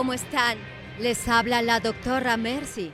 ¿Cómo están? Les habla la doctora Mercy.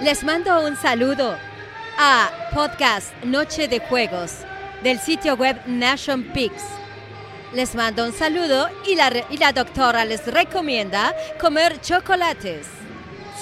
Les mando un saludo a podcast Noche de Juegos del sitio web Nation Pix. Les mando un saludo y la, y la doctora les recomienda comer chocolates.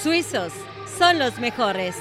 Suizos son los mejores.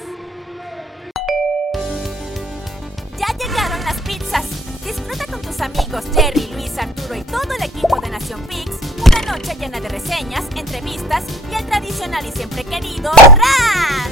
Ya llegaron las pizzas. Disfruta con tus amigos Jerry, Luis, Arturo y todo el equipo de Pix una noche llena de reseñas, entrevistas y el tradicional y siempre querido RAN.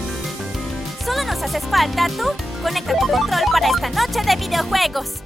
Solo nos haces falta tú. Conecta tu control para esta noche de videojuegos.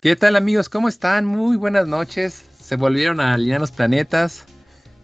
¿Qué tal amigos? ¿Cómo están? Muy buenas noches. Se volvieron a alinear los planetas.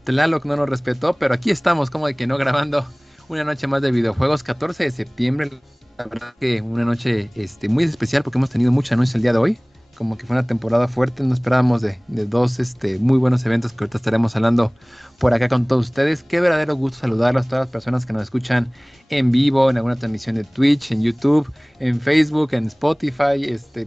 Tlaloc no nos respetó, pero aquí estamos, como de que no grabando una noche más de videojuegos, 14 de septiembre. La verdad que una noche este, muy especial porque hemos tenido mucha noche el día de hoy como que fue una temporada fuerte, no esperábamos de, dos este, muy buenos eventos que ahorita estaremos hablando por acá con todos ustedes. Qué verdadero gusto saludarlos a todas las personas que nos escuchan en vivo, en alguna transmisión de Twitch, en YouTube, en Facebook, en Spotify, este,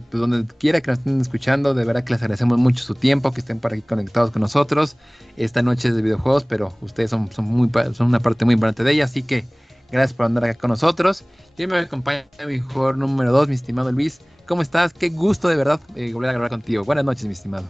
pues donde quiera que nos estén escuchando, de verdad que les agradecemos mucho su tiempo, que estén por aquí conectados con nosotros. Esta noche es de videojuegos, pero ustedes son, son, muy, son una parte muy importante de ella, así que gracias por andar acá con nosotros. Y me acompaña mi mejor número 2, mi estimado Luis. ¿Cómo estás? Qué gusto de verdad eh, volver a grabar contigo. Buenas noches, mi estimado.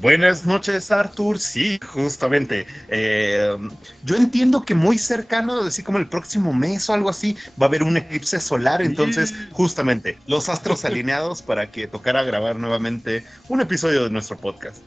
Buenas noches, Arthur. Sí, justamente. Eh, yo entiendo que muy cercano, así como el próximo mes o algo así, va a haber un eclipse solar. Entonces, justamente, los astros alineados para que tocara grabar nuevamente un episodio de nuestro podcast.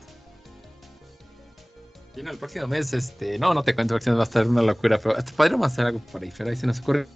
Y el próximo mes, este, no, no te cuento, el próximo mes va a estar una locura, pero podríamos hacer algo por ahí, pero ahí se nos ocurre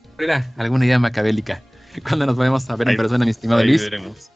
alguna idea macabélica. cuando nos vayamos a ver en persona, mi estimado ahí Luis. Veremos.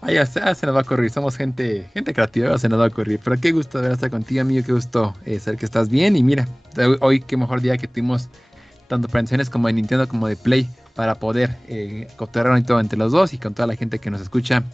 Ahí ya, se nos va a ocurrir, somos gente, gente creativa, se nos va a ocurrir. Pero qué gusto de estar contigo, amigo, qué gusto eh, saber que estás bien. Y mira, hoy qué mejor día que tuvimos tanto prevenciones como de Nintendo como de Play para poder eh, y todo entre los dos y con toda la gente que nos escucha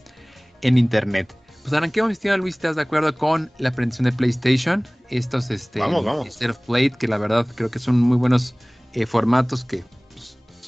en internet. Pues arranquemos, mi estimado Luis, ¿estás de acuerdo con la presentación de PlayStation? Estos, este, vamos, vamos. Set of Plate, que la verdad creo que son muy buenos eh, formatos que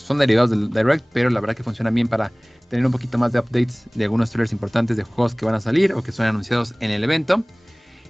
son derivados del Direct, pero la verdad que funcionan bien para tener un poquito más de updates de algunos trailers importantes de juegos que van a salir o que son anunciados en el evento.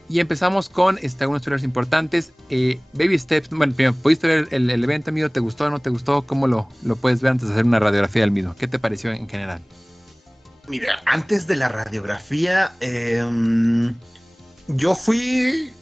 Y empezamos con este, algunos trailers importantes. Eh, Baby Steps, bueno, primero, ¿pudiste ver el, evento, amigo? ¿Te gustó o no te gustó? ¿Cómo lo, lo puedes ver antes de hacer una radiografía del mismo? ¿Qué te pareció en general? Mira, antes de la radiografía, em, yo fui,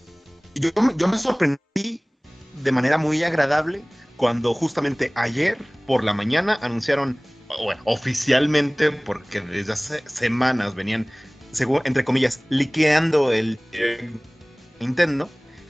yo, yo me sorprendí de manera muy agradable cuando justamente ayer por la mañana anunciaron, bueno, oficialmente, porque desde hace semanas venían, según, entre comillas, liqueando el Nintendo,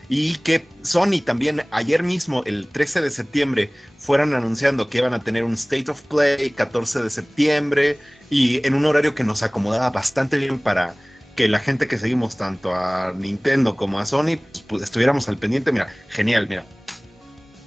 y que Sony también ayer mismo, el 13 de septiembre, fueron anunciando que iban a tener un State of Play 14 de septiembre y en un horario que nos acomodaba bastante bien para que la gente que seguimos tanto a Nintendo como a Sony pues, estuviéramos al pendiente. Mira, genial, mira,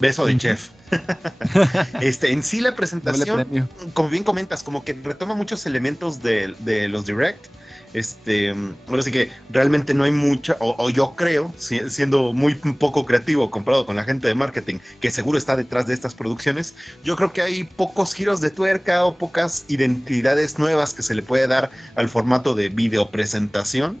Beso de chef. este, en sí la presentación, como bien comentas, como que retoma muchos elementos de, los direct. Este, ahora sí que realmente no hay mucha, o, yo creo, siendo muy poco creativo comparado con la gente de marketing que seguro está detrás de estas producciones, yo creo que hay pocos giros de tuerca o pocas identidades nuevas que se le puede dar al formato de video presentación.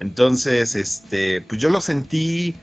Entonces, este, pues yo lo sentí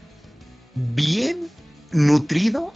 bien nutrido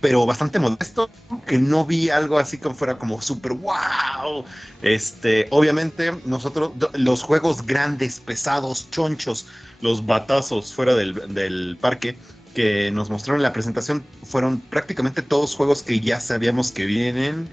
pero bastante modesto, que no vi algo así como fuera como súper wow. Este, obviamente, nosotros, los juegos grandes, pesados, chonchos, los batazos fuera del, del parque que nos mostraron en la presentación fueron prácticamente todos juegos que ya sabíamos que vienen,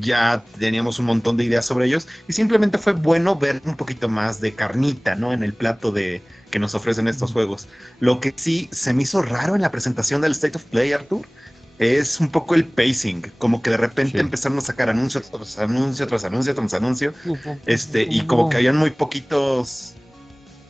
ya teníamos un montón de ideas sobre ellos y simplemente fue bueno ver un poquito más de carnita, ¿no? En el plato de que nos ofrecen estos juegos. Lo que sí se me hizo raro en la presentación del State of Play, Arthur, es un poco el pacing, como que de repente empezaron a sacar anuncios tras anuncio, tras anuncio, tras anuncio, este, y como que habían muy poquitos,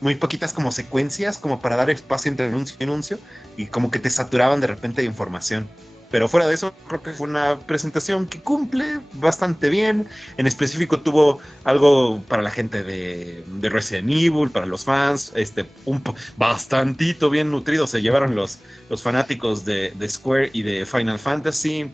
muy poquitas como secuencias como para dar espacio entre anuncio y anuncio, y como que te saturaban de repente de información. Pero fuera de eso, creo que fue una presentación que cumple bastante bien. En específico tuvo algo para la gente de, Resident Evil, para los fans, este, un bastantito bien nutrido. Se llevaron los, los fanáticos de, Square y de Final Fantasy.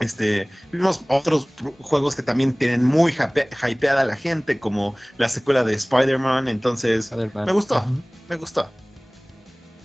Este, vimos otros juegos que también tienen muy hypeada a la gente, como la secuela de Spider-Man. Entonces, me gustó, me gustó.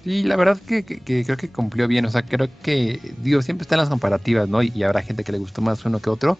Sí, la verdad que, creo que cumplió bien. O sea, creo que, digo, siempre están las comparativas, ¿no? Y, habrá gente que le gustó más uno que otro.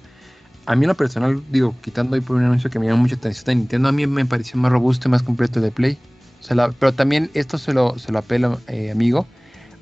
A mí en lo personal, digo, quitando ahí por un anuncio que me llama mucha atención de Nintendo, a mí me pareció más robusto y más completo de Play. O sea, pero también esto se lo, se lo apelo, eh, amigo,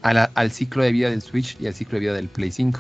al ciclo de vida del Switch y al ciclo de vida del Play 5.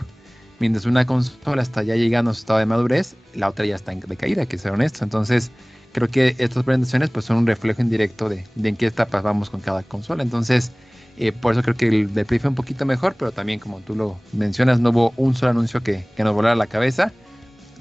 Mientras una consola está ya llegando a su estado de madurez, la otra ya está en decaída, que ser honesto. Entonces, creo que estas presentaciones pues son un reflejo indirecto de, en qué etapa vamos con cada consola. Entonces, eh, por eso creo que el de Play fue un poquito mejor, pero también como tú lo mencionas, no hubo un solo anuncio que, nos volara la cabeza.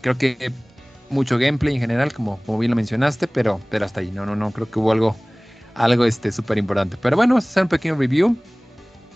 Creo que mucho gameplay en general, como, como bien lo mencionaste, pero, pero hasta ahí. No, no, no, creo que hubo algo algo este súper importante. Pero bueno, vamos a hacer un pequeño review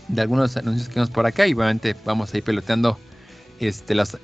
de algunos anuncios que vemos por acá y obviamente vamos a ir peloteando este, las,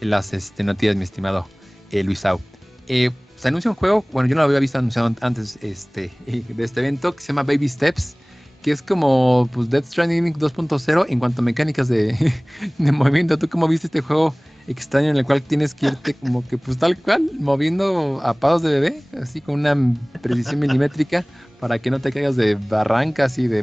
las este, noticias, mi estimado eh, Luis Sau. Eh, se anuncia un juego, bueno, yo no lo había visto anunciado antes este, de este evento, que se llama Baby Steps que es como pues Death Stranding 2.0 en cuanto a mecánicas de, de, movimiento. ¿Tú cómo viste este juego extraño en el cual tienes que irte como que pues tal cual, moviendo a pados de bebé, así con una precisión milimétrica para que no te caigas de barrancas y de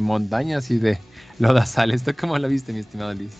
montañas y de lodazales? ¿Tú cómo lo viste, mi estimado Liz?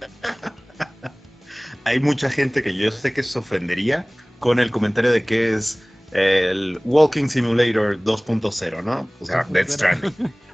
Hay mucha gente que yo sé que se ofendería con el comentario de que es el Walking Simulator 2.0, ¿no? O sea, Death Stranding.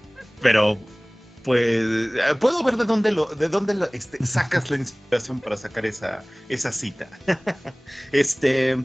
Pero, pues, puedo ver de dónde lo, de dónde este, sacas la inspiración para sacar esa, esa cita. este,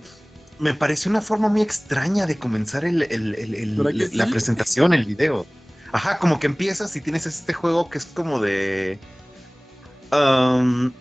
me pareció una forma muy extraña de comenzar el, la presentación, el video. Ajá, como que empiezas y tienes este juego que es como de... Um,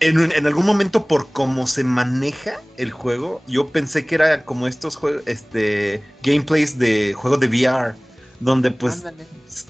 en, en, algún momento por cómo se maneja el juego, yo pensé que era como estos juegos, este, gameplays de juegos de VR donde pues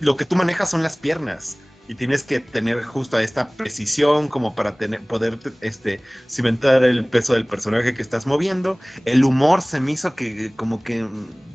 lo que tú manejas son las piernas y tienes que tener justo esta precisión como para tener, poder este, cimentar el peso del personaje que estás moviendo. El humor se me hizo que como que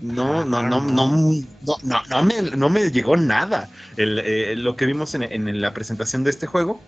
no, no, no, no, no, no, me, no me llegó nada eh, lo que vimos en, la presentación de este juego.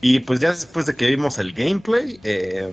Y pues ya después de que vimos el gameplay, eh,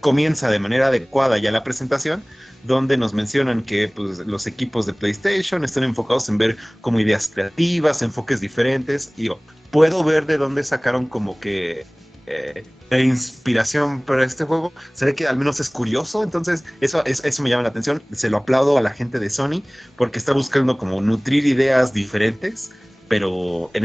comienza de manera adecuada ya la presentación donde nos mencionan que pues, los equipos de PlayStation están enfocados en ver como ideas creativas, enfoques diferentes. Y puedo ver de dónde sacaron como que eh, la inspiración para este juego. Se ve que al menos es curioso, entonces eso, eso me llama la atención. Se lo aplaudo a la gente de Sony porque está buscando como nutrir ideas diferentes, pero en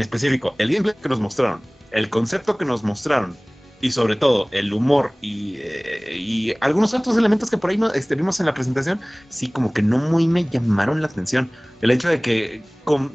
específico, el gameplay que nos mostraron, el concepto que nos mostraron y sobre todo el humor y, eh, algunos otros elementos que por ahí no, este, vimos en la presentación, sí, como que no muy me llamaron la atención. El hecho de que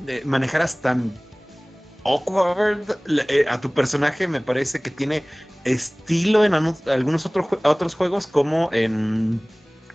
eh, manejaras tan awkward eh, a tu personaje me parece que tiene estilo en algunos otros, juegos como en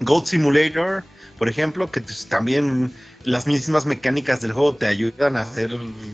Gold Simulator, por ejemplo, que también las mismas mecánicas del juego te ayudan a hacer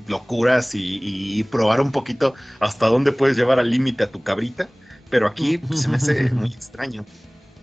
locuras y, probar un poquito hasta dónde puedes llevar al límite a tu cabrita. Pero aquí pues, se me hace muy extraño.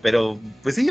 Pero, pues sí,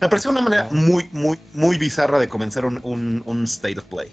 me pareció una manera muy, muy, muy bizarra de comenzar un, state of play.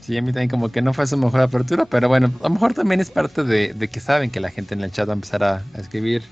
Sí, a mí también como que no fue su mejor apertura, pero bueno, a lo mejor también es parte de, que saben que la gente en el chat va a empezar a escribir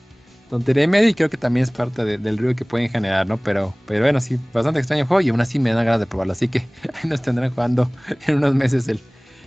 tontería media y creo que también es parte del ruido que pueden generar, ¿no? Pero, pero bueno, sí, bastante extraño juego y aún así me da ganas de probarlo. Así que ahí nos tendrán jugando en unos meses el,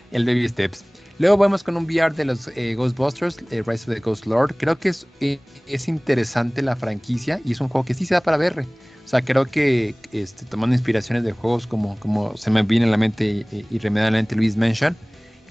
el Baby Steps. Luego vamos con un VR de los eh, Ghostbusters, eh, Rise of the Ghost Lord. Creo que es, eh, es interesante la franquicia y es un juego que sí se da para ver. O sea, creo que este, tomando inspiraciones de juegos como, como se me viene a la mente irremediablemente Luis Mention,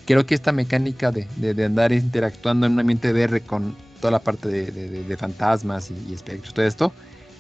creo que esta mecánica de, de, de, andar interactuando en un ambiente VR con toda la parte de, fantasmas y, espectros, todo esto,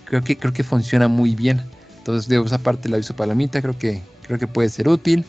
creo que, creo que funciona muy bien. Entonces, de esa parte la aviso palomita, creo que, creo que puede ser útil.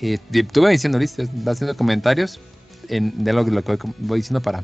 Eh, estuve diciendo, listo, va haciendo comentarios en, de lo, que voy diciendo para,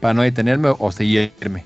para no detenerme o, seguirme.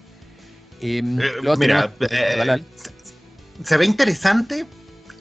Em, eh, mira, eh, se ve interesante.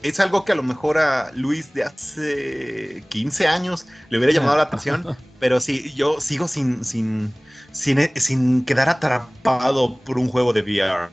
Es algo que a lo mejor a Luis de hace 15 años le hubiera llamado la atención, pero sí, yo sigo sin, sin, sin, quedar atrapado por un juego de VR.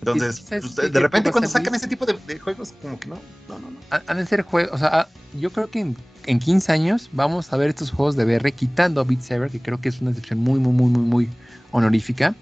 Entonces, pues, de repente cuando sacan ese tipo de, juegos, como que no, no, no. Han de ser juegos, o sea, yo creo que en, 15 años vamos a ver estos juegos de VR quitando a Beat Saber, que creo que es una excepción muy, muy, muy, muy, muy, honorífica.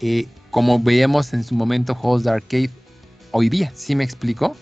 Eh, como veíamos en su momento juegos de arcade hoy día, ¿sí me explico?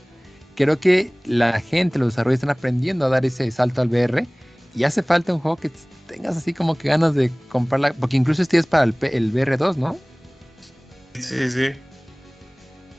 Creo que la gente, los desarrolladores están aprendiendo a dar ese salto al VR y hace falta un juego que tengas así como que ganas de comprarla, porque incluso este es para el, el VR2, ¿no? Sí, sí.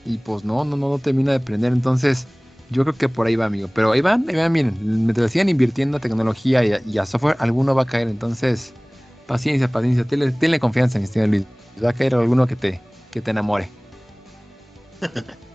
Y pues no, no, no, no termina de prender, entonces yo creo que por ahí va, amigo. Pero ahí van, ahí van, miren, mientras sigan invirtiendo tecnología y, a software, alguno va a caer, entonces paciencia, paciencia, tenle, confianza en este Luis. Va a caer alguno que te, que te enamore.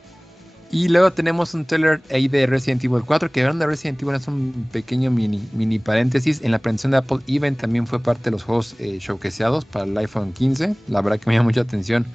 Y luego tenemos un trailer ahí de Resident Evil 4, que de Resident Evil es un pequeño mini, mini paréntesis. En la presentación de Apple Event también fue parte de los juegos eh, showcaseados para el iPhone 15. La verdad que me llama mucha atención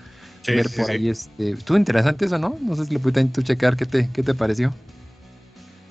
ver por ahí. Este, estuvo interesante eso, ¿no? No sé si lo pudiste tú checar, ¿qué te, qué te pareció?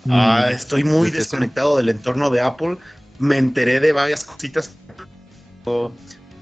Ah, estoy muy desconectado del entorno de Apple. Me enteré de varias cositas.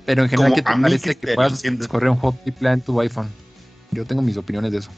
Pero en general, ¿qué te parece que, que puedas correr un juego triple en tu iPhone? Yo tengo mis opiniones de eso.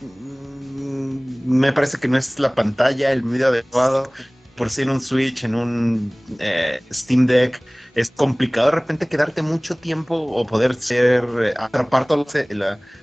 Mm, me parece que no es la pantalla el medio adecuado. Por si en un Switch, en un eh, Steam Deck, es complicado de repente quedarte mucho tiempo o poder ser eh, atrapar todas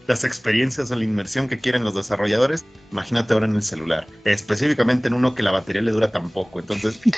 las experiencias o la inmersión que quieren los desarrolladores. Imagínate ahora en el celular, específicamente en uno que la batería le dura tan poco. Entonces,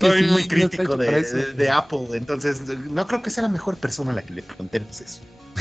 Soy muy crítico de, Apple, entonces no creo que sea la mejor persona a la que le preguntemos eso.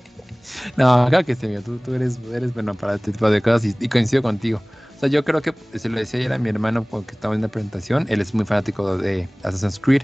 no, claro que sí, tú, tú eres, eres bueno para este tipo de cosas y, coincido contigo. O sea, yo creo que se lo decía ayer a mi hermano porque estaba en la presentación, él es muy fanático de Assassin's Creed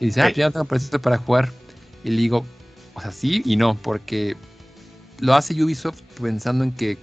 y dice, ah, ya no tengo proceso para jugar. Y le digo, o sea, sí y no, porque lo hace Ubisoft pensando en que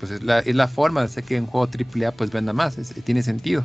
pues es la, es la forma de hacer que un juego AAA pues venda más, tiene sentido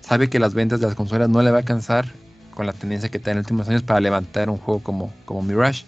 sabe que las ventas de las consolas no le va a alcanzar con la tendencia que está en los últimos años para levantar un juego como, como Mirage.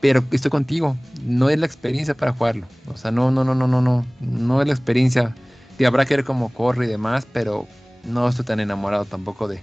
Pero estoy contigo, no es la experiencia para jugarlo. O sea, no, no, no, no, no, no, no es la experiencia. Y habrá que ver cómo corre y demás, pero no estoy tan enamorado tampoco de,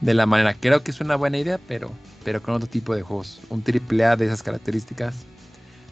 de la manera. Creo que es una buena idea, pero, pero con otro tipo de juegos. Un triple A de esas características,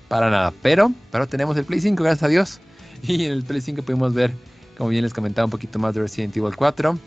para nada. Pero, pero tenemos el Play 5, gracias a Dios. Y en el Play 5 pudimos ver como bien les comentaba un poquito más de Resident Evil 4.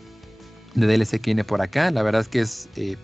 De DLC que viene por acá. La verdad es que es. Eh,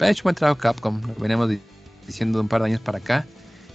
Capcom. Lo venimos diciendo de un par de años para acá.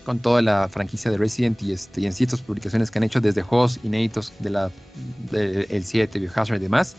Con toda la franquicia de Resident y, este, y en ciertas publicaciones que han hecho desde juegos inéditos de la, el 7, Biohazard y demás.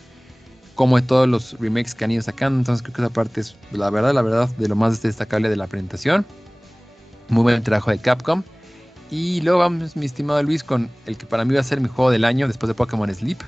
Como de todos los remakes que han ido sacando. Entonces creo que esa parte es la verdad, la verdad, de lo más destacable de la presentación. Muy buen trabajo de Capcom. Y luego vamos, mi estimado Luis, con el que para mí va a ser mi juego del año después de Pokémon Sleep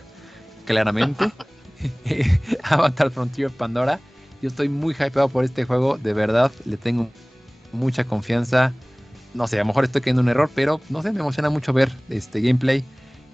claramente. Avatar Frontier Pandora. Yo estoy muy hypeado por este juego, de verdad, le tengo mucha confianza. No sé, a lo mejor estoy cayendo en un error, pero no sé, me emociona mucho ver este gameplay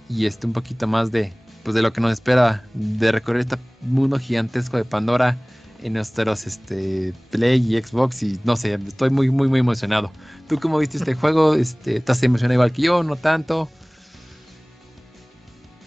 y este un poquito más de pues de lo que nos espera de recorrer este mundo gigantesco de Pandora en nuestros este Play y Xbox y no sé, estoy muy muy muy emocionado. ¿Tú cómo viste este juego? Este, ¿Estás emocionado igual que yo? ¿No tanto?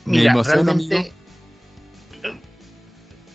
Mira, realmente,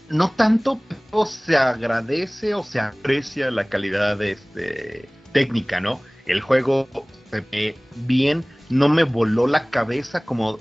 no tanto, pero se agradece o se aprecia la calidad este, técnica, ¿no? El juego se ve bien, no me voló la cabeza como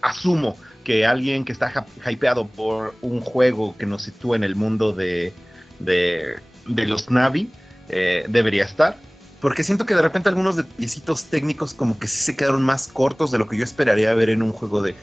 asumo que alguien que está hypeado por un juego que nos sitúa en el mundo de, de, los Navi eh, debería estar. Porque siento que de repente algunos detallitos técnicos como que sí se quedaron más cortos de lo que yo esperaría ver en un juego de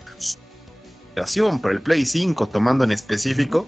para el Play 5, tomando en específico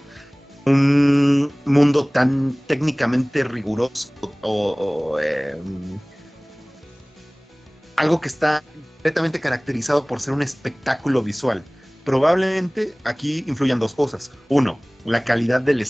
un mundo tan técnicamente riguroso o, em, algo que está completamente caracterizado por ser un espectáculo visual. Probablemente aquí influyan dos cosas. Uno, la calidad del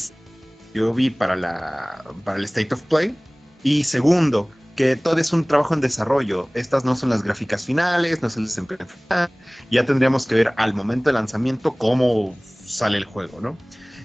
yo vi para, la, para el State of Play. Y segundo, que todo es un trabajo en desarrollo. Estas no son las gráficas finales, no es el desempeño final. Ya tendríamos que ver al momento del lanzamiento cómo sale el juego, ¿no?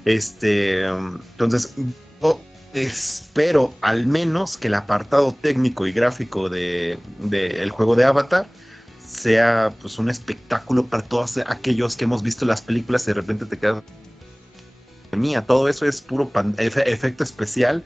Este, entonces, yo espero al menos que el apartado técnico y gráfico del de, el juego de Avatar sea pues un espectáculo para todos aquellos que hemos visto las películas y de repente te quedas mía, todo eso es puro efecto especial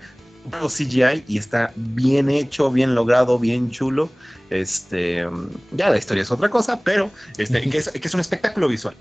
CGI y está bien hecho, bien logrado, bien chulo. Este, ya la historia es otra cosa, pero este, que, es, un espectáculo visual.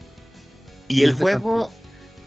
Y el juego,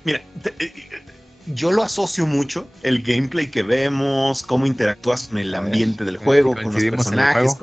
mira, eh, yo lo asocio mucho, el gameplay que vemos, cómo interactúas con el ambiente del juego, con los personajes,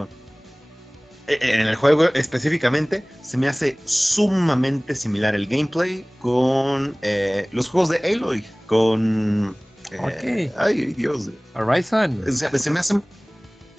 eh, en el juego específicamente se me hace sumamente similar el gameplay con eh, los juegos de Aloy, con... Eh, ay, Dios. Horizon. Se, me hace,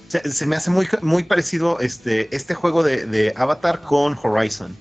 se, me hace muy, muy parecido este, este juego de, Avatar con Horizon.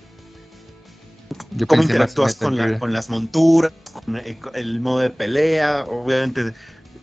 Cómo interactúas con, con, las monturas, con el modo de pelea, obviamente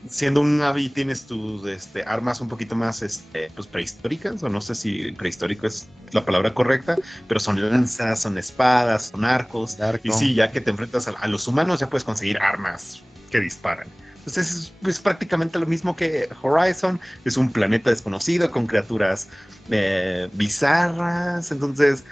siendo un Navi tienes tus este, armas un poquito más este, pues, prehistóricas, o no sé si prehistórico es la palabra correcta, pero son lanzas, son espadas, son arcos. Y sí, ya que te enfrentas a, los humanos, ya puedes conseguir armas que disparan. Entonces es, prácticamente lo mismo que Horizon, es un planeta desconocido con criaturas eh, bizarras, entonces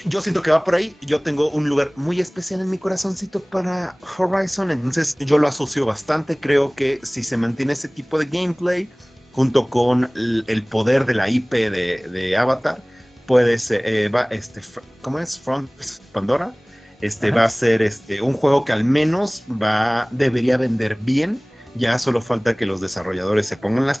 yo siento que va por ahí. Yo tengo un lugar muy especial en mi corazoncito para Horizon, entonces yo lo asocio bastante. Creo que si se mantiene ese tipo de gameplay, junto con el, poder de la IP de, Avatar, puede ser, eh, va, este, ¿cómo es? Front Pandora. Este va a ser este, un juego que al menos va, debería vender bien. Ya solo falta que los desarrolladores se pongan las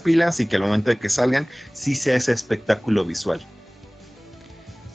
pilas y que al momento de que salgan, sí sea ese espectáculo visual.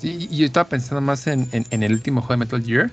Sí, yo estaba pensando más en, el último juego de Metal Gear,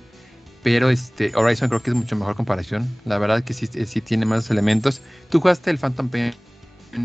pero este Horizon creo que es mucho mejor comparación. La verdad que sí, sí tiene más elementos. ¿Tú jugaste el Phantom Pain,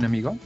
amigo?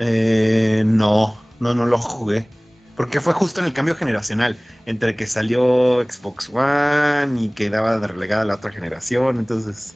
Eh, no, no, no lo jugué. Porque fue justo en el cambio generacional, entre que salió Xbox One y quedaba relegada la otra generación, entonces...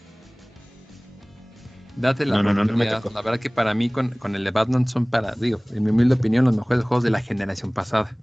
Date la no, la verdad que para mí con, con, el de Batman son para, digo, en mi humilde opinión, los mejores juegos de la generación pasada.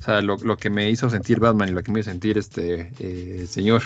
O sea, lo, lo que me hizo sentir Batman y lo que me hizo sentir este eh, señor,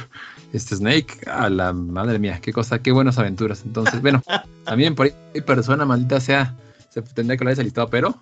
este Snake, a la madre mía, qué cosa, qué buenas aventuras. Entonces, bueno, también por ahí persona maldita sea, se tendría que lo haya listado, pero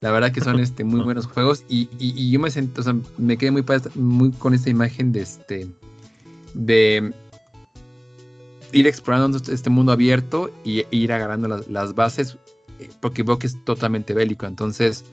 la verdad que son este muy buenos juegos y, y, yo me siento, o sea, me quedé muy, muy con esta imagen de este de ir explorando este mundo abierto y ir agarrando las, bases, eh, porque veo es totalmente bélico. Entonces,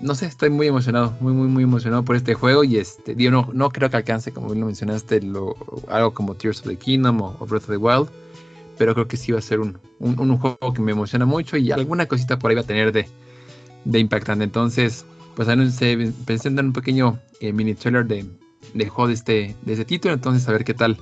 no sé, estoy muy emocionado, muy, muy, muy emocionado por este juego. Y este, digo, no, no creo que alcance, como bien lo mencionaste, lo, algo como Tears of the Kingdom o, Breath of the Wild. Pero creo que sí va a ser un, un, juego que me emociona mucho y alguna cosita por ahí va a tener de, de impactante. Entonces, pues en dar un pequeño eh, mini trailer de, de juego de este, de este título. Entonces, a ver qué tal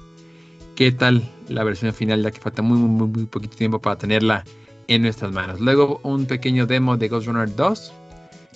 qué tal la versión final, ya que falta muy, poquito tiempo para tenerla en nuestras manos. Luego un pequeño demo de Ghost Runner 2.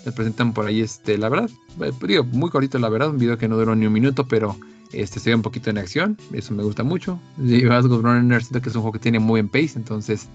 Nos presentan por ahí, este, la verdad, eh, digo, muy cortito la verdad, un video que no duró ni un minuto, pero este se ve un poquito en acción, eso me gusta mucho. Y Ghost Runner siento que es un juego que tiene muy buen pace, entonces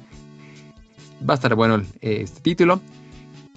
va a estar bueno este título.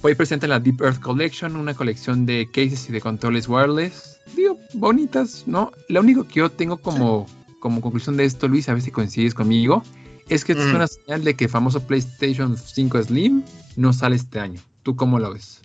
Hoy presentan la Deep Earth Collection, una colección de cases y de controles wireless, digo, bonitas, ¿no? Lo único que yo tengo como como conclusión de esto, Luis, a ver si coincides conmigo, es que es mm. una señal de que el famoso PlayStation 5 Slim no sale este año. ¿Tú cómo lo ves?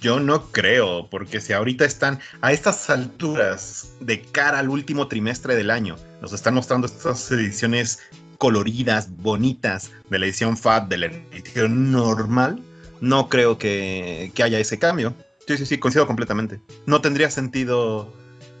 Yo no creo, porque si ahorita están a estas alturas de cara al último trimestre del año, nos están mostrando estas ediciones coloridas, bonitas, de la edición FAT, de la edición normal, no creo que, que haya ese cambio. Sí, sí, sí, coincido completamente. No tendría sentido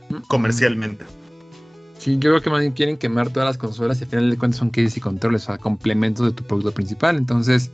mm. comercialmente. Sí, yo creo que más bien quieren quemar todas las consolas y al final de cuentas son cases y controles, o sea, complementos de tu producto principal. Entonces,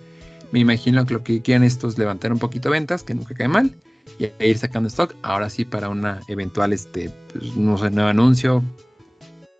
me imagino que lo que quieren estos es levantar un poquito ventas, que nunca cae mal, y ir sacando stock. Ahora sí, para una eventual, este, pues, no sé, nuevo anuncio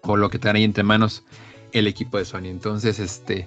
o lo que te ahí entre manos el equipo de Sony. Entonces, este,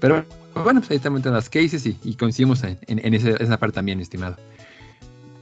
pero bueno, pues ahí también las cases y, coincidimos en, esa parte también, estimado.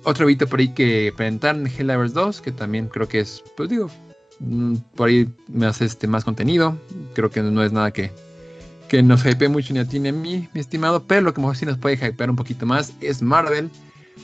Otro video por ahí que presentaron Helldivers 2, que también creo que es, pues digo, por ahí me hace este más contenido. Creo que no es nada que, que nos hype mucho ni a ti ni a mí, mi estimado. Pero lo que mejor sí nos puede hypear un poquito más es Marvel.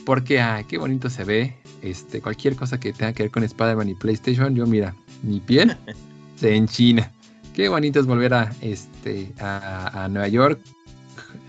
Porque, ah, qué bonito se ve. Este, cualquier cosa que tenga que ver con Spider-Man y PlayStation, yo mira, mi piel se enchina. Qué bonito es volver a, este, a, Nueva York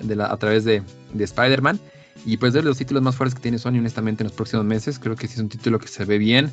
de a través de, de Spider-Man. Y pues de los títulos más fuertes que tiene Sony, honestamente, en los próximos meses. Creo que sí es un título que se ve bien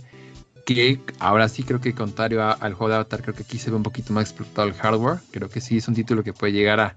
que ahora sí creo que contrario al juego de Avatar, creo que aquí se ve un poquito más explotado el hardware. Creo que sí es un título que puede llegar a,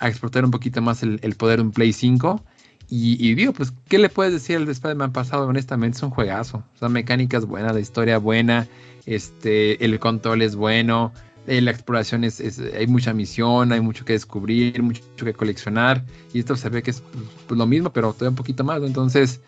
explotar un poquito más el, poder de un Play 5. Y, digo, pues, ¿qué le puedes decir al de Spider-Man pasado? Honestamente, es un juegazo. O sea, mecánicas buenas, la historia buena, este, el control es bueno. eh, la exploración es, hay mucha misión, hay mucho que descubrir, mucho que coleccionar. Y esto se ve que es pues, lo mismo, pero todavía un poquito más. Entonces,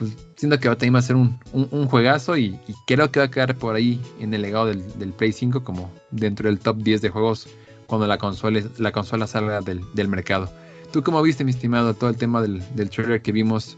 pues siento que va a ser un, un, juegazo y, creo que va a quedar por ahí en el legado del, del, Play 5 como dentro del top 10 de juegos cuando la consola, la consola salga del, del mercado. ¿Tú cómo viste, mi estimado, todo el tema del, del trailer que vimos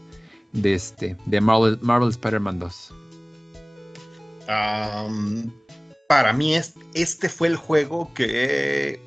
de, este, de Marvel, Marvel Spider-Man 2? para mí este fue el juego que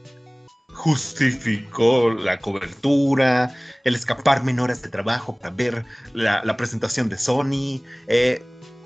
justificó la cobertura, el escaparme en horas de trabajo para ver la, presentación de Sony. Eh,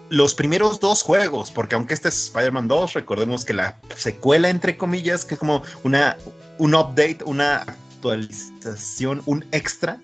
los primeros dos juegos, porque aunque este es Spider-Man 2, recordemos que la secuela, entre comillas, que es como una, un update, una actualización, un extra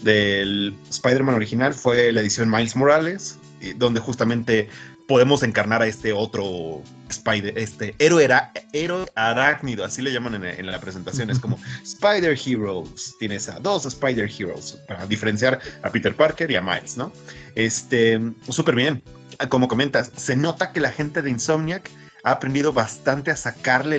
del Spider-Man original, fue la edición Miles Morales, donde justamente podemos encarnar a este otro Spider, este héroe, héroe arácnido, así le llaman en, la presentación, es como Spider Heroes, tienes a dos Spider Heroes para diferenciar a Peter Parker y a Miles, ¿no? Este, súper bien, como comentas, se nota que la gente de Insomniac ha aprendido bastante a sacarle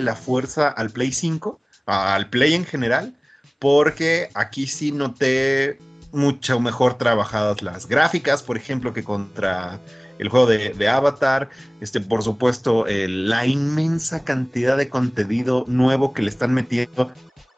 la fuerza al Play 5, al Play en general, porque aquí sí noté mucho mejor trabajadas las gráficas, por ejemplo, que contra el juego de, Avatar, este, por supuesto, la inmensa cantidad de contenido nuevo que le están metiendo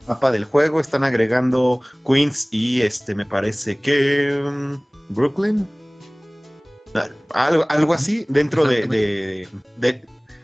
mapa del juego, están agregando Queens y este me parece que mm, Brooklyn, algo, algo así dentro de,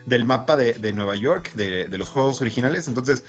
del mapa de, Nueva York, de, los juegos originales, entonces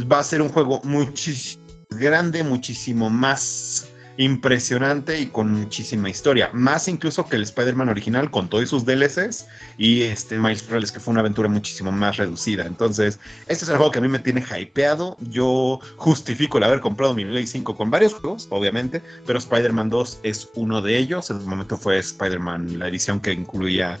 va a ser un juego muchísimo grande, muchísimo más impresionante y con muchísima historia. Más incluso que el Spider-Man original con todos sus DLCs y este Miles Morales que fue una aventura muchísimo más reducida. Entonces, este es el juego que a mí me tiene hypeado. Yo justifico el haber comprado mi Play 5 con varios juegos, obviamente, pero Spider-Man 2 es uno de ellos. En el momento fue Spider-Man, la edición que incluía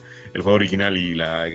el juego original y la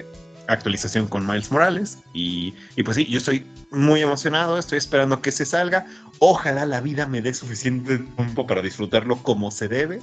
actualización con Miles Morales. Y, y, pues sí, yo estoy muy emocionado, estoy esperando que se salga. Ojalá la vida me dé suficiente tiempo para disfrutarlo como se debe.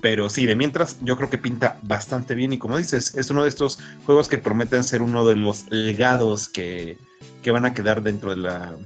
Pero sí, de mientras yo creo que pinta bastante bien y como dices, es uno de estos juegos que prometen ser uno de los legados que, que van a quedar dentro de la,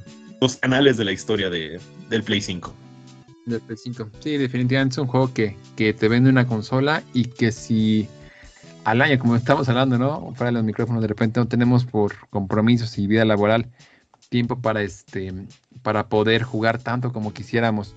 los anales de la historia de, del Play 5. Del Play 5. Sí, definitivamente es un juego que, que te vende una consola y que si al año, como estamos hablando, ¿no? Para los micrófonos, de repente no tenemos por compromisos y vida laboral tiempo para este para poder jugar tanto como quisiéramos.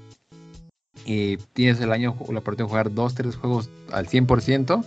Y tienes el año la oportunidad de jugar dos, tres juegos al 100%.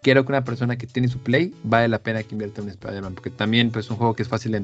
Creo que una persona que tiene su play vale la pena que invierta en Spider-Man, porque también pues, es un juego que es fácil de,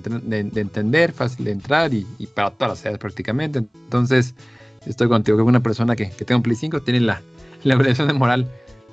entender, fácil de entrar y, para todas las edades prácticamente. Entonces, estoy contigo. que una persona que, que tenga un Play 5 tiene la, la obligación de moral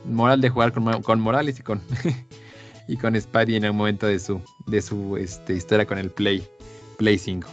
moral de jugar con, con Morales y con y con Spidey en el momento de su de su este, historia con el Play Play 5.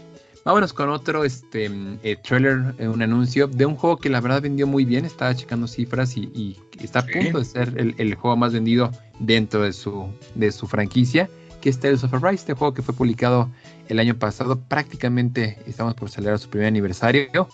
Vámonos con otro este, eh, trailer, eh, un anuncio de un juego que la verdad vendió muy bien. Estaba checando cifras y, está a punto de ser el, juego más vendido dentro de su, de su franquicia, que es Tales of Arise, este juego que fue publicado el año pasado. Prácticamente estamos por celebrar su primer aniversario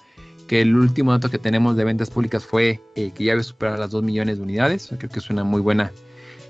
que el último dato que tenemos de ventas públicas fue eh, que ya había superado las 2 millones de unidades. Creo que es una muy buena,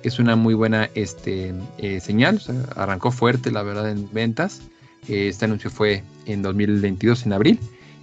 es una muy buena este, eh, señal. arrancó fuerte, la verdad, en ventas. Eh, este anuncio fue en 2022, en abril.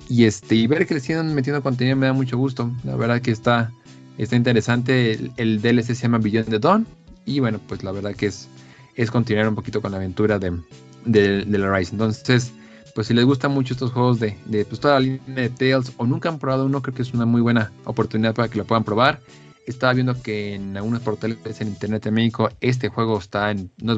Y, este, y ver que le siguen metiendo contenido me da mucho gusto. La verdad que está, está interesante. El, DLC se llama Beyond the Dawn. Y bueno, pues la verdad que es, es continuar un poquito con la aventura de, de, de la Rise. Entonces, pues si les gustan mucho estos juegos de, de pues, toda la línea de Tales o nunca han probado uno, creo que es una muy buena oportunidad para que lo puedan probar. Estaba viendo que en algunos portales en internet de México este juego está en, no es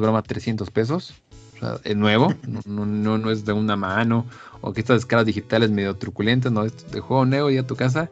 broma, 300 pesos. O sea, es nuevo, no, no, no, es de una mano o que estas escalas digitales medio truculentas, no, es de juego nuevo y a tu casa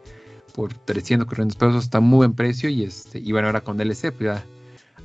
por 300, 400 pesos, está muy buen precio y, este, y bueno, ahora con DLC, pues ya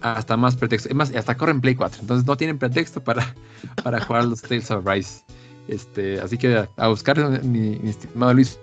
hasta más pretexto, es más, hasta corren Play 4, entonces no tienen pretexto para, para jugar los Tales of Rise. Este, así que a, buscar, mi, estimado Luis,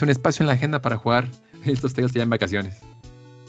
un espacio en la agenda para jugar estos Tales ya en vacaciones.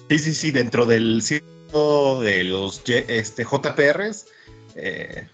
Sí, sí, sí, dentro del ciclo de los este, JPRs, eh,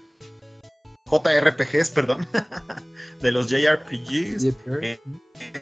JRPGs, perdón, de los JRPGs. Eh,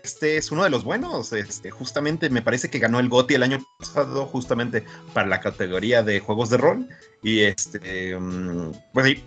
este es uno de los buenos. Este, justamente me parece que ganó el GOTY el año pasado, justamente para la categoría de juegos de rol. Y este, mm, pues sí,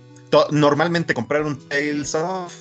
normalmente comprar un Tales of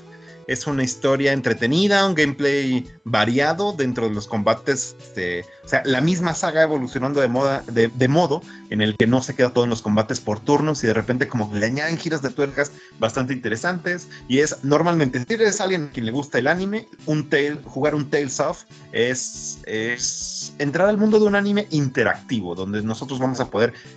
es una historia entretenida, un gameplay variado dentro de los combates. Este, sea, la misma saga evolucionando de, moda, de, modo en el que no se queda todo en los combates por turnos y de repente como le añaden giras de tuercas bastante interesantes. Y es normalmente, si eres alguien a quien le gusta el anime, un tail, jugar un Tales of es, es entrar al mundo de un anime interactivo, donde nosotros vamos a poder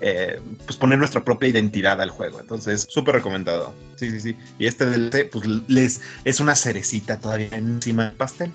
eh, pues poner nuestra propia identidad al juego. Entonces, súper recomendado. Sí, sí, sí. Y este DLC, pues les es una cerecita todavía encima del pastel.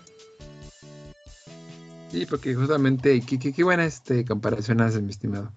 Sí, porque justamente, qué, buena este comparación haces, mi estimado.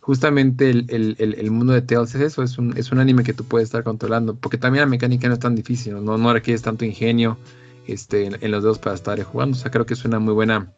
Justamente el, mundo de Tales es eso, es un, es un anime que tú puedes estar controlando, porque también la mecánica no es tan difícil, no, no requieres tanto ingenio este, en, los dedos para estar jugando. O sea, creo que es una muy buena,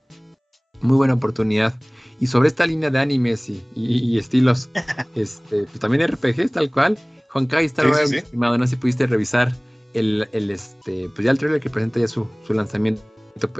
muy buena oportunidad. Y sobre esta línea de animes y, estilos, este, pues también RPGs, tal cual. Honkai Star Rail, estimado, no sé si pudiste revisar el, este, pues ya el trailer que presenta ya su, lanzamiento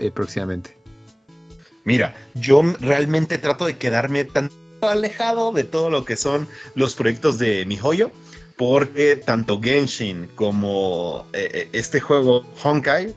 eh, próximamente. Mira, yo realmente trato de quedarme tan alejado de todo lo que son los proyectos de mi joyo, porque tanto Genshin como eh, eh, este juego Honkai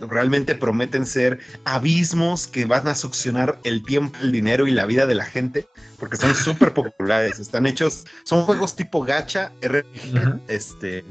realmente prometen ser abismos que van a succionar el tiempo, el dinero y la vida de la gente, porque son súper populares, están hechos, son juegos tipo gacha, RPG, este,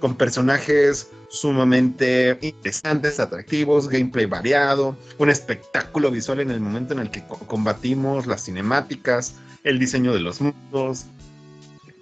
con personajes sumamente interesantes, atractivos, gameplay variado, un espectáculo visual en el momento en el que combatimos, las cinemáticas, el diseño de los mundos.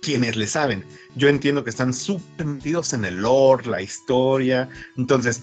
Quienes le saben, yo entiendo que están súper metidos en el lore, la historia. Entonces,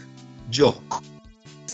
yo,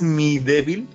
mi débil,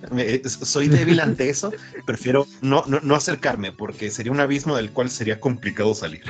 soy débil ante eso, prefiero no, no, acercarme porque sería un abismo del cual sería complicado salir.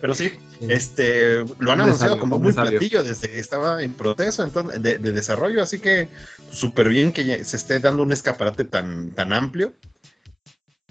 Pero sí, este, lo han anunciado como muy platillo desde que estaba en proceso entonces, de, desarrollo, así que súper bien que se esté dando un escaparate tan, tan amplio.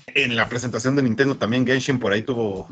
En la presentación de Nintendo también Genshin por ahí tuvo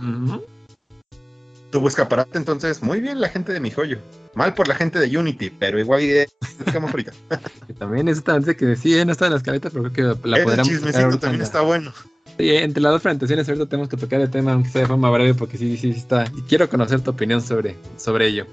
tuvo escaparate, entonces muy bien la gente de mi joyo. Mal por la gente de Unity, pero igual eh, ahorita. también es esta que sí, no está en la escaleta, pero creo que la podríamos chismecito también está bueno. Sí, entre las dos presentaciones ahorita tenemos que tocar el tema, aunque sea de forma breve, porque sí, sí, sí está. Y quiero conocer tu opinión sobre, sobre ello.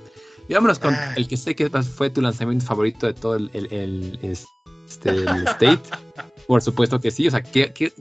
Y vámonos con ah. el que sé que fue tu lanzamiento favorito de todo el, el, este, el State. Por supuesto que sí. O sea, ¿qué, qué,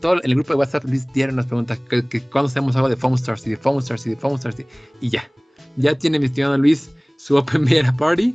todo el grupo de WhatsApp Luis dieron las preguntas que, cuando hacemos algo de Foam Stars y de Foam Stars y de Foam Stars y, ya. Ya tiene mi estimado Luis su Open Beta Party.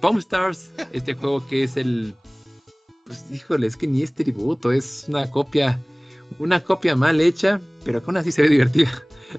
Foam Stars, este juego que es el pues híjole, es que ni es tributo, es una copia, una copia mal hecha, pero que aún así se ve divertida,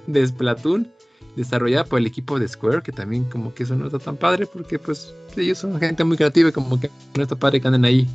de Splatoon, desarrollada por el equipo de Square, que también como que eso no está tan padre, porque pues ellos son gente muy creativa y como que no está padre que anden ahí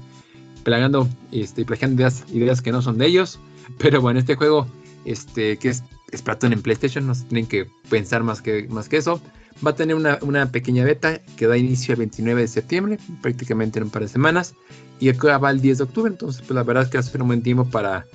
plagando este, plagiando ideas, ideas que no son de ellos. Pero bueno, este juego, este, que es Splatoon en PlayStation, no se tienen que pensar más que, más que eso. Va a tener una, pequeña beta que da inicio el 29 de septiembre, prácticamente en un par de semanas, y acaba el 10 de octubre. Entonces, pues la verdad es que va a ser un buen tiempo para,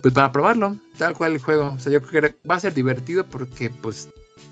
pues, para probarlo, tal cual el juego. O sea, yo creo que va a ser divertido porque, pues,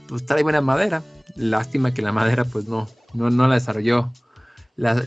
pues trae buena madera. Lástima que la madera, pues, no, no, no la desarrolló la,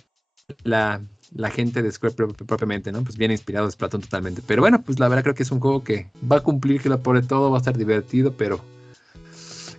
la, la gente de Square propiamente, ¿no? Pues viene inspirado de Splatoon totalmente. Pero bueno, pues la verdad creo que es un juego que va a cumplir que lo por todo, va a estar divertido, pero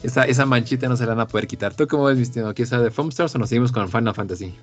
esa, esa manchita no se la van a poder quitar. ¿Tú cómo ves, mi estimado? ¿Quieres de Foam Stars o nos seguimos con Final Fantasy?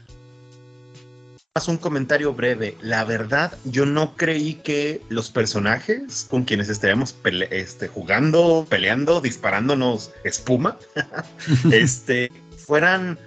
Un comentario breve. La verdad, yo no creí que los personajes con quienes estaríamos este, jugando, peleando, disparándonos espuma, este, fueran,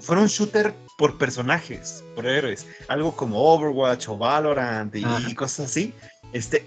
fueran un shooter por personajes, por héroes, algo como Overwatch o Valorant y, cosas así. Este,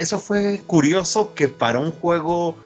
eso fue curioso que para un juego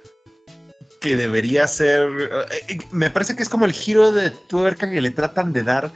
que debería ser, eh, eh, me parece que es como el giro de tuerca que le tratan de dar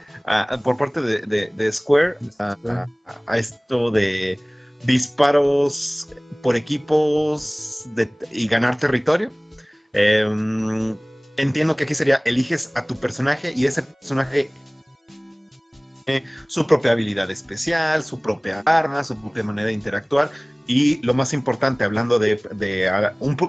por parte de, Square a, esto de disparos por equipos y ganar territorio. Em, entiendo que aquí sería eliges a tu personaje y ese personaje su propia habilidad especial, su propia arma, su propia manera de interactuar y lo más importante, hablando de,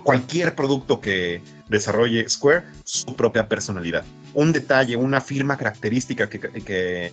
cualquier producto que desarrolle Square, su propia personalidad. Un detalle, una firma característica que,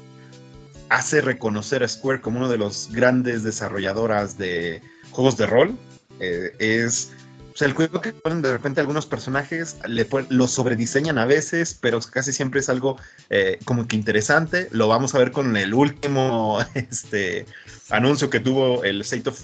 hace reconocer a Square como uno de los grandes desarrolladoras de juegos de rol eh, es o sea, el juego que ponen de repente algunos personajes, le lo sobrediseñan a veces, pero casi siempre es algo eh, como que interesante. Lo vamos a ver con el último este, anuncio que tuvo el State of,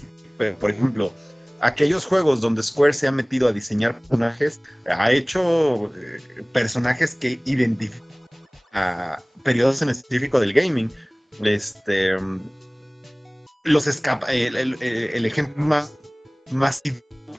por ejemplo, aquellos juegos donde Square se ha metido a diseñar personajes, ha hecho eh, personajes que identifican a periodos en específico del gaming. Este, los escapa, el, el ejemplo más, más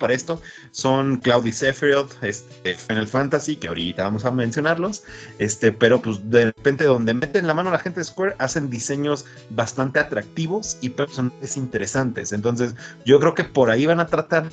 para esto son Cloudy Sephiroth, este, Final Fantasy, que ahorita vamos a mencionarlos, este, pero pues de repente donde meten la mano la gente de Square hacen diseños bastante atractivos y personajes interesantes. Entonces yo creo que por ahí van a tratar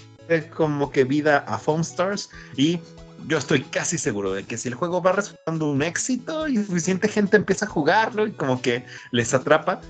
como que vida a Foam Stars y yo estoy casi seguro de que si el juego va resultando un éxito y suficiente gente empieza a jugarlo y como que les atrapa,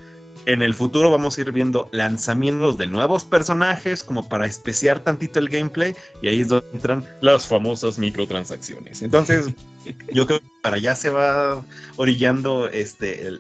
en el futuro vamos a ir viendo lanzamientos de nuevos personajes como para especiar tantito el gameplay y ahí es donde entran las famosas microtransacciones. Entonces, yo creo que para allá se va orillando este,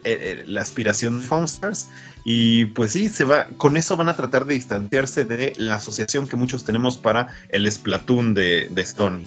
la aspiración de Foamstars y pues sí, se va, con eso van a tratar de distanciarse de la asociación que muchos tenemos para el Splatoon de, de Stone.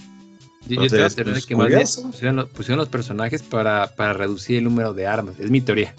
Yo, yo te pues, que más bien pusieron, los personajes para, para reducir el número de armas, es mi teoría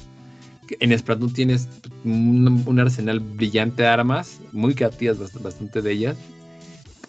en Splatoon tienes un, arsenal brillante de armas, muy creativas, bastante de ellas,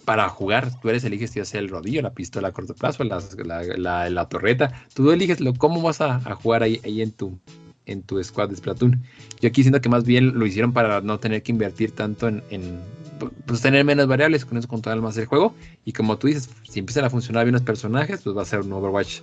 para jugar. Tú eres eliges si sea el rodillo, la pistola a corto plazo, la, la, torreta. Tú eliges lo, cómo vas a, jugar ahí, ahí en tu en tu squad de Splatoon. Yo aquí siento que más bien lo hicieron para no tener que invertir tanto en, pues tener menos variables, con eso controlar más el juego. Y como tú dices, si empiezan a funcionar bien los personajes, pues va a ser un Overwatch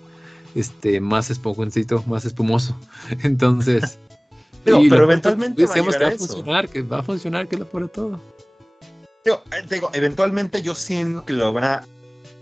este, más esponjoncito, más espumoso. Entonces, pero eventualmente va a, que va a funcionar, que va a funcionar, que lo pone todo. Yo, eh, digo, eventualmente yo siento que lo van a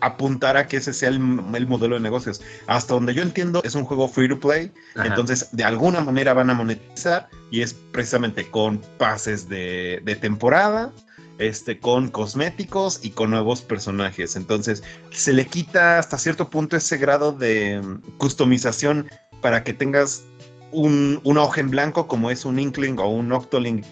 apuntar a que ese sea el, modelo de negocios. Hasta donde yo entiendo, es un juego free to play, entonces de alguna manera van a monetizar y es precisamente con pases de, de temporada, este, con cosméticos y con nuevos personajes. Entonces se le quita hasta cierto punto ese grado de mm, customización para que tengas un, hoja en blanco como es un Inkling o un Octoling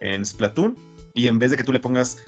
en Splatoon. Y en vez de que tú le pongas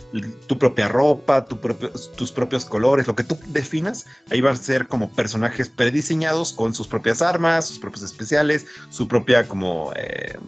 tu propia ropa, tus propios colores, lo que tú definas, ahí va a ser como personajes prediseñados con sus propias armas, sus propios especiales, su propia como eh,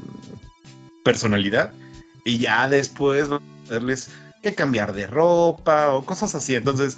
personalidad. Y ya después van a hacerles que cambiar de ropa o cosas así. Entonces,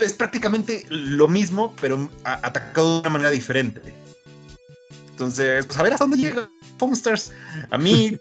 es prácticamente lo mismo, pero atacado de una manera diferente. Entonces, pues a ver hasta dónde llega Foamstars. A mí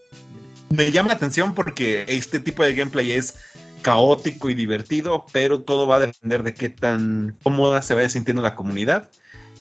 me llama la atención porque este tipo de gameplay es caótico y divertido, pero todo va a depender de qué tan cómoda se vaya sintiendo la comunidad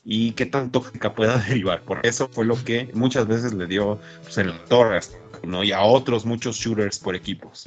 y qué tan tóxica pueda derivar. Por eso fue lo que muchas veces le dio pues, en la torre ¿no? y a otros muchos shooters por equipos.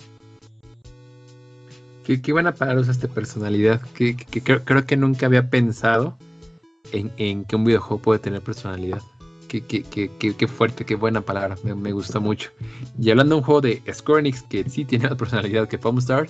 Qué, qué buena para usa esta personalidad. Que, creo, que nunca había pensado en, en que un videojuego puede tener personalidad. Qué, qué, qué, qué, fuerte, qué buena palabra, me, me, gusta mucho. Y hablando de un juego de Square Enix que sí tiene la personalidad que Star,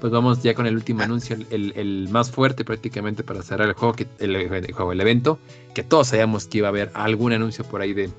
pues vamos ya con el último anuncio, el, el, más fuerte prácticamente para cerrar el juego, que, el, juego, el evento, que todos sabíamos que iba a haber algún anuncio por ahí de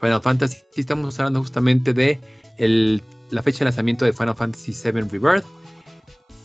Final Fantasy. Estamos hablando justamente de el, la fecha de lanzamiento de Final Fantasy VII Rebirth.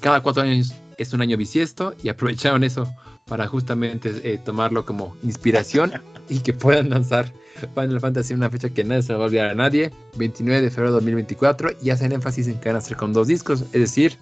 Cada cuatro años es un año bisiesto y aprovecharon eso para justamente eh, tomarlo como inspiración y que puedan lanzar Final Fantasy una fecha que nadie se va a olvidar a nadie, 29 de febrero de 2024, y hacen énfasis en que con dos discos, es decir,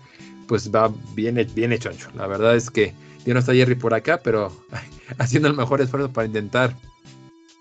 pues va bien, bien hecho, ancho. La verdad es que ya no está Jerry por acá, pero haciendo el mejor esfuerzo para intentar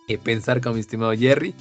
eh, pensar con mi estimado Jerry.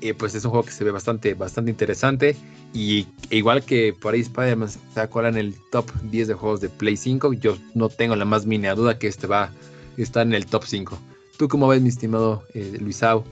Eh, pues es un juego que se ve bastante, bastante interesante. Y igual que por ahí Spider-Man se acuerda en el top 10 de juegos de Play 5, yo no tengo la más mínima duda que este va a estar en el top 5. ¿Tú cómo ves, mi estimado eh, Luisao,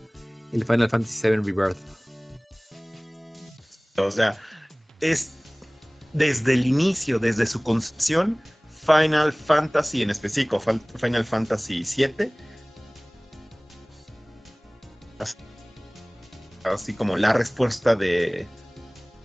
el Final Fantasy VII Rebirth? O sea, es desde el inicio, desde su concepción, Final Fantasy, en específico Final Fantasy VII, así como la respuesta de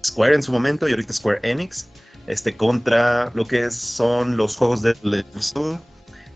Square en su momento y ahorita Square Enix, este, contra lo que son los juegos de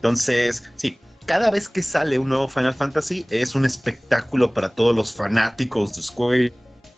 Entonces, sí, cada vez que sale un nuevo Final Fantasy es un espectáculo para todos los fanáticos de Square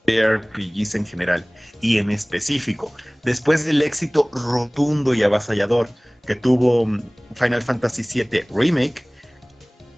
RPGs en general y en específico. Después del éxito rotundo y avasallador que tuvo mm, Final Fantasy VII Remake,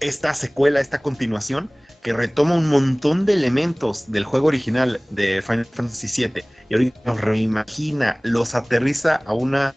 esta secuela, esta continuación, que retoma un montón de elementos del juego original de Final Fantasy VII y ahorita los reimagina, los aterriza a una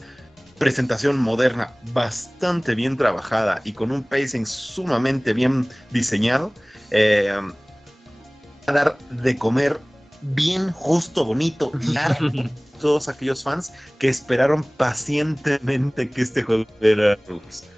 presentación moderna bastante bien trabajada y con un pacing sumamente bien diseñado, eh, a dar de comer bien justo, bonito, largo. todos aquellos fans que esperaron pacientemente que este juego era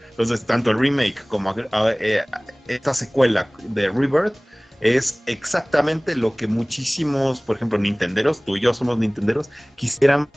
Entonces, tanto el remake como eh, esta secuela de Rebirth es exactamente lo que muchísimos, por ejemplo, nintenderos, tú y yo somos nintenderos, quisieran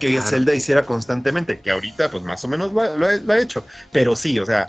que Zelda hiciera constantemente, que ahorita pues más o menos lo, ha hecho, pero sí, o sea,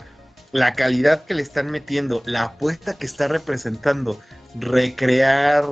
la calidad que le están metiendo, la apuesta que está representando, recrear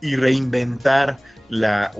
y reinventar la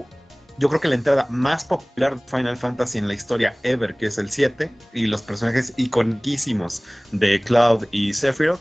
yo creo que la entrada más popular de Final Fantasy en la historia ever, que es el 7, y los personajes iconiquísimos de Cloud y Sephiroth,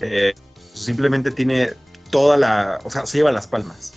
eh, simplemente tiene toda la, o sea, se lleva las palmas.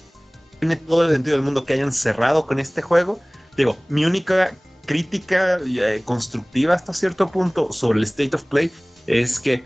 Tiene todo el sentido del mundo que hayan cerrado con este juego. Digo, mi única crítica eh, constructiva hasta cierto punto sobre el State of Play es que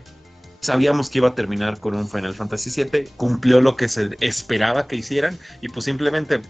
sabíamos que iba a terminar con un Final Fantasy VII, cumplió lo que se esperaba que hicieran y pues simplemente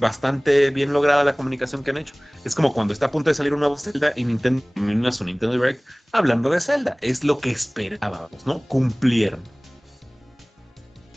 bastante bien lograda la comunicación que han hecho. Es como cuando está a punto de salir un nuevo Zelda y Nintendo termina su Nintendo Direct hablando de Zelda, es lo que esperábamos, ¿no? Cumplieron.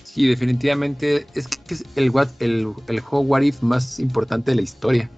Sí, definitivamente es que es el, What If más importante de la historia.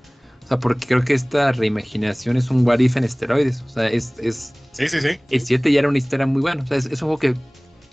Sea, porque creo que esta reimaginación es un What If en esteroides. O sea, es, es Sí, sí, sí. El 7 ya era una historia muy buena. O sea, es, un juego que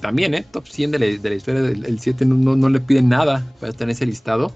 también, ¿eh? Top 100 de la, de la historia del 7 no, no, le pide nada para estar en ese listado.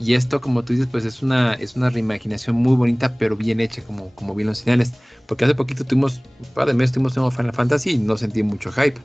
Y esto, como tú dices, pues es una, es una reimaginación muy bonita, pero bien hecha, como, como bien lo señales. Porque hace poquito tuvimos, un par de meses tuvimos un Final Fantasy y no sentí mucho hype.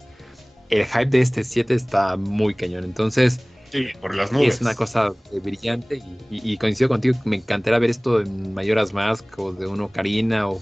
El hype de este 7 está muy cañón. Entonces, sí, por las nubes. es una cosa eh, brillante. Y, coincido contigo, me encantaría ver esto en Mayoras Mask o de uno Karina. O...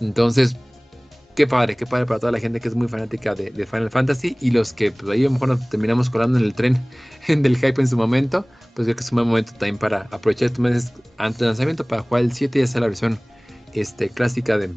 Entonces, qué padre, qué padre para toda la gente que es muy fanática de, Final Fantasy y los que pues ahí a lo mejor nos terminamos colando en el tren del hype en su momento, pues creo que es un buen momento también para aprovechar estos meses antes del lanzamiento para jugar el 7 y hacer la versión este, clásica de,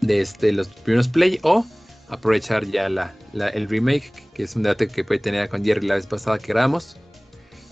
de este, los primeros play o aprovechar ya la, el remake, que es un debate que puede tener con Jerry la vez pasada que grabamos,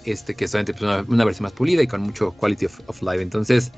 este, que solamente pues, una, versión más pulida y con mucho quality of, life. Entonces,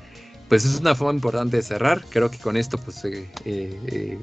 pues es una forma importante de cerrar. Creo que con esto, pues, eh, eh,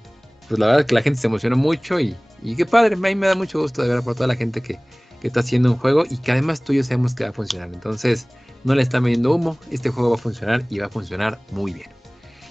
pues la verdad es que la gente se emocionó mucho y, qué padre. A mí me da mucho gusto de ver por toda la gente que, está haciendo un juego y que además tú y yo sabemos que va a funcionar. Entonces, no le están viendo humo. Este juego va a funcionar y va a funcionar muy bien.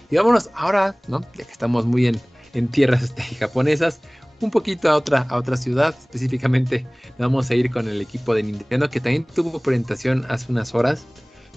Y vámonos ahora, ¿no? Ya que estamos muy en, en tierras este, japonesas, un poquito a otra, a otra ciudad. Específicamente, vamos a ir con el equipo de Nintendo que también tuvo presentación hace unas horas.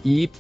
Y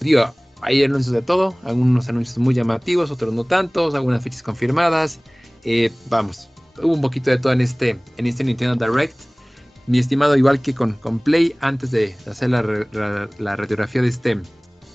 digo, hay anuncios de todo, algunos anuncios muy llamativos, otros no tantos, algunas fechas confirmadas. Eh, vamos, hubo un poquito de todo en este, en este Nintendo Direct. Mi estimado, igual que con, con Play, antes de hacer la, la, radiografía de, este,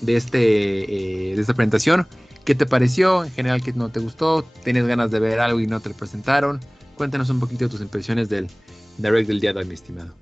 de, este, eh, de esta presentación, ¿qué te pareció? En general, ¿qué no te gustó? ¿Tienes ganas de ver algo y no te lo presentaron? Cuéntanos un poquito de tus impresiones del Direct del día de hoy, mi estimado.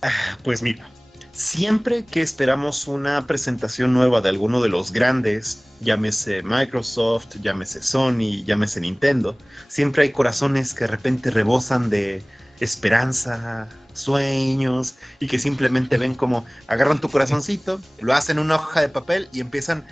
Ah, pues mira, siempre que esperamos una presentación nueva de alguno de los grandes, llámese Microsoft, llámese Sony, llámese Nintendo, siempre hay corazones que de repente rebosan de esperanza, sueños y que simplemente ven como agarran tu corazoncito, lo hacen en una hoja de papel y empiezan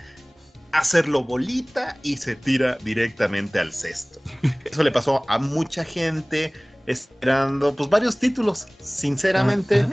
a hacerlo bolita y se tira directamente al cesto. Eso le pasó a mucha gente esperando pues varios títulos, sinceramente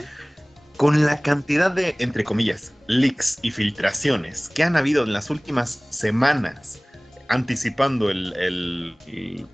con la cantidad de, entre comillas, leaks y filtraciones que han habido en las últimas semanas, anticipando el,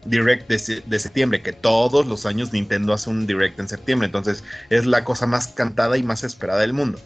direct de, septiembre, que todos los años Nintendo hace un direct en septiembre, entonces es la cosa más cantada y más esperada del mundo.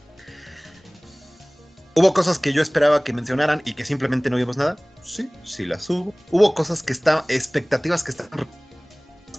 ¿Hubo cosas que yo esperaba que mencionaran y que simplemente no vimos nada? Sí, sí las hubo. Hubo cosas que están, expectativas que están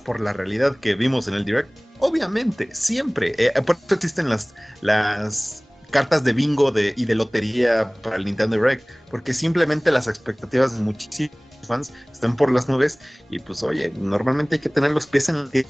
por la realidad que vimos en el direct Obviamente, siempre. Eh, por eso existen las, las cartas de bingo de, y de lotería para el Nintendo Direct, porque simplemente las expectativas de muchísimos fans están por las nubes y pues oye, normalmente hay que tener los pies en el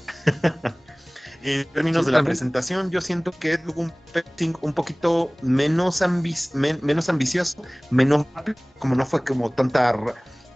En términos de la presentación, yo siento que es un un poquito menos, menos ambicioso, menos rápido, como no fue como tanta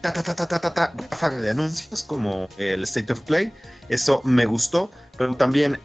ta, ta, ta, ta, ta, de anuncios como el State of Play. Eso me gustó, pero también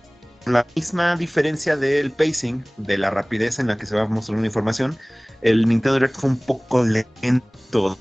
la misma diferencia del pacing, de la rapidez en la que se va a mostrar una información, el Nintendo Direct fue un poco lento.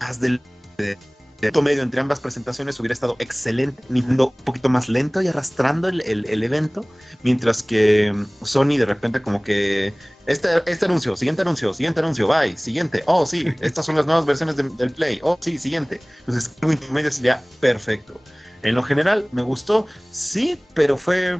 Más del de medio entre ambas presentaciones hubiera estado excelente, Nintendo un poquito más lento y arrastrando el, el, evento, mientras que mm, Sony de repente como que este, este anuncio, siguiente anuncio, siguiente anuncio, bye, siguiente, oh sí, estas son las nuevas versiones del Play, oh sí, siguiente. Entonces, algo intermedio sería perfecto. En lo general, me gustó, sí, pero fue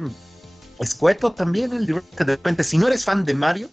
escueto también el de repente. Si no eres fan de Mario,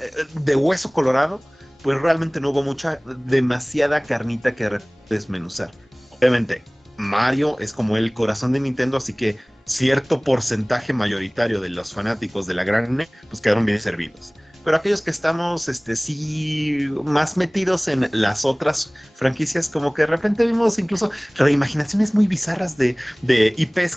eh, de hueso colorado, pues realmente no hubo mucha, demasiada carnita que desmenuzar. Obviamente, Mario es como el corazón de Nintendo, así que cierto porcentaje mayoritario de los fanáticos de la gran pues quedaron bien servidos. Pero aquellos que estamos, este, sí, más metidos en las otras franquicias, como que de repente vimos incluso reimaginaciones muy bizarras de, de IPs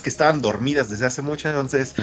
que estaban dormidas desde hace mucho, entonces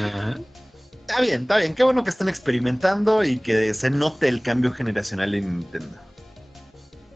está bien, está bien. Qué bueno que están experimentando y que se note el cambio generacional en Nintendo.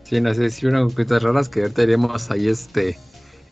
Sí, no sé si una cositas raras que ahorita iremos ahí este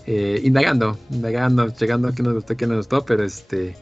eh, indagando, indagando, llegando a qué nos gustó, qué nos gustó, pero este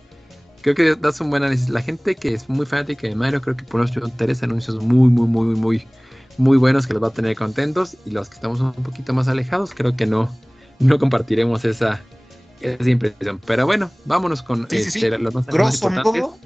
creo que das un buen análisis. La gente que es muy fanática de Mario, creo que por nosotros tres anuncios muy, muy, muy, muy, muy buenos que los va a tener contentos. Y los que estamos un poquito más alejados, creo que no, no compartiremos esa, esa impresión. Pero bueno, vámonos con este, los más, grosso modo.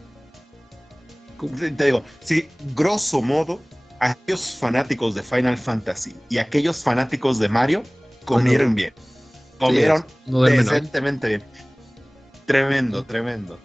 Te digo, sí, grosso modo, aquellos fanáticos de Final Fantasy y aquellos fanáticos de Mario comieron bien. Comieron decentemente bien. Tremendo, tremendo.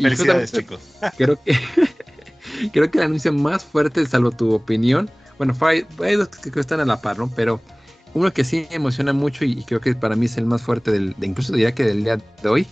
Felicidades, chicos. Creo que, creo que el anuncio más fuerte, salvo tu opinión, bueno, hay, dos que, que están a la par, ¿no? Pero uno que sí me emociona mucho y, creo que para mí es el más fuerte del, de, incluso diría que del día de hoy,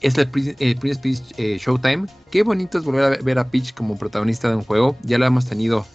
es el Prince Peach eh, Showtime. Qué bonito es volver a ver a Peach como protagonista de un juego. Ya lo hemos tenido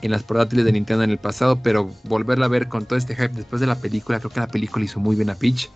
en las portátiles de Nintendo en el pasado, pero volverla a ver con todo este hype después de la película, creo que la película hizo muy bien a Peach.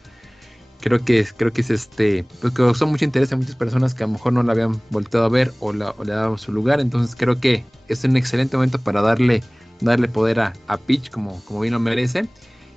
Creo que, creo que es este, pues causó mucho interés a muchas personas que a lo mejor no la habían volteado a ver o, le daban su lugar. Entonces creo que es un excelente momento para darle, darle poder a, a Peach como, como bien lo merece.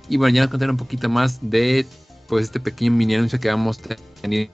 Y bueno, ya nos contaré un poquito más de pues este pequeño mini anuncio que a tener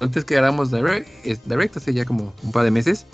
antes que hagamos Direct, Direct hace ya como un par de meses,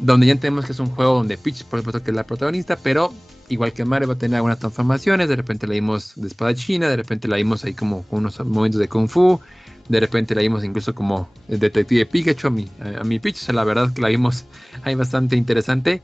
donde ya entendemos que es un juego donde Peach, por supuesto, que es la protagonista, pero igual que Mario va a tener algunas transformaciones, de repente la vimos de espada china, de repente la vimos ahí como con unos momentos de Kung Fu, de repente la vimos incluso como el detective Pikachu a mi, a, mi Peach, o sea, la verdad que la vimos ahí bastante interesante,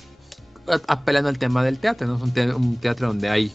apelando al tema del teatro, ¿no? Es un, teatro, donde hay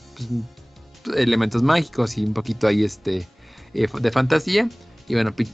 pues, elementos mágicos y un poquito ahí este eh, de fantasía, y bueno, Peach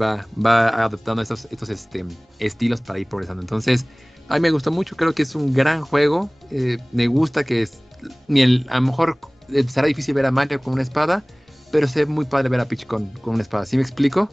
va, va adoptando estos, estos este, estilos para ir progresando. Entonces, a mí me gustó mucho, creo que es un gran juego. Eh, me gusta que es, ni el, a lo mejor eh, será difícil ver a Mario con una espada, pero se muy padre ver a Peach con, con una espada. ¿Sí me explico?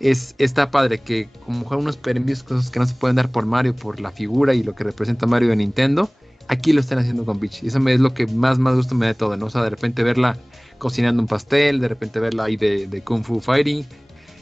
Es, está padre que como juega unos permisos cosas que no se pueden dar por Mario, por la figura y lo que representa Mario en Nintendo, aquí lo están haciendo con Peach. Y eso me, es lo que más, más gusto me da de todo, ¿no? O sea, de repente verla cocinando un pastel, de repente verla ahí de, de Kung Fu Fighting,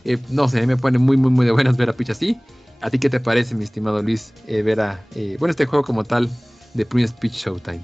eh, no sé, me pone muy, muy, muy de buenas ver a Peach así. ¿A ti qué te parece, mi estimado Luis, eh, ver a, eh, bueno, este juego como tal de Prince Peach Showtime?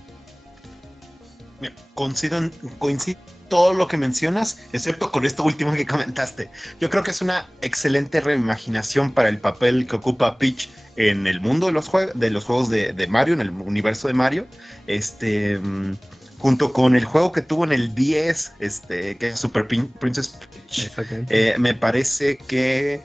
Coincido, coincido todo lo que mencionas, excepto con esto último que comentaste. Yo creo que es una excelente reimaginación para el papel que ocupa Peach en el mundo de los, de los juegos de, de, Mario, en el universo de Mario. Este. Mm, junto con el juego que tuvo en el 10, este, que es Super Princess Peach, eh, me parece que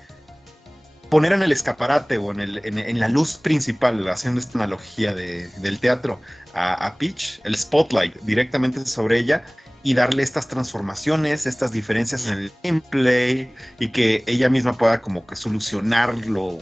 poner en el escaparate o en, el, en, la luz principal, haciendo esta analogía de, del teatro, a, Peach, el spotlight directamente sobre ella y darle estas transformaciones, estas diferencias en el gameplay y que ella misma pueda como que solucionar lo,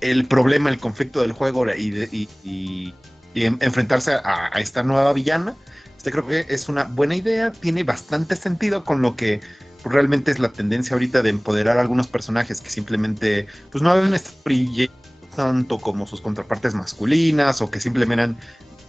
el problema, el conflicto del juego y enfrentarse a, esta nueva villana. Este creo que es una buena idea, tiene bastante sentido con lo que realmente es la tendencia ahorita de empoderar a algunos personajes que simplemente pues no habían estado tanto como sus contrapartes masculinas o que simplemente eran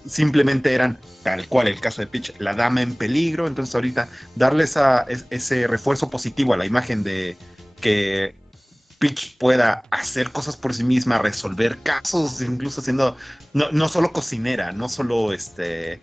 simplemente eran, tal cual el caso de Peach, la dama en peligro. Entonces ahorita darle esa, ese refuerzo positivo a la imagen de que Peach pueda hacer cosas por sí misma, resolver casos, incluso siendo no, no solo cocinera, no solo este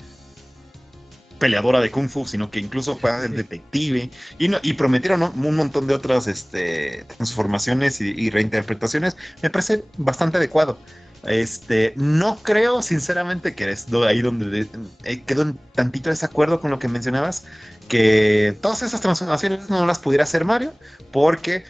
peleadora de kung fu, sino que incluso pueda ser detective. Y, no, y prometieron un montón de otras este, transformaciones y, reinterpretaciones. Me parece bastante adecuado. Este, no creo sinceramente que es ahí donde eh, quedo en tantito desacuerdo con lo que mencionabas, que todas esas transformaciones no las pudiera hacer Mario, porque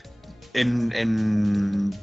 en, en,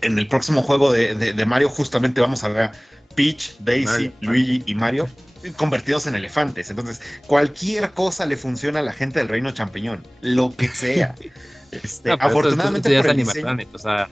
el próximo juego de, Mario justamente vamos a ver Peach, Daisy, Luigi y Mario convertidos en elefantes. Entonces, cualquier cosa le funciona a la gente del reino champiñón, lo que sea. Este, afortunadamente, ya es Animal Planet, o sea,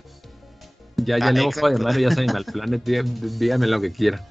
ya, ya ah, Mario, ya es Animal Planet, dígame lo que quiera.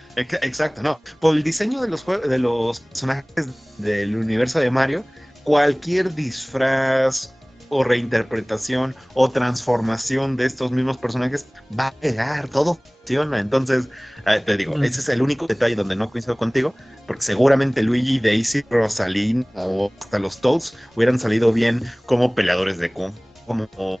Exacto, no. Por el diseño de los, de los personajes del universo de Mario, cualquier disfraz o reinterpretación o transformación de estos mismos personajes va a pegar, todo funciona. Entonces, eh, te digo, ese es el único detalle donde no coincido contigo, porque seguramente Luigi, Daisy, Rosaline o hasta los Toads hubieran salido bien como peleadores de Kung, como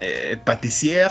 eh, patissier,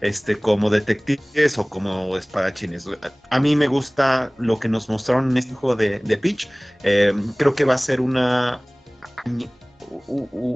este, como detectives o como espadachines. A mí me gusta lo que nos mostraron en este juego de, Peach. Eh, creo que va a ser una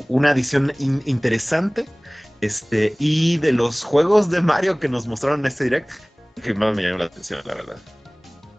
una adición interesante. Este, y de los juegos de Mario que nos mostraron en este direct, que más me llamó la atención, la verdad.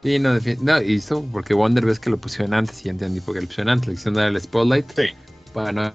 Sí, no, no, y eso porque Wonder ves que lo pusieron antes y entendí porque lo pusieron antes, le hicieron dar el spotlight. Sí. Para no,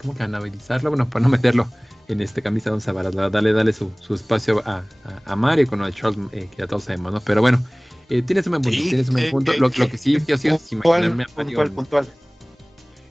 ¿cómo que anabilizarlo? Bueno, para no meterlo en este camisa once varas, dale, dale su, su espacio a, a, Mario con el Charles, eh, que ya todos sabemos, ¿no? Pero bueno, eh, tienes un buen punto, tienes un buen punto. lo, lo, que sí, yo sí, imaginarme a Puntual, puntual.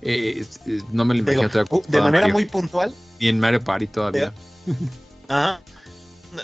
Eh, no me lo imagino De manera muy puntual. Y en Mario Party todavía.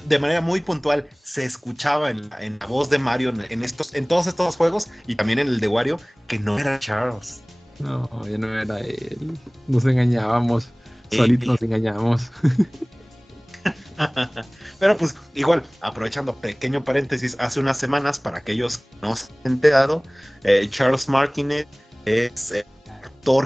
De manera muy puntual se escuchaba en, la voz de Mario en, estos, en todos estos juegos y también en el de Wario que no era Charles. No, ya no era él. Nos engañábamos. Solitos nos engañábamos. Pero pues igual, aprovechando pequeño paréntesis, hace unas semanas, para aquellos que no se han enterado, eh, Charles Martinet es eh,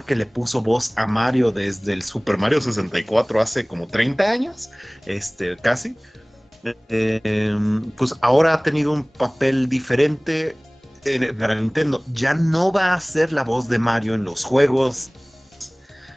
que le puso voz a Mario desde el Super Mario 64 hace como 30 años, este, casi. Em, pues ahora ha tenido un papel diferente para Nintendo. Ya no va a ser la voz de Mario en los juegos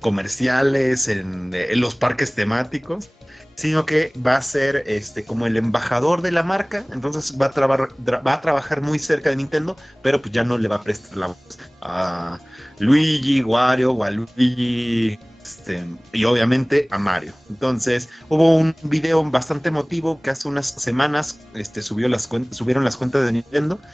comerciales, en, los parques temáticos, sino que va a ser este, como el embajador de la marca. Entonces va a, va a trabajar muy cerca de Nintendo, pero pues ya no le va a prestar la voz a Luigi, Wario, Waluigi, este, y obviamente a Mario. Entonces, hubo un video bastante emotivo que hace unas semanas este, subieron las cuentas de Nintendo,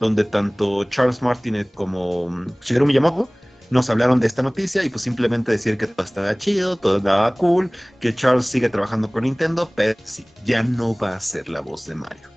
donde tanto Charles Martinet como mm, Shigeru Miyamoto nos hablaron de esta noticia y pues simplemente decir que todo estaba chido, todo estaba cool, que Charles sigue trabajando con Nintendo, pero sí, ya no va a ser la voz de Mario.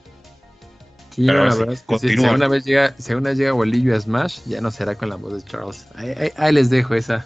Sí, si, una vez llega, si una llega Bolillo a Smash, ya no será con la voz de Charles. Ahí, les dejo esa,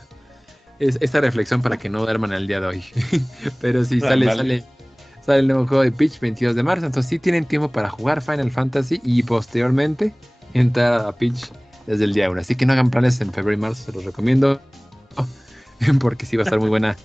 esta reflexión para que no duerman el día de hoy. Pero sí, sale, sale, sale el nuevo juego de Peach 22 de marzo. Entonces sí tienen tiempo para jugar Final Fantasy y posteriormente entrar a Peach desde el día 1. Así que no hagan planes en febrero y marzo, se los recomiendo. Porque sí va a estar muy buena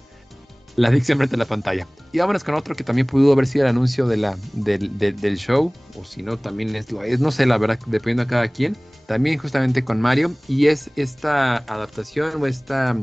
la adicción frente a la pantalla. Y vámonos con otro que también pudo haber sido el anuncio de la, del show, o si no, también es es, no sé, la verdad, dependiendo de cada quien. También justamente con Mario, y es esta adaptación o esta,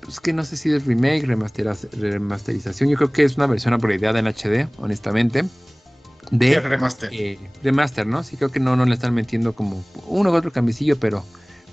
pues que no sé si es remake, remasterización, yo creo que es una versión upgradeada en HD, honestamente. De remaster. Eh, remaster, ¿no? Sí, creo que no, no le están metiendo como uno u otro cambicillo, pero,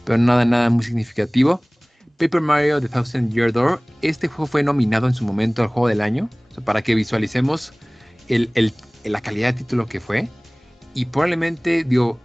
pero nada, nada muy significativo. Paper Mario The Thousand Year Door. Este juego fue nominado en su momento al juego del año. para que visualicemos la calidad de título que fue. Y probablemente, digo,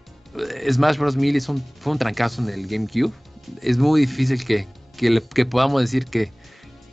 Smash Bros. Melee un, fue un trancazo en el GameCube. Es muy difícil que, que, podamos decir que,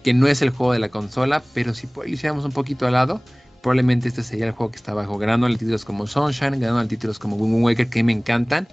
que, no es el juego de la consola. Pero si hiciéramos un poquito al lado, probablemente este sería el juego que está abajo. Ganando títulos como Sunshine, ganando títulos como Wind Waker, que me encantan.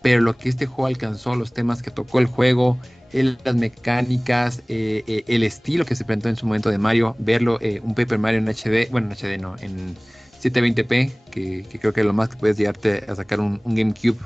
Pero lo que este juego alcanzó, los temas que tocó el juego, las mecánicas, eh, eh, el estilo que se presentó en su momento de Mario, verlo, eh, un Paper Mario en HD, bueno, en HD no, en, 720p, que, creo que lo más que puedes llegarte a sacar un, GameCube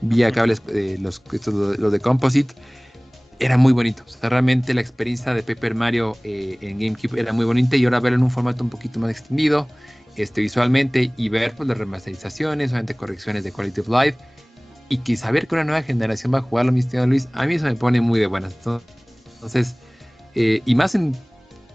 vía cables, eh, los, los de Composite, era muy bonito. O sea, realmente la experiencia de Paper Mario en GameCube era muy bonita y ahora verlo en un formato un poquito más extendido, este, visualmente y ver pues, las remasterizaciones, obviamente correcciones de Quality of Life y que saber que una nueva generación va a jugarlo, mi estimado Luis, a mí eso me pone muy de buenas. Entonces, eh, y más en,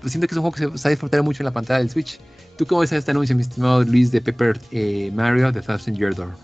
pues, siento que es un juego que se va a disfrutar mucho en la pantalla del Switch. ¿Tú cómo ves este anuncio, mi estimado Luis, de Paper eh, Mario The Thousand Year Door?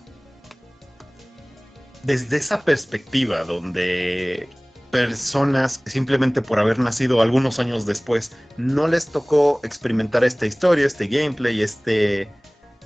Desde esa perspectiva, donde personas simplemente por haber nacido algunos años después no les tocó experimentar esta historia, este gameplay, este,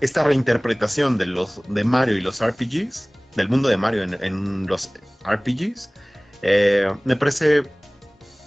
esta reinterpretación de, los, de Mario y los RPGs, del mundo de Mario en, los RPGs, eh, me parece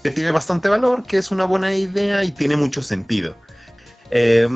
que tiene bastante valor, que es una buena idea y tiene mucho sentido. Eh,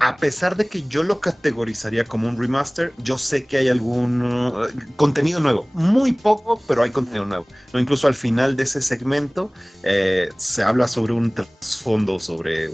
a pesar de que yo lo categorizaría como un remaster, yo sé que hay algún contenido nuevo. Muy poco, pero hay contenido nuevo. incluso al final de ese segmento eh, se habla sobre un trasfondo, sobre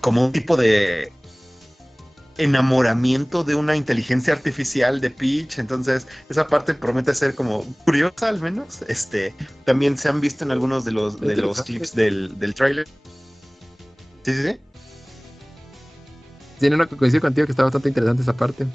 como un tipo de enamoramiento de una inteligencia artificial de Peach. Entonces, esa parte promete ser como curiosa al menos. Este, también se han visto en algunos de los, de los clips del, del tráiler. Sí, sí, sí. Tiene una coincido contigo que está bastante interesante esa parte.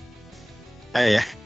Ah,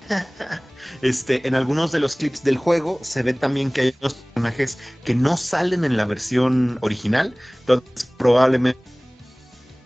este, en algunos de los clips del juego se ve también que hay unos personajes que no salen en la versión original, entonces probablemente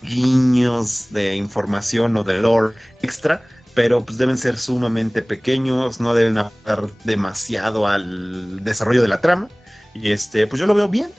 guiños de información o de lore extra, pero pues deben ser sumamente pequeños, no deben aportar demasiado al desarrollo de la trama. Y este, pues yo lo veo bien.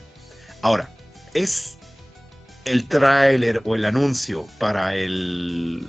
Ahora, es el tráiler o el anuncio para el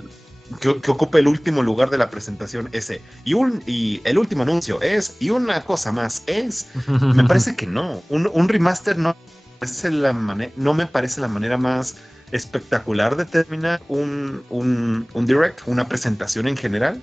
que, ocupe el último lugar de la presentación ese y un y el último anuncio es y una cosa más es me parece que no un, remaster no es la no me parece la manera más espectacular de terminar un, un, un direct una presentación en general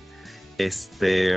este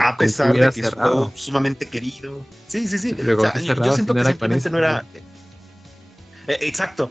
a pesar de que es sumamente querido sí sí sí yo siento que simplemente no era eh, exacto.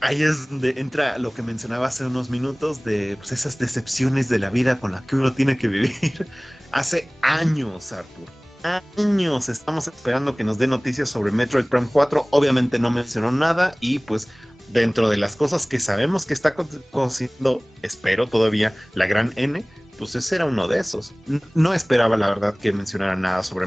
Ahí es donde entra lo que mencionaba hace unos minutos de pues, esas decepciones de la vida con las que uno tiene que vivir. hace años, Arthur. Años estamos esperando que nos dé noticias sobre Metroid Prime 4. Obviamente no mencionó nada y pues dentro de las cosas que sabemos que está cociendo, espero todavía, la gran N, pues ese era uno de esos. No esperaba, la verdad, que mencionara nada sobre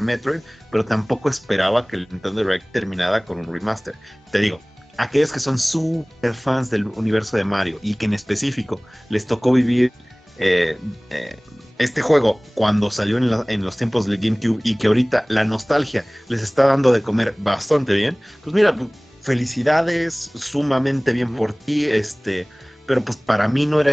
Metroid, pero tampoco esperaba que el Nintendo Direct terminara con un remaster. Te digo, aquellos que son super fans del universo de Mario y que en específico les tocó vivir eh, eh, este juego cuando salió en, los tiempos del GameCube y que ahorita la nostalgia les está dando de comer bastante bien, pues mira, felicidades, sumamente bien por ti, este, pero pues para mí no era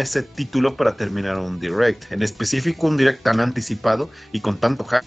ese título para terminar un direct, en específico un direct tan anticipado y con tanto hype.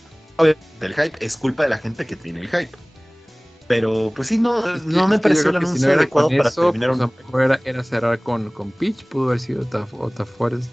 El hype es culpa de la gente que tiene el hype. Pero pues sí, no, no me pareció el anuncio adecuado para terminar pues, un. Era, era cerrar con, con Peach, pudo haber sido otra fuerte.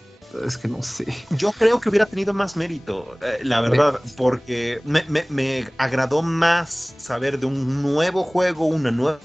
Es que no sé. Yo creo que hubiera tenido más mérito, eh, la verdad, porque me, me, me, agradó más saber de un nuevo juego, una nueva,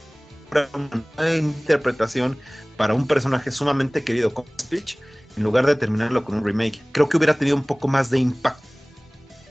una nueva interpretación para un personaje sumamente querido como Peach, en lugar de terminarlo con un remake. Creo que hubiera tenido un poco más de impacto.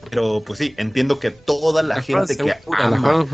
Pero pues sí, entiendo que toda la, gente que ama, la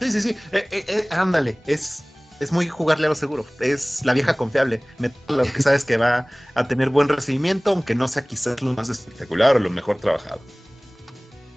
Sí, sí, sí. Eh, eh, eh, ándale, es, es muy jugarle a lo seguro. Es la vieja confiable. Lo que sabes que va a tener buen recibimiento, aunque no sea quizás lo más espectacular o lo mejor trabajado.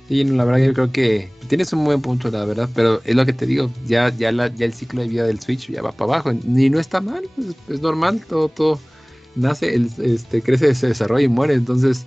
Sí, la verdad yo creo que tienes un buen punto, la verdad, pero es lo que te digo, ya, ya, ya el ciclo de vida del Switch ya va para abajo, ni no está mal, es, normal, todo, todo nace, el, este, crece, se desarrolla y muere, entonces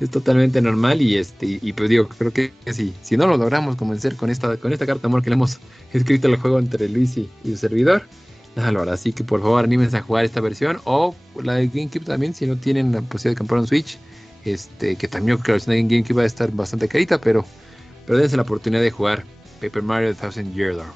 es totalmente normal y este y pues digo creo que si si no lo logramos convencer con esta con esta carta amor que le hemos escrito al juego entre Luis y, su servidor ahora así que por favor anímense a jugar esta versión o la de GameCube también si no tienen la posibilidad de comprar un Switch este que también creo que la versión de GameCube va a estar bastante carita pero pero dense la oportunidad de jugar Paper Mario Thousand Year Door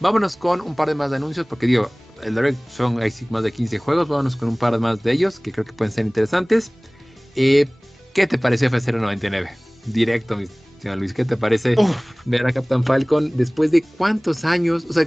vámonos con un par de más de anuncios porque digo el Direct son hay más de 15 juegos vámonos con un par más de ellos que creo que pueden ser interesantes. Eh, ¿Qué te parece F099? Directo, mi señor Luis, ¿qué te parece ver a Captain Falcon después de cuántos años? O sea,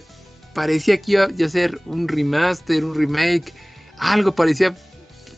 parecía que iba a ser un remaster, un remake, algo parecía.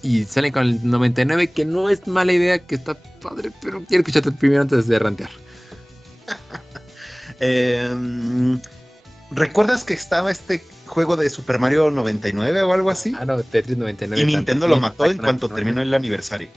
Y salen con el 99, que no es mala idea, que está padre, pero quiero escucharte primero antes de rantear. Em, ¿Recuerdas que estaba este juego de Super Mario 99 o algo así? Ah, no, Tetris 99. Y Nintendo lo mató en cuanto terminó el aniversario.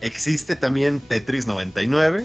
Existe también Tetris 99,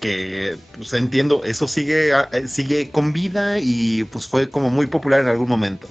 que pues entiendo, eso sigue, eh, sigue con vida y pues fue como muy popular en algún momento.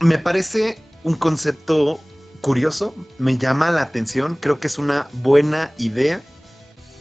Me parece un concepto curioso, me llama la atención, creo que es una buena idea.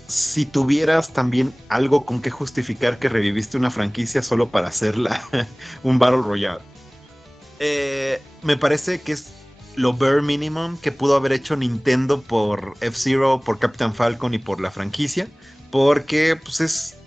Si tuvieras también algo con que justificar que reviviste una franquicia solo para hacerla un Battle Royale. Eh, me parece que es lo bare minimum que pudo haber hecho Nintendo por F-Zero, por Captain Falcon y por la franquicia. Porque, pues es.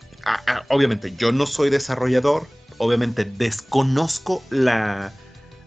obviamente, yo no soy desarrollador. Obviamente, desconozco la,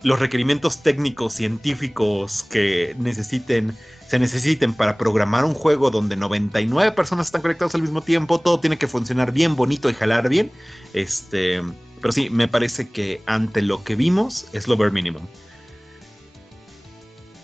los requerimientos técnicos, científicos que necesiten, se necesiten para programar un juego donde 99 personas están conectados al mismo tiempo. Todo tiene que funcionar bien, bonito y jalar bien. Este. Pero sí, me parece que ante lo que vimos es lo bare minimum.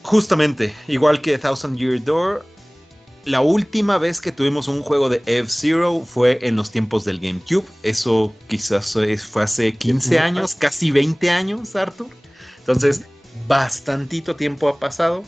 Justamente, igual que Thousand Year Door, la última vez que tuvimos un juego de F-Zero fue en los tiempos del GameCube. Eso quizás fue hace 15 años, casi 20 años, Arthur. Entonces, bastantito tiempo ha pasado.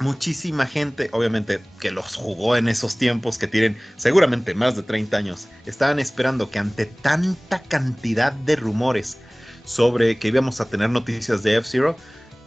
Muchísima gente, obviamente, que los jugó en esos tiempos, que tienen seguramente más de 30 años, estaban esperando que ante tanta cantidad de rumores sobre que íbamos a tener noticias de F-Zero,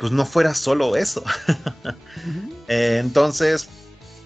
pues no fuera solo eso. Eh, entonces,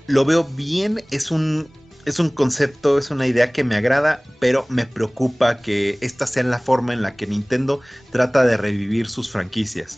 lo veo bien, es un, es un concepto, es una idea que me agrada, pero me preocupa que esta sea la forma en la que Nintendo trata de revivir sus franquicias.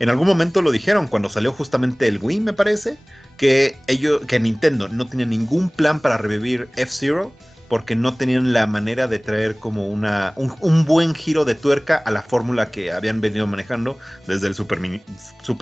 En algún momento lo dijeron cuando salió justamente el Wii, me parece, que ellos, que Nintendo no tenía ningún plan para revivir F-Zero porque no tenían la manera de traer como una, un, buen giro de tuerca a la fórmula que habían venido manejando desde el Super,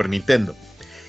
Nintendo.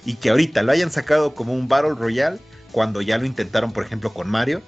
Y que ahorita lo hayan sacado como un Battle Royale, cuando ya lo intentaron, por ejemplo, con Mario,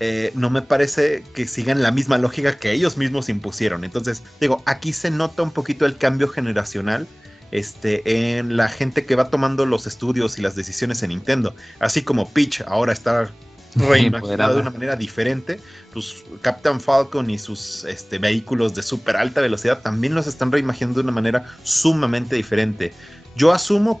eh, no me parece que sigan la misma lógica que ellos mismos impusieron. Entonces, digo, aquí se nota un poquito el cambio generacional este, en la gente que va tomando los estudios y las decisiones en Nintendo. Así como Peach ahora está reimaginado de una manera diferente. Pues Captain Falcon y sus este, vehículos de súper alta velocidad también los están reimaginando de una manera sumamente diferente. Yo asumo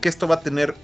que esto va a tener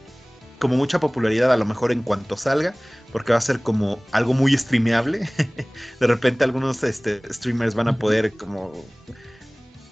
como mucha popularidad a lo mejor en cuanto salga, porque va a ser como algo muy streameable. de repente algunos este, streamers van a poder como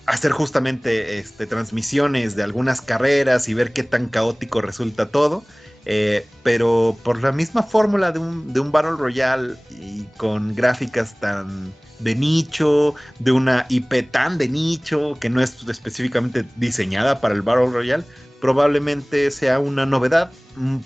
hacer justamente este, transmisiones de algunas carreras y ver qué tan caótico resulta todo. Eh, pero por la misma fórmula de un, de un Battle Royale y con gráficas tan de nicho, de una IP tan de nicho que no es específicamente diseñada para el Battle Royale, probablemente sea una novedad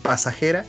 pasajera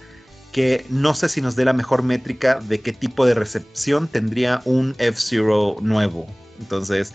que no sé si nos dé la mejor métrica de qué tipo de recepción tendría un F-Zero nuevo. Entonces,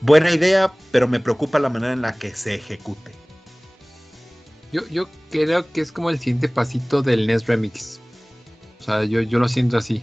buena idea, pero me preocupa la manera en la que se ejecute. Yo, creo que es como el siguiente pasito del NES Remix. O sea, yo, yo lo siento así.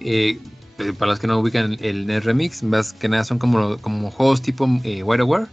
Eh, para los que no ubican el NES Remix, más que nada son como, como juegos tipo eh, WarioWare,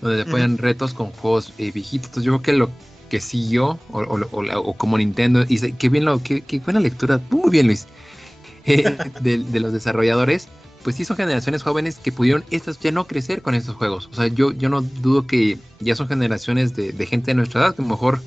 donde se ponen retos con juegos eh, viejitos. Entonces yo creo que lo que siguió, o, o, como Nintendo, y qué bien lo, qué, buena lectura, muy bien Luis, eh, de, de, los desarrolladores, pues sí son generaciones jóvenes que pudieron estas ya no crecer con estos juegos. O sea, yo, yo no dudo que ya son generaciones de, gente de nuestra edad que a lo mejor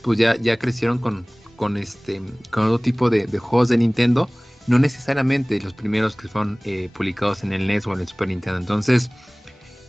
pues ya, ya crecieron con, con este con otro tipo de, juegos de Nintendo. No necesariamente los primeros que fueron eh, publicados en el NES o en el Super Nintendo. Entonces,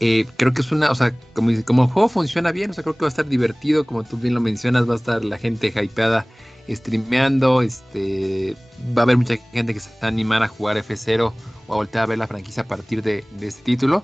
eh, creo que es una, o sea, como, como el juego funciona bien, o sea, creo que va a estar divertido, como tú bien lo mencionas, va a estar la gente hypeada streameando, este, va a haber mucha gente que se va a animar a jugar F0 o a voltear a ver la franquicia a partir de, este título.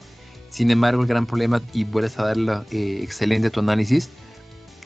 Sin embargo, el gran problema, y vuelves a darle eh, excelente tu análisis,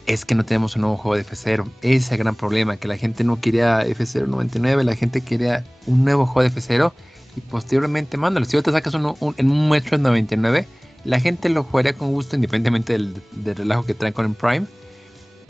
es que no tenemos un nuevo juego de F0. Ese es el gran problema, que la gente no quería F0 99, la gente quería un nuevo juego de F0 y posteriormente mándalo. Si te sacas uno en un Metro 99, la gente lo jugaría con gusto independientemente del, relajo que traen con el Prime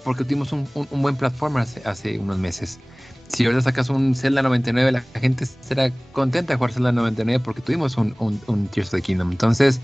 porque tuvimos un, buen platformer hace, unos meses. Si ahora sacas un Zelda 99, la gente será contenta de jugar Zelda 99 porque tuvimos un, un, Tears of the Kingdom. Entonces,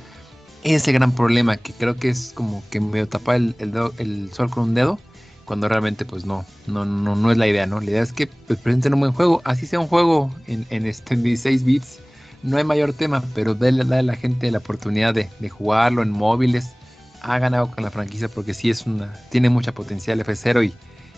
es el gran problema, que creo que es como que me tapa el, el, sol con un dedo, cuando realmente pues no, no, no, no es la idea, ¿no? La idea es que pues, presenten un buen juego, así sea un juego en, en este 16 bits, no hay mayor tema, pero déle, a la gente la oportunidad de, de, jugarlo en móviles, hagan algo con la franquicia porque sí es una, tiene mucha potencial F0 y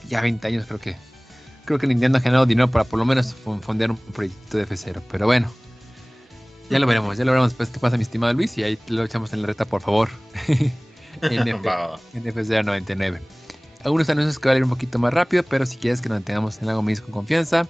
ya 20 años creo que creo que Nintendo ha generado dinero para por lo menos fondear un proyecto de F0. Pero bueno, ya lo veremos, ya lo veremos después qué pasa, mi estimado Luis, y ahí lo echamos en la reta, por favor. en, F0 99. Algunos anuncios que van a ir un poquito más rápido, pero si quieres que nos mantengamos en algo más con confianza.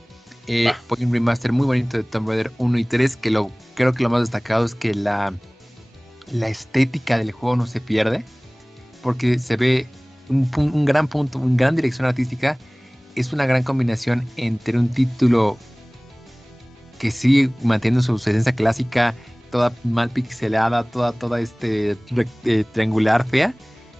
Eh, un remaster muy bonito de Tomb Raider 1 y 3, que lo, creo que lo más destacado es que la, la estética del juego no se pierde, porque se ve un, un gran punto, una gran dirección artística es una gran combinación entre un título que sigue manteniendo su esencia clásica, toda mal pixelada, toda, toda este eh, triangular fea,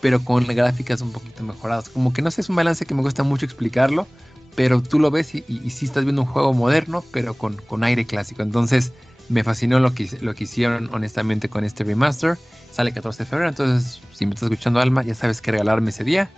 pero con gráficas un poquito mejoradas. Como que no sé, es un balance que me gusta mucho explicarlo, pero tú lo ves y, y, sí estás viendo un juego moderno, pero con, con aire clásico. Entonces me fascinó lo que, lo que hicieron honestamente con este remaster. Sale el 14 de febrero, entonces si me estás escuchando Alma, ya sabes qué regalarme ese día.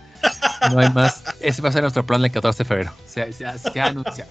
No hay más. Ese va a ser nuestro plan el 14 de febrero. Se, se, se anuncia.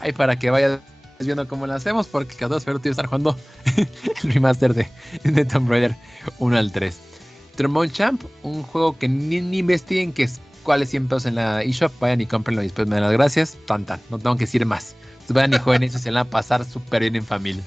Ay, para que vayas viendo cómo lo hacemos, porque el 14 de febrero tiene que estar jugando el remaster de, de Tomb Raider 1 al 3. Trombone Champ, un juego que ni, ni investiguen que es cuáles 100 pesos en la eShop, vayan y cómprenlo y después me dan las gracias. Tan tan, no tengo que decir más. Vayan y jueguen eso, se van a pasar súper bien en familia.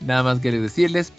Nada más quiero decirles.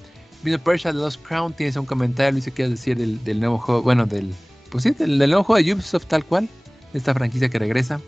Vino Persia The Lost Crown, tienes un comentario, Luis, ¿qué quieres decir del nuevo juego? Bueno, del pues sí, del, del ojo de Ubisoft tal cual, esta franquicia que regresa.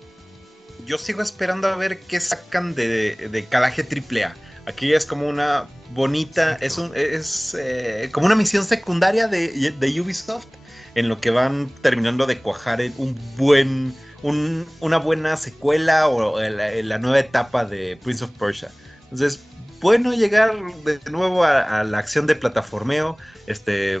Yo sigo esperando a ver qué sacan de, de Calaje AAA. Aquí es como una bonita, es, un, es eh, como una misión secundaria de, de, Ubisoft en lo que van terminando de cuajar un buen, un, una buena secuela o la, la, nueva etapa de Prince of Persia. Entonces, bueno llegar de nuevo a, a la acción de plataformeo, este,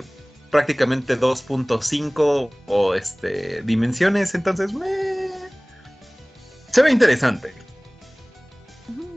prácticamente 2.5 o este dimensiones, entonces se ve interesante.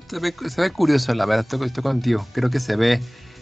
Se ve, se ve, curioso, la verdad, estoy, estoy, contigo. Creo que se ve,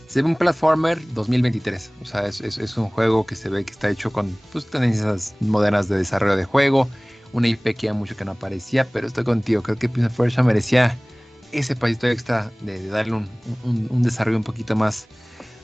se ve un platformer 2023. O sea, es, es, un juego que se ve que está hecho con pues, tendencias modernas de desarrollo de juego. Una IP que ya mucho que no aparecía, pero estoy contigo. Creo que Prince of merecía ese pasito extra de, darle un, un desarrollo un poquito más,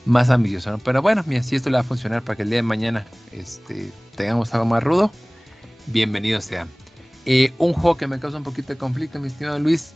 más ambicioso. ¿no? Pero bueno, mira, si esto le va a funcionar para que el día de mañana este, tengamos algo más rudo, bienvenido sea. Eh, un juego que me causa un poquito de conflicto, mi estimado Luis,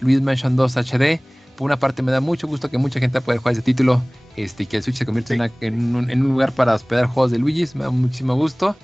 Luis Mansion 2 HD. Por una parte me da mucho gusto que mucha gente pueda jugar ese título este, y que el Switch se convierta sí. en, un, en, un, lugar para hospedar juegos de Luigi, me da muchísimo gusto.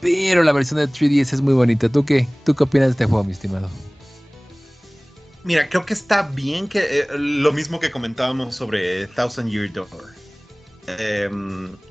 Pero la versión de 3DS es muy bonita. ¿Tú qué, ¿Tú qué opinas de este juego, mi estimado? Mira, creo que está bien que eh, lo mismo que comentábamos sobre Thousand Year Door. Eh,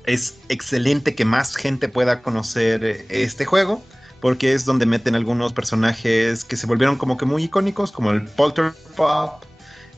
es excelente que más gente pueda conocer eh, este juego, porque es donde meten algunos personajes que se volvieron como que muy icónicos, como el Polter Pop.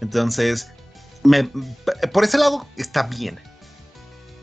Entonces, por ese lado está bien.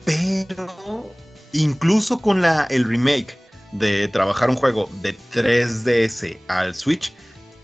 Pero incluso con la, el remake de trabajar un juego de 3DS al Switch,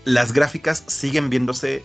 las gráficas siguen viéndose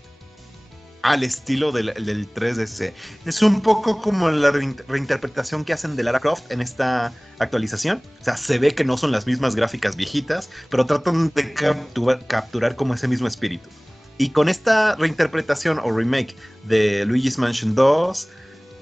al estilo del, del, 3DS. Es un poco como la reinterpretación que hacen de Lara Croft en esta actualización. O sea, se ve que no son las mismas gráficas viejitas, pero tratan de capturar, capturar como ese mismo espíritu. Y con esta reinterpretación o remake de Luigi's Mansion 2,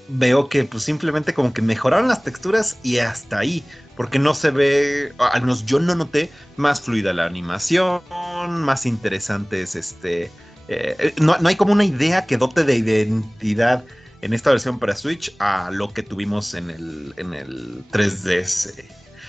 veo que pues simplemente como que mejoraron las texturas y hasta ahí. Porque no se ve, al menos yo no noté más fluida la animación, más interesantes, este... Eh, no, no, hay como una idea que dote de identidad en esta versión para Switch a lo que tuvimos en el, en el 3DS.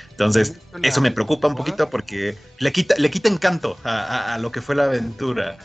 Entonces, eso me preocupa un poquito porque le quita, le quita encanto a, a, a lo que fue la aventura.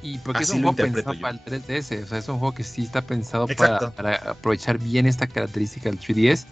Y porque Así es un juego pensado yo. para el 3DS, o sea, es un juego que sí está pensado para, para, aprovechar bien esta característica del 3DS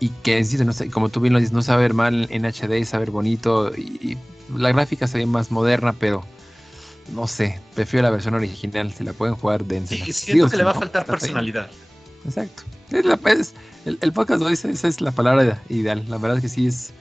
y que, no sé, como tú bien lo dices, no saber mal en HD, saber bonito y, y la gráfica se ve más moderna, pero no sé, prefiero la versión original, si la pueden jugar densa. Sí, siento Digo, que le va no, a faltar personalidad. Exacto. Es la, es, el, el, podcast lo dice, esa es la palabra ideal. La verdad es que sí es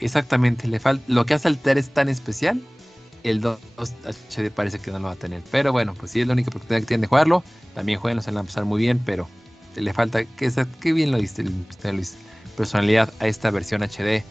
exactamente, le falta, lo que hace al TER es tan especial el 2 HD parece que no lo va a tener. Pero bueno, pues si es la única oportunidad que tienen de jugarlo. También jueguenlo, se van a pasar muy bien, pero le falta, que, que bien lo diste, Luis, personalidad a esta versión HD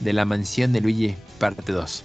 de la mansión de Luigi parte 2.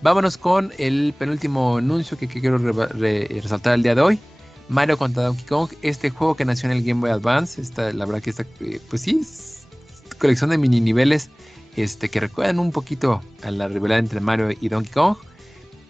Vámonos con el penúltimo anuncio que, quiero resaltar el día de hoy. Mario contra Donkey Kong, este juego que nació en el Game Boy Advance, esta, la verdad que esta, eh, pues sí, colección de mini niveles este, que recuerdan un poquito a la rivalidad entre Mario y Donkey Kong,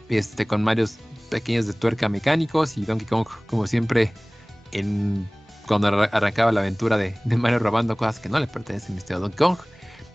este, con Marios pequeños de tuerca mecánicos y Donkey Kong, como siempre, en, cuando arrancaba la aventura de, Mario robando cosas que no le pertenecen a Donkey Kong.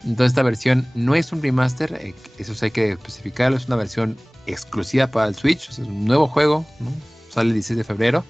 Entonces esta versión no es un remaster, eh, eso hay que especificarlo, es una versión exclusiva para el Switch, es un nuevo juego, sale el 16 de febrero,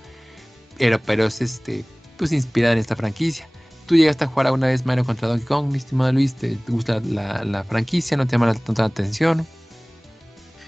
pero, pero es este, pues inspirada en esta franquicia. Tú llegaste a jugar alguna vez Mario contra Donkey Kong, mi estimado Luis, ¿te, gusta la, franquicia? ¿No te llama tanta atención?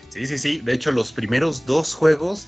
Sí, sí, sí, de hecho los primeros dos juegos,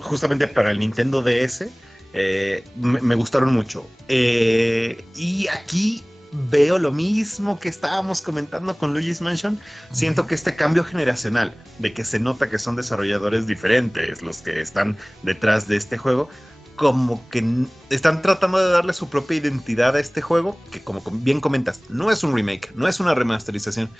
justamente para el Nintendo DS, eh, me, gustaron mucho. Eh, y aquí veo lo mismo que estábamos comentando con Luigi's Mansion. Siento que este cambio generacional, de que se nota que son desarrolladores diferentes los que están detrás de este juego, como que están tratando de darle su propia identidad a este juego, que como bien comentas, no es un remake, no es una remasterización,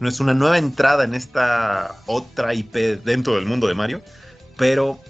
no es una nueva entrada en esta otra IP dentro del mundo de Mario, pero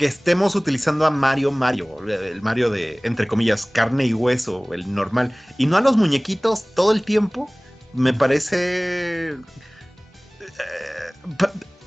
que estemos utilizando a Mario Mario, el Mario de, entre comillas, carne y hueso, el normal, y no a los muñequitos todo el tiempo, me parece... Eh,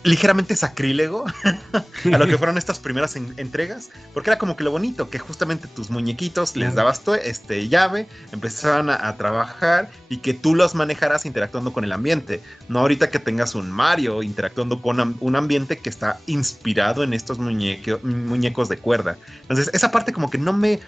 ligeramente sacrílego a lo que fueron estas primeras entregas, porque era como que lo bonito, que justamente tus muñequitos les dabas tu, este, llave, empezaban a, trabajar y que tú los manejaras interactuando con el ambiente, no ahorita que tengas un Mario interactuando con un ambiente que está inspirado en estos muñecos de cuerda. Entonces esa parte como que no me,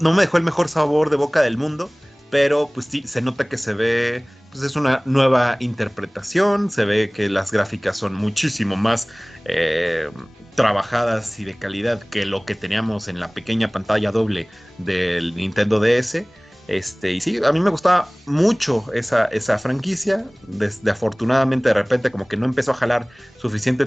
no me dejó el mejor sabor de boca del mundo, pero pues sí, se nota que se ve pues es una nueva interpretación, se ve que las gráficas son muchísimo más eh, trabajadas y de calidad que lo que teníamos en la pequeña pantalla doble del Nintendo DS. Este, y sí, a mí me gustaba mucho esa, esa franquicia. Desde afortunadamente de repente como que no empezó a jalar suficiente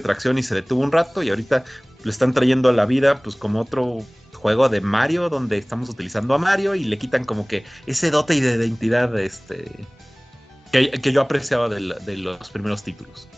tracción y se detuvo un rato y ahorita lo están trayendo a la vida pues como otro juego de Mario donde estamos utilizando a Mario y le quitan como que ese dote y de identidad este, que, yo apreciaba de, los primeros títulos.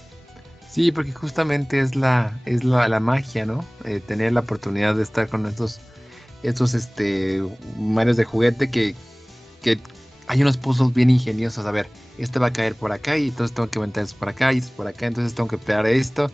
Sí, porque justamente es la, es la, magia, ¿no? Eh, tener la oportunidad de estar con estos, estos este, Marios de juguete que, que hay unos puzzles bien ingeniosos. A ver, este va a caer por acá y entonces tengo que aventar por acá y por acá, entonces tengo que pegar esto.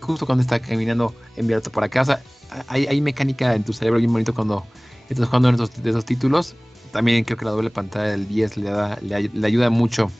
Justo cuando está caminando, enviarte por acá. O sea, hay, hay mecánica en tu cerebro bien bonito cuando estás jugando en de esos títulos también creo que la doble pantalla del 10 le, da, le, ayuda mucho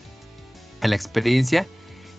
a la experiencia.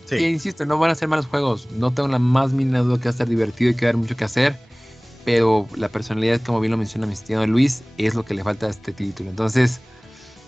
Sí. insisto, no van a ser malos juegos. No tengo la más mínima duda que va a estar divertido y que va a haber mucho que hacer. Pero la personalidad, como bien lo menciona mi estimado Luis, es lo que le falta a este título. Entonces,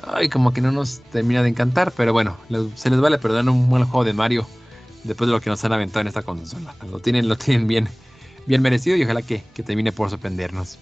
ay, como que no nos termina de encantar. Pero bueno, se les vale perdonar un buen juego de Mario después de lo que nos han aventado en esta consola. Lo tienen, lo tienen bien, bien merecido y ojalá que, que termine por sorprendernos.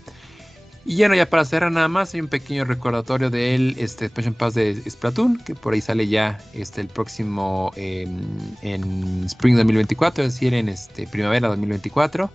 Y ya no, ya para cerrar nada más, hay un pequeño recordatorio del este, Expansion Pass de Splatoon, que por ahí sale ya este, el próximo en Spring 2024, es decir, en este, primavera 2024.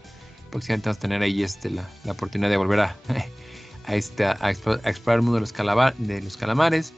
Próximamente vamos a tener ahí este, la, oportunidad de volver a, a, este, a, explorar el mundo de los, de los calamares.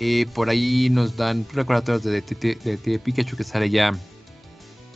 Eh, por ahí nos dan recordatorios de, de, Pikachu que sale ya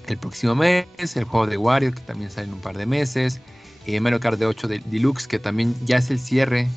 el próximo mes, el juego de Wario que también sale en un par de meses. Eh, Mario Kart de 8 de Deluxe, que también ya es el cierre,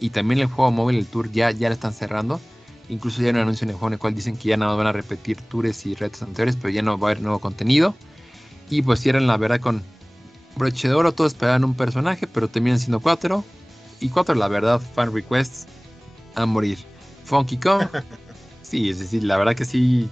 y también el juego móvil, el tour, ya, ya lo están cerrando. Incluso ya hay un anuncio en el juego en el cual dicen que ya no van a repetir tours y retos anteriores, pero ya no va a haber nuevo contenido. Y pues cierran la verdad con broche de oro, todos esperaban un personaje, pero terminan siendo cuatro. Y cuatro, la verdad, fan requests a morir. Funky Kong, sí, es decir, la verdad que sí,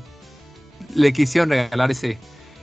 le quisieron regalar ese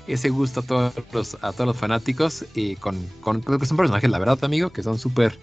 ese gusto a todos los, a todos los fanáticos y con, con, que son personajes, la verdad, amigo, que son súper,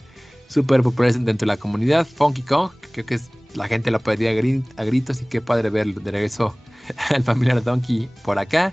súper populares dentro de la comunidad. Funky Kong, creo que la gente lo pedía a, gritos y qué padre ver de regreso al familiar Donkey por acá.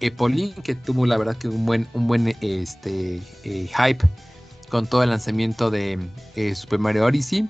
Epolin, que tuvo la verdad que un buen, un buen este, eh, hype con todo el lanzamiento de eh, Super Mario Odyssey.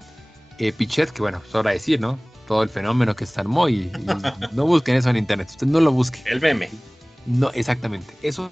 Eh, Pichet, que bueno, sobra decir, ¿no? Todo el fenómeno que se armó y, y no busquen eso en internet, usted no lo busque. El meme No, exactamente. Eso,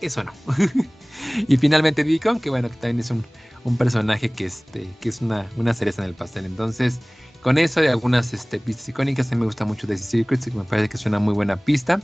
eso no. y finalmente Kong, que bueno, que también es un, un personaje que, este, que es una, una cereza en el pastel. Entonces, con eso y algunas este, pistas icónicas, a mí me gusta mucho The Secrets, y me parece que es una muy buena pista.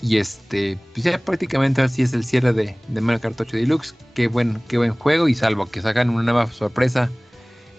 Y este, pues ya prácticamente así es el cierre de, de Mario Kart 8 Deluxe. Qué buen, qué buen juego. Y salvo que sacan una nueva sorpresa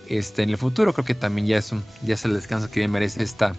este, en el futuro, creo que también ya es, un, ya es el descanso que bien merece esta,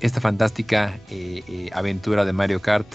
esta fantástica eh, eh, aventura de Mario Kart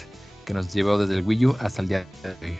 que nos llevó desde el Wii U hasta el día de hoy.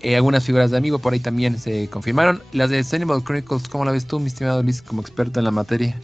Eh, algunas figuras de amigo por ahí también se confirmaron. Las de Animal Chronicles, ¿cómo la ves tú, mi estimado Luis, como experto en la materia?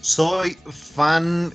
Soy fan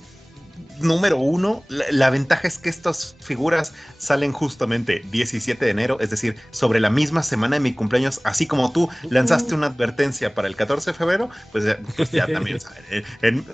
número uno. La, ventaja es que estas figuras salen justamente 17 de enero, es decir, sobre la misma semana de mi cumpleaños, así como tú lanzaste una advertencia para el 14 de febrero, pues ya, pues también salen. En,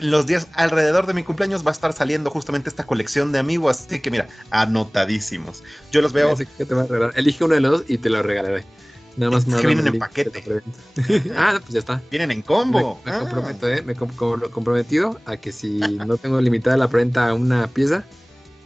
los días alrededor de mi cumpleaños va a estar saliendo justamente esta colección de amigos, así que mira, anotadísimos. Yo los veo. Elige uno de los dos y te lo regalaré. Nada más es que vienen en paquete. ah, pues ya está. Vienen en combo. Me, ah. comprometo, ¿eh? Me comprometido a que si no tengo limitada la prenda a una pieza,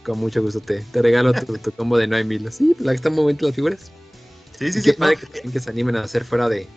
con mucho gusto te, te regalo tu, combo de 9 mil. Sí, la que están muy bonitas las figuras. Sí, sí, sí. Padre que, se animen a hacer fuera de.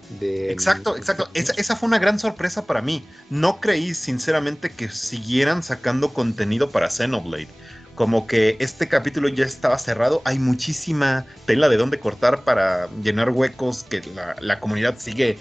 exacto, exacto. Esa, esa, fue una gran sorpresa para mí. No creí, sinceramente, que siguieran sacando contenido para Xenoblade. Como que este capítulo ya estaba cerrado. Hay muchísima tela de dónde cortar para llenar huecos que la, comunidad sigue.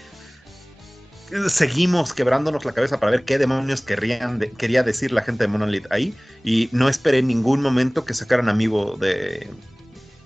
Seguimos quebrándonos la cabeza para ver qué demonios querrían quería decir la gente de Monolith ahí. Y no esperé en ningún momento que sacaran amigo de,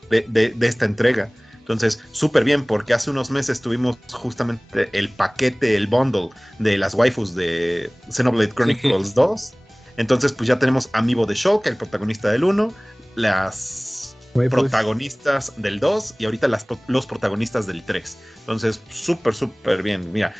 de esta entrega. Entonces, súper bien, porque hace unos meses tuvimos justamente el paquete, el bundle de las waifus de Xenoblade Chronicles 2. Entonces, pues ya tenemos Amiibo de Shulk, el protagonista del 1, las protagonistas del 2 y ahorita las, los protagonistas del 3. Entonces, súper, súper bien. Mira,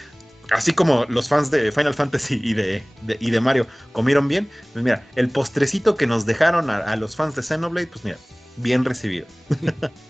así como los fans de Final Fantasy y de, y de Mario comieron bien, pues mira, el postrecito que nos dejaron a, a los fans de Xenoblade, pues mira, bien recibido.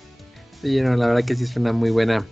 Sí, la verdad que sí es una muy buena,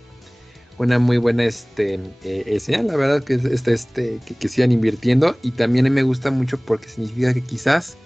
una muy buena este, eh, señal, la verdad que, este, este, que, sigan invirtiendo. Y también me gusta mucho porque significa que quizás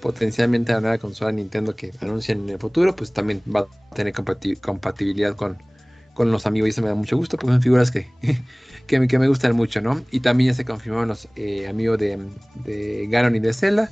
potencialmente la nueva consola Nintendo que anuncian en el futuro, pues también va a tener compatibilidad con, con los amigos. Y eso me da mucho gusto porque son figuras que, que, me gustan mucho, ¿no? Y también ya se confirmaron los eh, amigos de, de Ganon y de Zelda,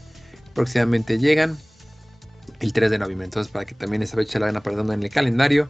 próximamente llegan el 3 de noviembre. Entonces, para que también esa fecha la vayan apartando en el calendario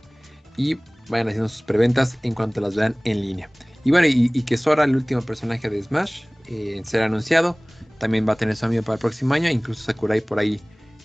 y vayan haciendo sus preventas en cuanto las vean en línea. Y bueno, y, que Sora, el último personaje de Smash, eh, será anunciado. También va a tener su amigo para el próximo año. Incluso Sakurai por ahí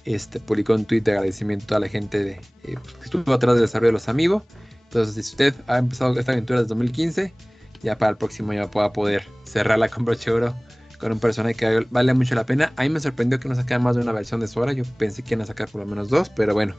este, publicó un tweet de agradecimiento a la gente eh, que estuvo atrás del desarrollo de los amigos. Entonces, si usted ha empezado esta aventura desde 2015, ya para el próximo año va a poder cerrarla con broche oro con un personaje que vale mucho la pena. A mí me sorprendió que no sacaran más de una versión de Sora. Yo pensé que iban a sacar por lo menos dos, pero bueno,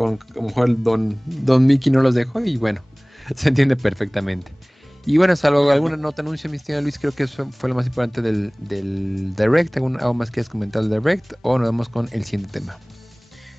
con, lo mejor Don, Don Mickey no los dejó y bueno, se entiende perfectamente. Y bueno, salvo alguna nota anuncio, mi estimado Luis, creo que eso fue lo más importante del, del Direct. ¿Algo más quieres comentar del Direct? O nos vamos con el siguiente tema.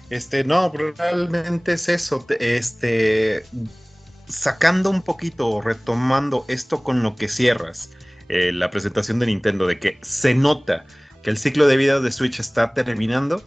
Este, no, realmente es eso. Este, sacando un poquito, retomando esto con lo que cierras. Eh, la presentación de Nintendo, de que se nota que el ciclo de vida de Switch está terminando.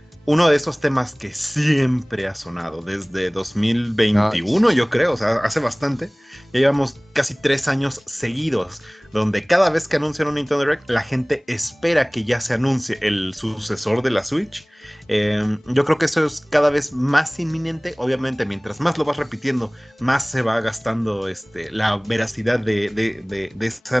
Uno de esos temas que siempre ha sonado desde 2021, yo creo, o sea, hace bastante. Ya llevamos casi tres años seguidos, donde cada vez que anuncian un Nintendo Direct, la gente espera que ya se anuncie el sucesor de la Switch. Em, yo creo que eso es cada vez más inminente. Obviamente, mientras más lo vas repitiendo, más se va gastando este, la veracidad de, esa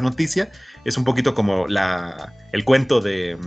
noticia. Es un poquito como el cuento de,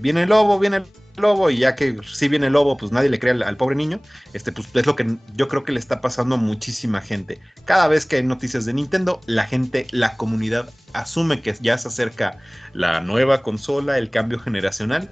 viene el lobo, viene el lobo, y ya que si viene el lobo, pues nadie le cree al, pobre niño. Este, pues es lo que yo creo que le está pasando a muchísima gente. Cada vez que hay noticias de Nintendo, la gente, la comunidad asume que ya se acerca la nueva consola, el cambio generacional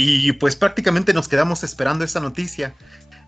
y pues prácticamente nos quedamos esperando esa noticia.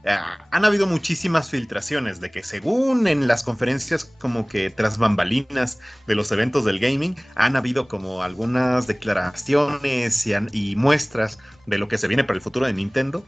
Ah, han habido muchísimas filtraciones de que según en las conferencias como que tras bambalinas de los eventos del gaming, han habido como algunas declaraciones y, muestras de lo que se viene para el futuro de Nintendo.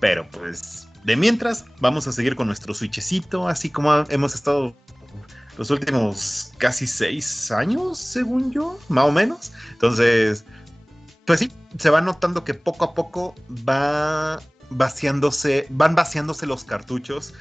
Pero pues de mientras vamos a seguir con nuestro switchecito, así como hemos estado los últimos casi seis años, según yo, más o menos. Entonces, pues sí, se va notando que poco a poco va vaciándose, van vaciándose los cartuchos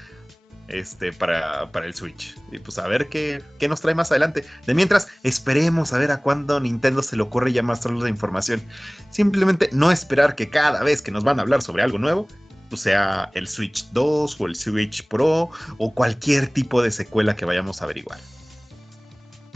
este, para, el Switch. Y pues a ver qué, qué, nos trae más adelante. De mientras, esperemos a ver a cuándo Nintendo se le ocurre ya mostrarnos la información. Simplemente no esperar que cada vez que nos van a hablar sobre algo nuevo, pues sea el Switch 2 o el Switch Pro o cualquier tipo de secuela que vayamos a averiguar.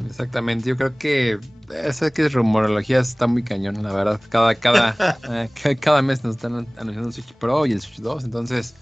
Exactamente, yo creo que esa que es rumorología está muy cañón, la verdad. Cada, cada, eh, cada mes nos están anunciando el Switch Pro y el Switch 2, entonces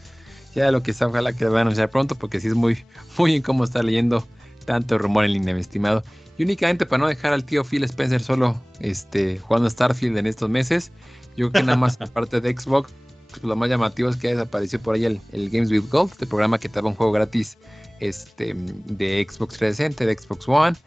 ya lo que está, ojalá que lo van a anunciar pronto, porque sí es muy, muy incómodo estar leyendo tanto rumor en línea, mi estimado. Y únicamente para no dejar al tío Phil Spencer solo este, jugando Starfield en estos meses, yo creo que nada más aparte de Xbox, pues lo más llamativo es que desapareció por ahí el, Games with Gold, el programa que te daba un juego gratis este, de Xbox 360, de Xbox One.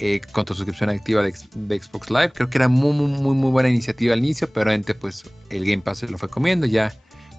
Eh, con tu suscripción activa de, Xbox Live. Creo que era muy, muy, muy, buena iniciativa al inicio, pero antes pues el Game Pass lo fue comiendo, ya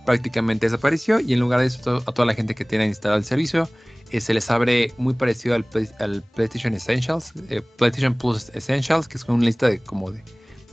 prácticamente desapareció y en lugar de eso a toda la gente que tiene instalado el servicio eh, se les abre muy parecido al, PlayStation Essentials, eh, PlayStation Plus Essentials, que es una lista de como de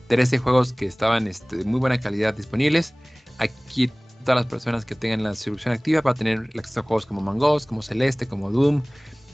13 juegos que estaban este, de muy buena calidad disponibles. Aquí todas las personas que tengan la suscripción activa para tener acceso a juegos como Mangos, como Celeste, como Doom,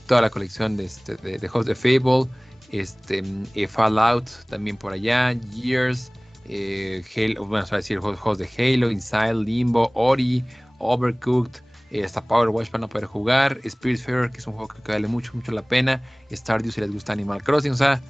toda la colección de, este, de, de Fable, este, eh, Fallout también por allá, Years, eh, Halo, bueno, a decir juegos de Halo, Inside, Limbo, Ori, Overcooked, eh, hasta Power Watch para no poder jugar, Spiritfarer, que es un juego que vale mucho, mucho la pena, Stardew si les gusta Animal Crossing, o sea,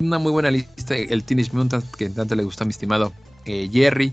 una muy buena lista, el Teenage Mutant que tanto le gusta a mi estimado eh, Jerry,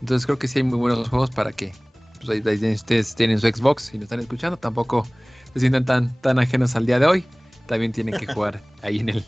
entonces creo que sí hay muy buenos juegos para que pues ustedes tienen su Xbox y no están escuchando, tampoco se sientan tan, tan ajenos al día de hoy, también tienen que jugar ahí en el,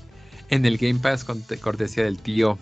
en el Game Pass con cortesía del tío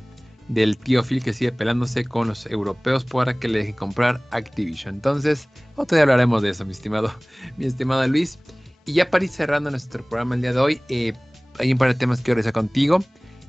del tío Phil que sigue pelándose con los europeos para que le deje comprar Activision. Entonces, otro día hablaremos de eso, mi estimado, mi estimado Luis. Y ya para ir cerrando nuestro programa el día de hoy, eh, hay un par de temas que quiero contigo.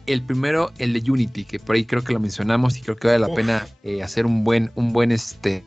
El primero, el de Unity, que por ahí creo que lo mencionamos y creo que vale la pena eh, hacer un buen, un buen este,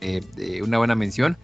eh, una buena mención.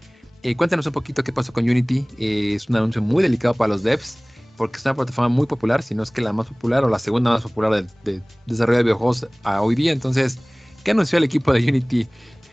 Cuéntanos un poquito qué pasó con Unity. es un anuncio muy delicado para los devs porque es una plataforma muy popular, si no es que la más popular o la segunda más popular de, desarrollo de videojuegos a hoy día. Entonces, ¿qué anunció el equipo de Unity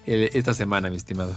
eh, esta semana, mi estimado?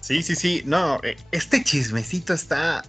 Sí, sí, sí. No, eh, este chismecito está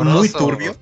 muy turbio.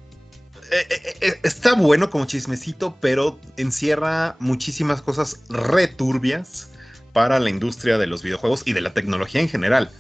Eh, está bueno como chismecito, pero encierra muchísimas cosas returbias para la industria de los videojuegos y de la tecnología en general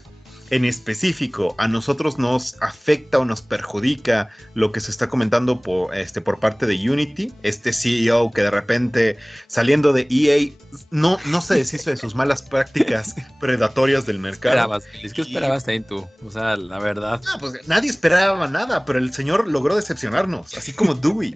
en específico a nosotros nos afecta o nos perjudica lo que se está comentando por, este, por parte de Unity, este CEO que de repente saliendo de EA no, no se deshizo de sus malas prácticas predatorias del mercado. ¿Qué esperabas ahí tú? O sea, la verdad. pues nadie esperaba nada, pero el señor logró decepcionarnos, así como Dewey.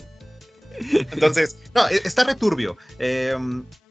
Entonces, no, e, está returbio. Eh,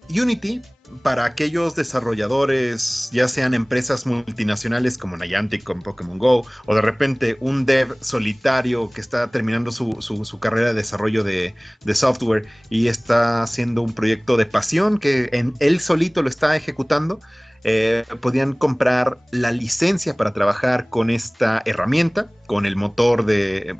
Unity, para aquellos desarrolladores, ya sean empresas multinacionales como Niantic con Pokémon Go, o de repente un dev solitario que está terminando su, carrera de desarrollo de, software y está haciendo un proyecto de pasión que en, él solito lo está ejecutando, eh, podían comprar la licencia para trabajar con esta herramienta, con el motor, de,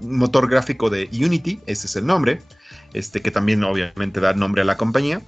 motor gráfico de Unity, ese es el nombre, este, que también obviamente da nombre a la compañía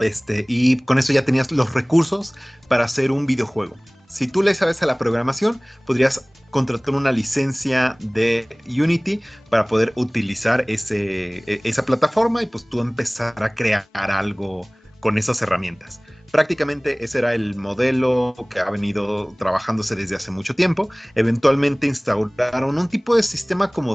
este, y con eso ya tenías los recursos para hacer un videojuego. Si tú le sabes a la programación, podrías contratar una licencia de Unity para poder utilizar ese, e, esa plataforma y pues tú empezar a crear algo con esas herramientas. Prácticamente ese era el modelo que ha venido trabajándose desde hace mucho tiempo. Eventualmente instauraron un tipo de sistema como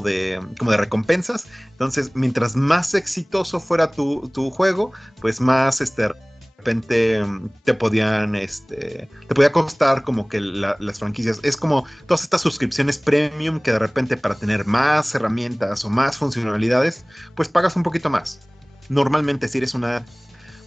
de, como de recompensas. Entonces, mientras más exitoso fuera tu, juego, pues más este, repente te podían, este, te podía costar como que las franquicias. Es como todas estas suscripciones premium que de repente para tener más herramientas o más funcionalidades, pues pagas un poquito más. Normalmente si eres una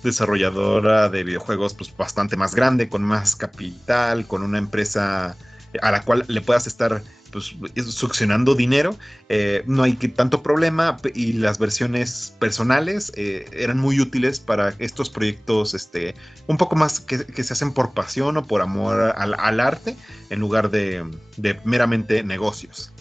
desarrolladora de videojuegos pues bastante más grande, con más capital, con una empresa a la cual le puedas estar pues, succionando dinero, eh, no hay tanto problema y las versiones personales eh, eran muy útiles para estos proyectos este, un poco más que, se hacen por pasión o por amor al, arte en lugar de, de meramente negocios.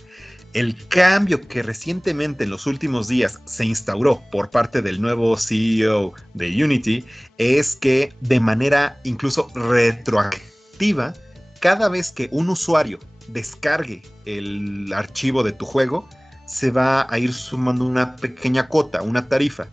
El cambio que recientemente en los últimos días se instauró por parte del nuevo CEO de Unity es que de manera incluso retroactiva, cada vez que un usuario descargue el archivo de tu juego, se va a ir sumando una pequeña cuota, una tarifa.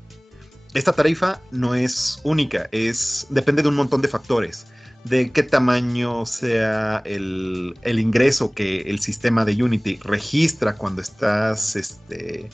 Esta tarifa no es única, es depende de un montón de factores de qué tamaño sea el, ingreso que el sistema de Unity registra cuando estás este,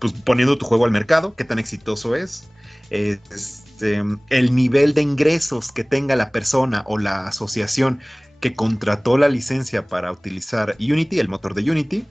pues, poniendo tu juego al mercado, qué tan exitoso es, este, el nivel de ingresos que tenga la persona o la asociación que contrató la licencia para utilizar Unity, el motor de Unity,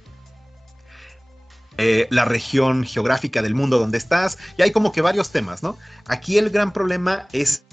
eh, la región geográfica del mundo donde estás, y hay como que varios temas, ¿no? Aquí el gran problema es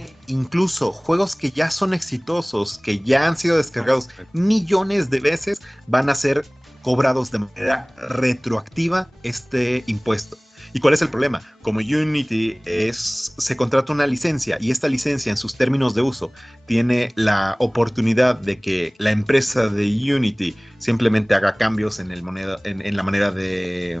incluso juegos que ya son exitosos, que ya han sido descargados millones de veces, van a ser cobrados de manera retroactiva este impuesto. ¿Y cuál es el problema? Como Unity es, se contrata una licencia y esta licencia en sus términos de uso tiene la oportunidad de que la empresa de Unity simplemente haga cambios en, el moneda, en la manera de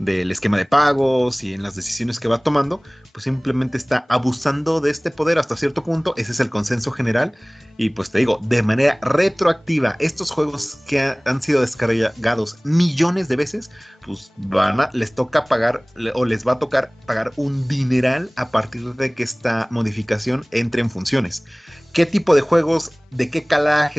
del esquema de pagos y en las decisiones que va tomando, pues simplemente está abusando de este poder hasta cierto punto, ese es el consenso general, y pues te digo, de manera retroactiva, estos juegos que han sido descargados millones de veces, pues van a, les toca pagar o les va a tocar pagar un dineral a partir de que esta modificación entre en funciones. ¿Qué tipo de juegos, de qué calaje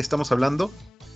estamos hablando?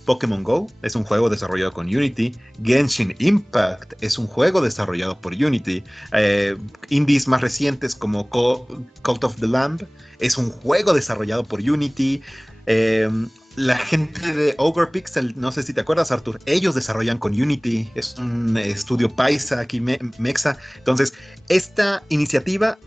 Pokémon Go es un juego desarrollado con Unity. Genshin Impact es un juego desarrollado por Unity. Eh, indies más recientes como Cult of the Lamb es un juego desarrollado por Unity. Eh, la gente de Overpixel, no sé si te acuerdas, Arthur, ellos desarrollan con Unity, es un estudio paisa aquí, Mexa. Entonces, esta iniciativa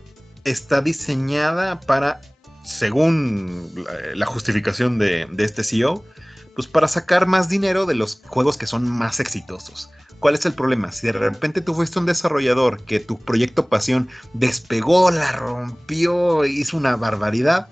está diseñada para, según la, justificación de, de, este CEO, pues para sacar más dinero de los juegos que son más exitosos. ¿Cuál es el problema? Si de repente tú fuiste un desarrollador que tu proyecto pasión despegó, la rompió, hizo una barbaridad,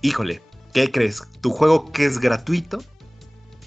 híjole, ¿qué crees? Tu juego que es gratuito,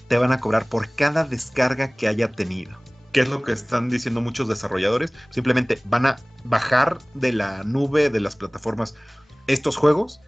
te van a cobrar por cada descarga que haya tenido. ¿Qué es lo que están diciendo muchos desarrolladores? Simplemente van a bajar de la nube de las plataformas estos juegos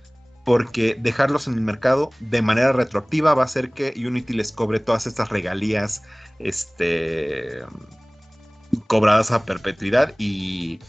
porque dejarlos en el mercado de manera retroactiva va a hacer que Unity les cobre todas estas regalías este, cobradas a perpetuidad y,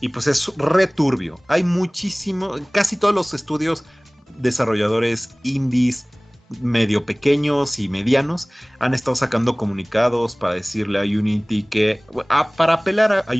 y pues es returbio. Hay muchísimo, casi todos los estudios desarrolladores indies medio pequeños y medianos han estado sacando comunicados para decirle a Unity que, para apelar a,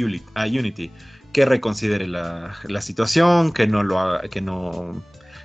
Unity, que reconsidere la, la, situación, que no lo haga, que no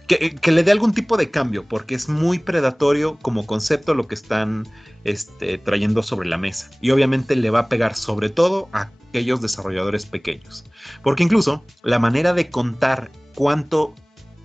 que, le dé algún tipo de cambio, porque es muy predatorio como concepto lo que están este, trayendo sobre la mesa. Y obviamente le va a pegar sobre todo a aquellos desarrolladores pequeños. Porque incluso la manera de contar cuánto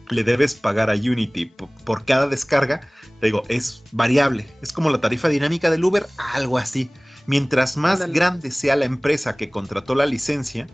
le debes pagar a Unity por, cada descarga, te digo, es variable. Es como la tarifa dinámica del Uber, algo así. Mientras más grande sea la empresa que contrató la licencia,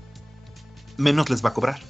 menos les va a cobrar.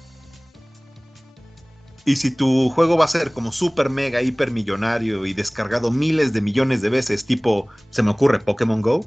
Y si tu juego va a ser como super mega hiper millonario y descargado miles de millones de veces, tipo, se me ocurre Pokémon Go,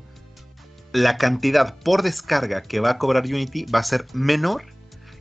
la cantidad por descarga que va a cobrar Unity va a ser menor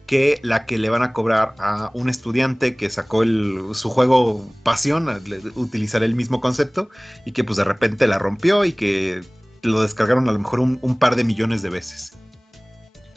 que la que le van a cobrar a un estudiante que sacó su juego pasión, utilizar el mismo concepto, y que pues de repente la rompió y que lo descargaron a lo mejor un par de millones de veces.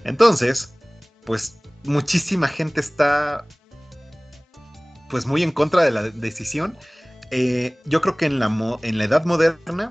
Entonces, pues muchísima gente está pues muy en contra de la decisión. Eh, yo creo que en la, en la edad moderna,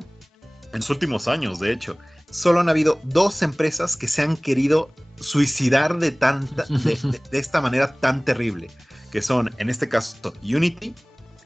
en los últimos años de hecho, solo han habido dos empresas que se han querido suicidar de, tanta, de, esta manera tan terrible, que son en este caso Unity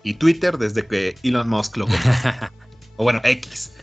y Twitter desde que Elon Musk lo o bueno, X.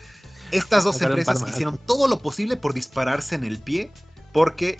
Estas dos empresas hicieron todo lo posible por dispararse en el pie porque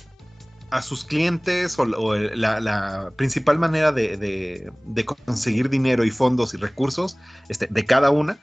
a sus clientes o, la, principal manera de, conseguir dinero y fondos y recursos este, de cada una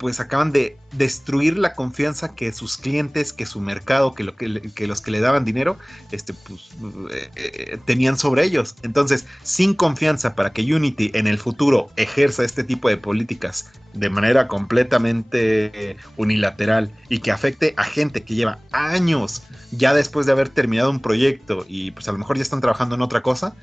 pues acaban de destruir la confianza que sus clientes, que su mercado, que, lo que, los que le daban dinero, este, pues, eh, eh, tenían sobre ellos. Entonces, sin confianza para que Unity en el futuro ejerza este tipo de políticas de manera completamente unilateral y que afecte a gente que lleva años ya después de haber terminado un proyecto y pues a lo mejor ya están trabajando en otra cosa,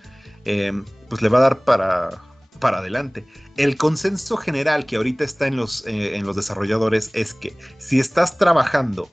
eh, pues le va a dar para para adelante. El consenso general que ahorita está en los, eh, en los desarrolladores es que si estás trabajando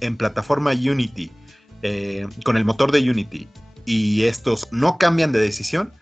en plataforma Unity, eh, con el motor de Unity, y estos no cambian de decisión,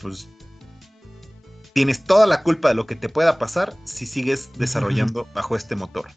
pues tienes toda la culpa de lo que te pueda pasar si sigues desarrollando bajo este motor.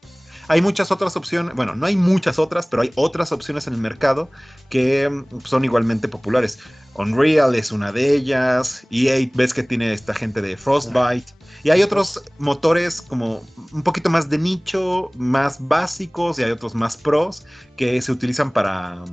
Hay muchas otras opciones, bueno, no hay muchas otras, pero hay otras opciones en el mercado que mm, son igualmente populares. Unreal es una de ellas, EA ves que tiene esta gente de Frostbite, y hay otros motores como un poquito más de nicho, más básicos, y hay otros más pros que se utilizan para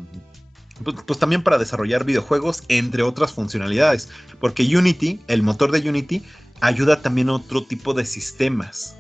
pues, pues, también para desarrollar videojuegos, entre otras funcionalidades. Porque Unity, el motor de Unity, ayuda también a otro tipo de sistemas.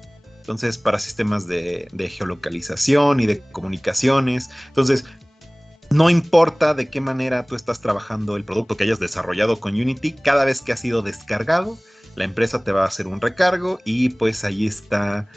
Entonces, para sistemas de, geolocalización y de comunicaciones. Entonces, no importa de qué manera tú estás trabajando el producto que hayas desarrollado con Unity, cada vez que ha sido descargado, la empresa te va a hacer un recargo y pues ahí está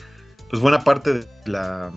pues buena parte de la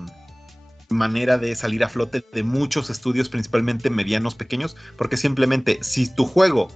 manera de salir a flote de muchos estudios, principalmente medianos, pequeños, porque simplemente si tu juego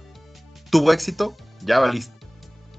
tuvo éxito, ya valiste.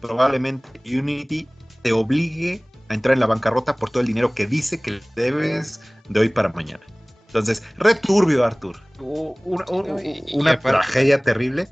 Probablemente Unity te obligue a entrar en la bancarrota por todo el dinero que dice que debes de hoy para mañana. Entonces, returbio, Arthur. una tragedia terrible.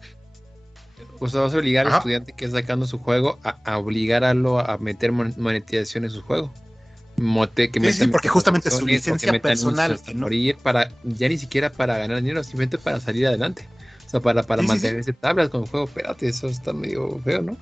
Pues vas a obligar al estudiante que está sacando su juego a, obligarlo a meter monetización en su juego. Mote, que sí, porque justamente su licencia personal. ¿no? para, ya ni siquiera para ganar dinero, simplemente para salir adelante. O sea, para, para mantenerse tablas con el juego. Espérate, eso está medio feo, ¿no?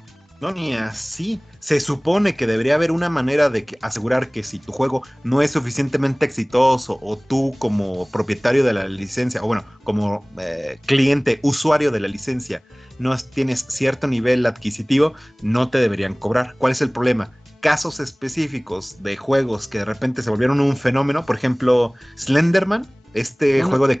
No, ni así. Se supone que debería haber una manera de asegurar que si tu juego no es suficientemente exitoso o tú como propietario de la licencia, o bueno, como eh, cliente, usuario de la licencia, no tienes cierto nivel adquisitivo, no te deberían cobrar. ¿Cuál es el problema? Casos específicos de juegos que de repente se volvieron un fenómeno, por ejemplo, Slenderman, este juego de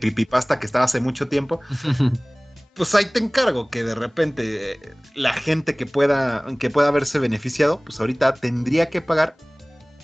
creepypasta que estaba hace mucho tiempo, pues ahí te encargo que de repente eh, la gente que pueda, que pueda haberse beneficiado, pues ahorita tendría que pagar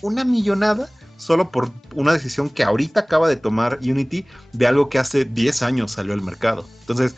una millonada solo por una decisión que ahorita acaba de tomar Unity de algo que hace 10 años salió al mercado. Entonces,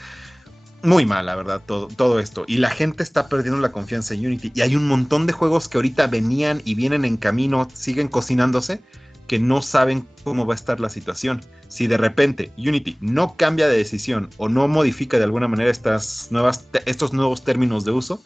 muy mal, la verdad, todo, todo, esto. Y la gente está perdiendo la confianza en Unity. Y hay un montón de juegos que ahorita venían y vienen en camino, siguen cocinándose, que no saben cómo va a estar la situación si de repente Unity no cambia de decisión o no modifica de alguna manera estas nuevas, estos nuevos términos de uso,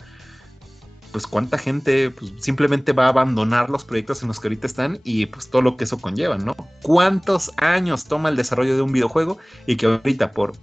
pues cuánta gente pues, simplemente va a abandonar los proyectos en los que ahorita están y pues todo lo que eso conlleva, ¿no? ¿Cuántos años toma el desarrollo de un videojuego y que ahorita por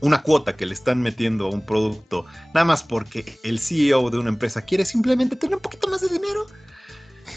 una cuota que le están metiendo a un producto, nada más porque el CEO de una empresa quiere simplemente tener un poquito más de dinero,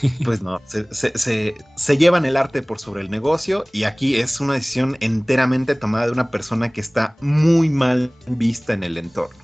pues no, se, llevan el arte por sobre el negocio y aquí es una decisión enteramente tomada de una persona que está muy mal vista en el entorno.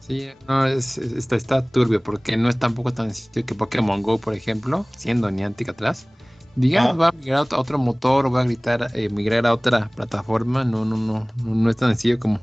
Sí, no, es, está, turbio porque no es tampoco tan sencillo que Pokémon Go, por ejemplo, siendo Niantic atrás, diga, va a migrar a otro motor o va a gritar, eh, migrar a otra plataforma. No, no, no, no, es tan sencillo como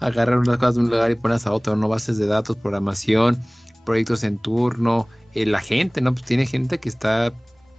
agarrar unas cosas de un lugar y ponerlas a otro, no bases de datos, programación, proyectos en turno, eh, la gente, ¿no? Pues tiene gente que está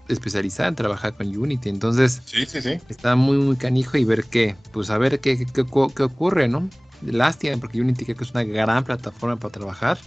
especializada en trabajar con Unity, entonces sí, sí, sí. está muy, muy canijo y ver qué, pues a ver qué, qué, ocurre, ¿no? Lástima, porque Unity creo que es una gran plataforma para trabajar,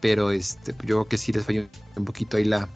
pero este, yo creo que sí les falló un poquito ahí la,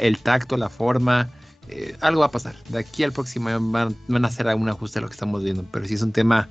el tacto, la forma, eh, algo va a pasar. De aquí al próximo van, van a hacer algún ajuste a lo que estamos viendo, pero sí es un tema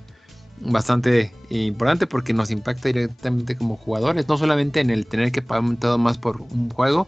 bastante importante porque nos impacta directamente como jugadores, no solamente en el tener que pagar todo más por un juego,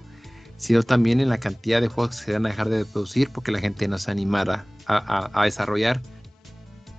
sino también en la cantidad de juegos que se van a dejar de producir porque la gente no se animara a, desarrollar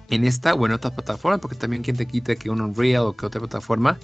en esta o en otra plataforma, porque también quien te quita que un Unreal o que otra plataforma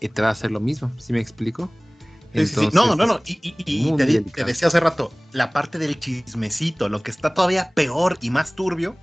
eh, te va a hacer lo mismo, ¿sí me explico? no, no, no, y, te, te decía hace rato, la parte del chismecito, lo que está todavía peor y más turbio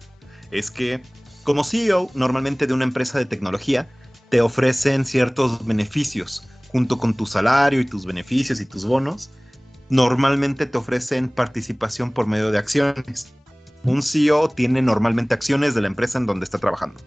es que como CEO normalmente de una empresa de tecnología, te ofrecen ciertos beneficios junto con tu salario y tus beneficios y tus bonos. normalmente te ofrecen participación por medio de acciones. Un CEO tiene normalmente acciones de la empresa en donde está trabajando.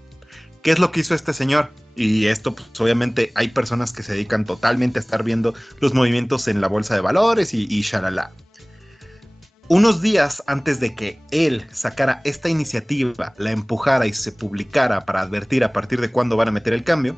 ¿Qué es lo que hizo este señor? Y esto, pues obviamente hay personas que se dedican totalmente a estar viendo los movimientos en la bolsa de valores y, y shalala. Unos días antes de que él sacara esta iniciativa, la empujara y se publicara para advertir a partir de cuándo van a meter el cambio,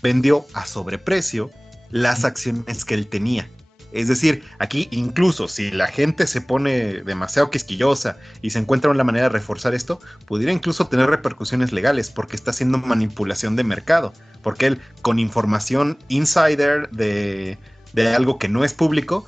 vendió a sobreprecio las acciones que él tenía. Es decir, aquí incluso si la gente se pone demasiado quisquillosa y se encuentra una manera de reforzar esto, pudiera incluso tener repercusiones legales porque está haciendo manipulación de mercado. Porque él con información insider de, de algo que no es público,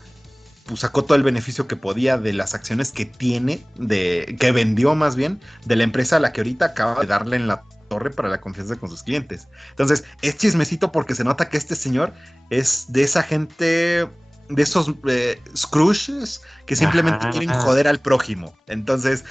pues sacó todo el beneficio que podía de las acciones que tiene, de que vendió más bien, de la empresa a la que ahorita acaba de darle en la torre para la confianza con sus clientes. Entonces, es chismecito porque se nota que este señor es de esa gente, de esos eh, Scrooges que simplemente quieren joder al prójimo. Entonces,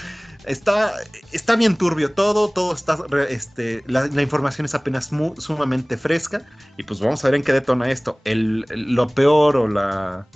está, está bien turbio todo, todo está, este, la, información es apenas sumamente fresca y pues vamos a ver en qué detona esto. El, lo peor o la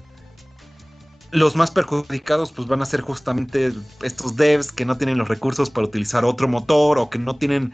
los más perjudicados pues van a ser justamente estos devs que no tienen los recursos para utilizar otro motor o que no tienen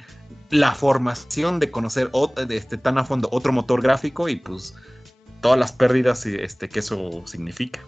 la formación de conocer de este, tan a fondo otro motor gráfico y pues todas las pérdidas este, que eso significa.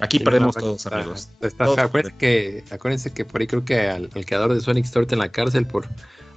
Aquí perdemos todos, amigos. acuérdense, que, acuérdense que por ahí creo que al, creador de Sonic Store en la cárcel por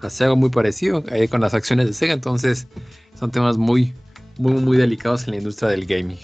hacer algo muy parecido ahí con las acciones de Sega. Entonces son temas muy, muy, muy delicados en la industria del gaming.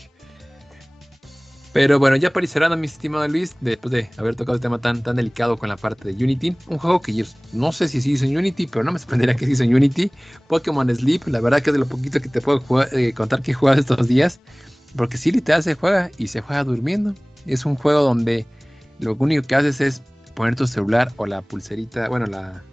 Pero bueno, ya cerrando, mi estimado Luis, después de haber tocado el tema tan, tan delicado con la parte de Unity, un juego que yo no sé si se hizo en Unity, pero no me sorprendería que se hizo en Unity, Pokémon Sleep, la verdad que es de lo poquito que te puedo eh, contar que he jugado estos días, porque sí literal se juega y se juega durmiendo. Es un juego donde lo único que haces es poner tu celular o la pulserita, bueno, la,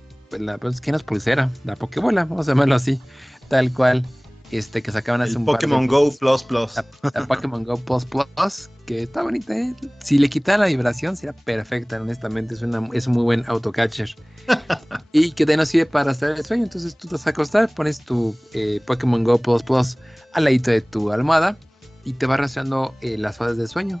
la pues, ¿qué no es pulsera? La Pokébola, vamos a llamarlo así, tal cual este que sacaban hace un Pokémon Go Plus Plus. La, Pokémon Go Plus Plus, que está bonita. ¿eh? Si le quitara la vibración, sería perfecta, honestamente. Es, una, es un muy buen autocatcher. y que te no sirve para hacer el sueño. Entonces tú te vas a acostar, pones tu eh, Pokémon Go Plus Plus al ladito de tu almohada y te va rastreando eh, las fases del sueño.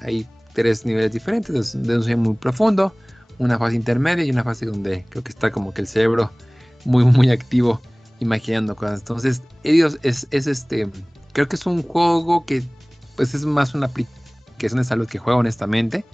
Hay tres niveles diferentes: de un sueño muy profundo, una fase intermedia y una fase donde creo que está como que el cerebro muy, muy activo imaginando cosas. Entonces, ellos es, es este, creo que es un juego que pues es más una aplicación de salud que juega honestamente.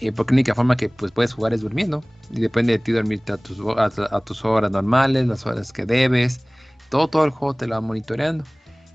Eh, porque la única forma que pues, puedes jugar es durmiendo. Y depende de ti dormirte a tus, a, tus horas normales, las horas que debes. Todo, todo el juego te lo va monitoreando.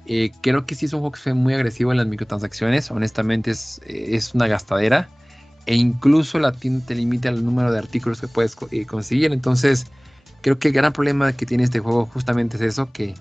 Eh, creo que sí es un juego que es muy agresivo en las microtransacciones. Honestamente es, es una gastadera. E incluso la tienda te limita el número de artículos que puedes eh, conseguir. Entonces Creo que el gran problema que tiene este juego justamente es eso, que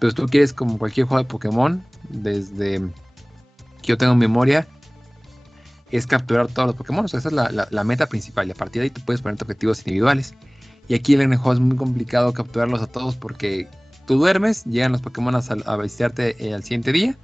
pues tú quieres como cualquier juego de Pokémon, desde que yo tengo memoria, es capturar todos los Pokémon. O sea, esa es la, meta principal. Y a partir de ahí tú puedes poner objetivos individuales. Y aquí en el juego es muy complicado capturarlos a todos porque tú duermes, llegan los Pokémon a, a visitarte eh, al siguiente día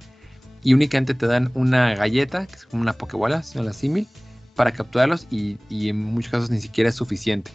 y únicamente te dan una galleta, que es como una Pokébola, son la símil, para capturarlos y, en muchos casos ni siquiera es suficiente.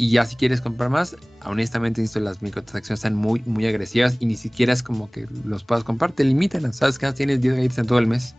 Y ya si quieres comprar más, honestamente las microtransacciones están muy, muy agresivas y ni siquiera es como que los puedas comprar, te limitan, sabes que tienes 10 galletas en todo el mes.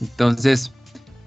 Entonces,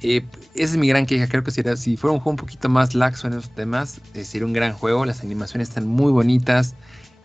eh, esa es mi gran queja. Creo que si fuera un juego un poquito más laxo en esos temas, eh, sería un gran juego. Las animaciones están muy bonitas.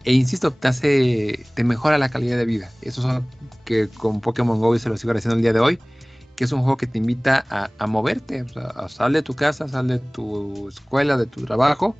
E insisto, te hace, te mejora la calidad de vida. Eso es algo que con Pokémon Go se lo sigo haciendo el día de hoy. Que es un juego que te invita a, moverte. O sea, sal de tu casa, sal de tu escuela, de tu trabajo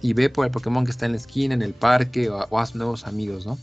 y ve por el Pokémon que está en la esquina, en el parque, o, haz nuevos amigos, ¿no?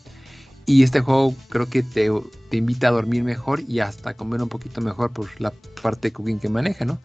Y este juego creo que te, te, invita a dormir mejor y hasta comer un poquito mejor por la parte de cooking que maneja, ¿no?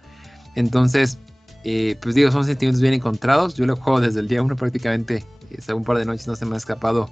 Entonces, eh, pues digo, son sentimientos bien encontrados. Yo lo juego desde el día uno prácticamente, hace un par de noches no se me ha escapado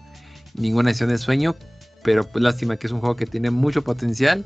ninguna sesión de sueño, pero pues lástima que es un juego que tiene mucho potencial,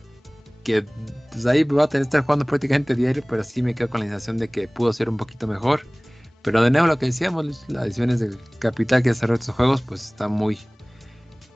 que pues ahí va a tener que estar jugando prácticamente diario, pero sí me quedo con la sensación de que pudo ser un poquito mejor. Pero de nuevo lo que decíamos, las ediciones de Capital que desarrolla estos juegos, pues está muy,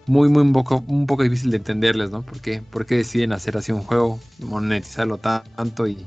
muy, muy un poco, un poco difícil de entenderles, ¿no? ¿Por qué, deciden hacer así un juego, monetizarlo tanto y,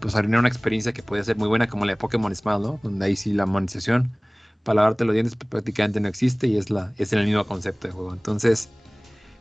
pues arruinar una experiencia que podía ser muy buena como la de Pokémon Smile, ¿no? Donde ahí sí la monetización para lavarte los dientes pues, prácticamente no existe y es, la, es el mismo concepto de juego. Entonces,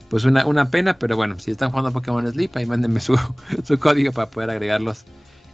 pues una, una pena, pero bueno, si están jugando Pokémon Sleep, ahí mándenme su, su código para poder agregarlos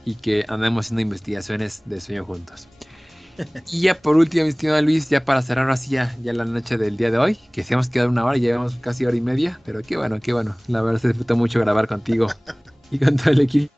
y que andemos haciendo investigaciones de sueño juntos. Y ya por último, mi estimado Luis, ya para cerrar así ya, la noche del día de hoy, que si hemos quedado una hora, llevamos casi hora y media, pero qué bueno, qué bueno. La verdad se disfruta mucho grabar contigo y con todo el equipo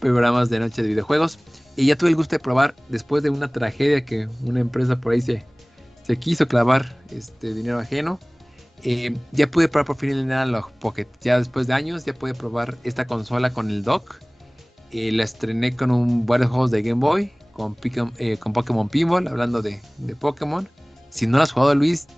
programas de noche de videojuegos. Y ya tuve el gusto de probar, después de una tragedia que una empresa por ahí se, se quiso clavar este dinero ajeno, eh, ya pude probar por fin el Analog Pocket. Ya después de años, ya pude probar esta consola con el dock. Eh, la estrené con un varios juegos de Game Boy con, eh, con Pokémon Pinball, hablando de, de, Pokémon. Si no lo has jugado, Luis,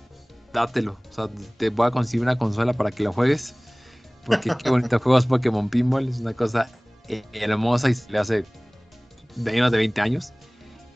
dátelo. O sea, te voy a conseguir una consola para que lo juegues. Porque qué bonito juegos Pokémon Pinball. Es una cosa hermosa y se le hace de menos de 20 años.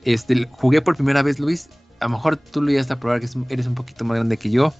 Este, jugué por primera vez, Luis. A lo mejor tú lo a probar, que eres un poquito más grande que yo.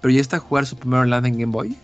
Pero ya está a jugar su primer land en Game Boy.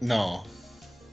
No.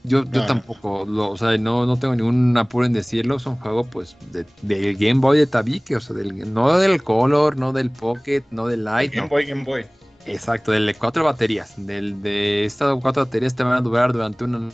Yo, yo tampoco, lo, o sea, no, no tengo ningún apuro en decirlo. Es un juego, pues, del Game Boy de Tabique, o sea, del, no del Color, no del Pocket, no del Light. Game Boy, Game Boy. Exacto, del de cuatro baterías. Del de estas cuatro baterías te van a durar durante una,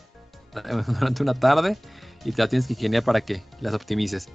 durante una tarde y te la tienes que ingeniar para que las optimices.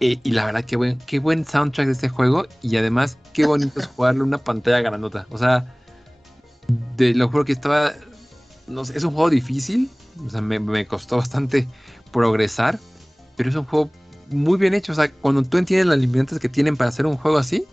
Eh, y la verdad, qué buen, qué buen soundtrack de este juego. Y además, qué bonito es jugarle una pantalla grandota. O sea, de, lo juro que estaba. No sé, es un juego difícil. O sea, me, costó bastante progresar. Pero es un juego muy bien hecho. O sea, cuando tú entiendes las limitantes que tienen para hacer un juego así,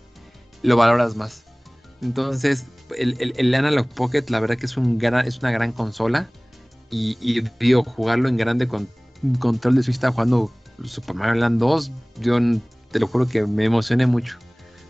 lo valoras más. Entonces, el, el, Analog Pocket, la verdad que es, un es una gran consola. Y, y digo, jugarlo en grande con control de Switch, estaba jugando Super Mario Land 2, yo te lo juro que me emocioné mucho.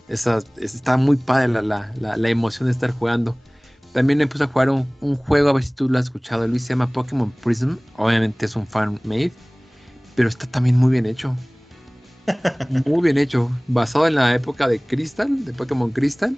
Esa, está muy padre la, emoción de estar jugando. También me puse a jugar un, juego, a ver si tú lo has escuchado, Luis, se llama Pokémon Prism. Obviamente es un fan made, pero está también muy bien hecho. Muy bien hecho. Basado en la época de Crystal, de Pokémon Crystal.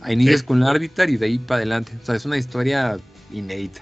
A inicios con el árbitro y de ahí para adelante. O sea, es una historia inédita.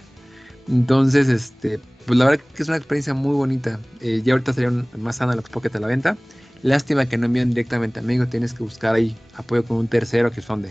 Entonces, este, pues la verdad que es una experiencia muy bonita. Eh, ya ahorita salieron más Analogs Pocket a la venta. Lástima que no envíen directamente a Amigo, tienes que buscar ahí apoyo con un tercero que son de.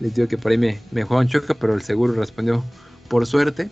Les digo que por ahí me, me un choque, pero el seguro respondió por suerte.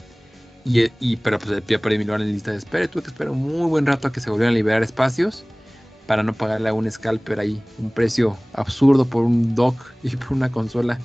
Y, y pero pues el pie ahí me lo en lista de espera. Tuve que esperar un muy buen rato a que se volvieran a liberar espacios para no pagarle a un scalper ahí un precio absurdo por un dock y por una consola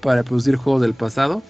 para producir juegos del pasado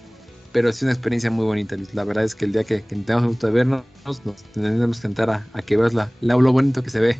pero es una experiencia muy bonita. La verdad es que el día que, que tengamos gusto de vernos, nos tendremos que sentar a, que veas la, lo bonito que se ve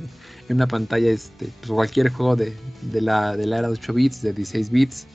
en una pantalla, este, pues cualquier juego de, la, de la era de 8 bits, de 16 bits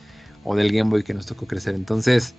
o del Game Boy que nos tocó crecer. Entonces,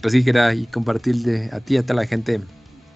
pues sí, quería y compartirle a ti y a toda la gente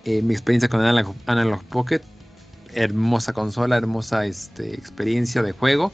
eh, mi experiencia con Analog, Analog, Pocket. Hermosa consola, hermosa este, experiencia de juego.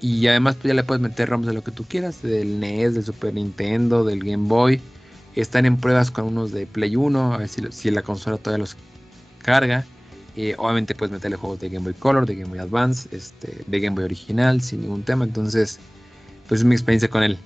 Y además pues ya le puedes meter ROMs de lo que tú quieras, del NES, del Super Nintendo, del Game Boy están en pruebas con unos de Play 1, a ver si, la consola todavía los carga. Eh, obviamente puedes meterle juegos de Game Boy Color, de Game Boy Advance, este, de Game Boy original, sin ningún tema. Entonces, pues es mi experiencia con el,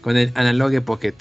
con el Analog Pocket.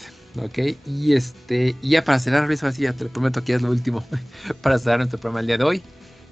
¿Ok? Y este, ya para cerrar, así ya te lo prometo que es lo último para cerrar nuestro programa el día de hoy.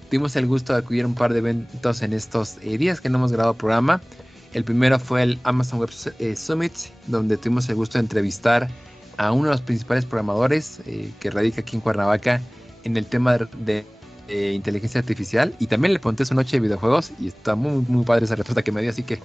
Tuvimos el gusto de acudir a un par de eventos en estos eh, días que no hemos grabado programa. El primero fue el Amazon Web eh, Summit, donde tuvimos el gusto de entrevistar a uno de los principales programadores eh, que radica aquí en Cuernavaca en el tema de, inteligencia artificial y también le pregunté su noche de videojuegos y está muy muy padre esa respuesta que me dio así que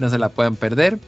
no se la puedan perder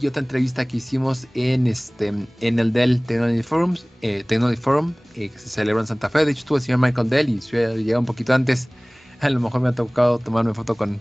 y otra entrevista que hicimos en este en el Dell Technology Forum eh, Forum eh, que se celebró en Santa Fe. De hecho estuvo el señor Michael Dell y llegó un poquito antes. A lo mejor me ha tocado tomarme foto con,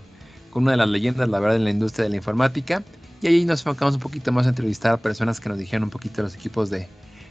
con una de las leyendas la verdad en la industria de la informática. Y ahí nos enfocamos un poquito más a entrevistar a personas que nos dijeron un poquito los equipos de,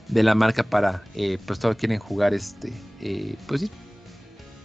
la marca para, eh, pues todos quieren jugar este, eh, pues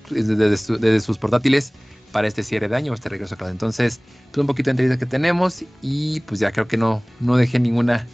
desde, sus portátiles para este cierre de año, este regreso a casa. Entonces, pues un poquito de entrevista que tenemos y pues ya creo que no, no dejé ninguna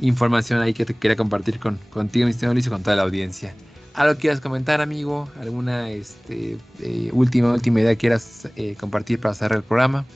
información ahí que te quería compartir con, contigo, mi estimado Luis, y con toda la audiencia. ¿Algo quieras comentar, amigo? ¿Alguna este, eh, última, última idea quieras compartir para cerrar el programa?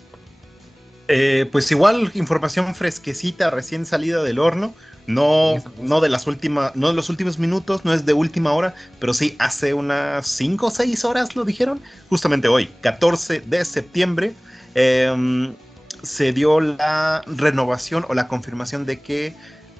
Eh, pues igual información fresquecita, recién salida del horno. No, no de las últimas, no de los últimos minutos, no es de última hora, pero sí hace unas 5 o 6 horas lo dijeron. Justamente hoy, 14 de septiembre, em, se dio la renovación o la confirmación de que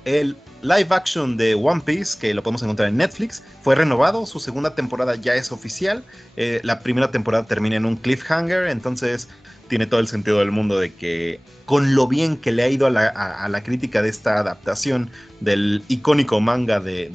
el live action de One Piece, que lo podemos encontrar en Netflix, fue renovado, su segunda temporada ya es oficial, eh, la primera temporada termina en un cliffhanger, entonces tiene todo el sentido del mundo de que con lo bien que le ha ido a la, crítica de esta adaptación del icónico manga de,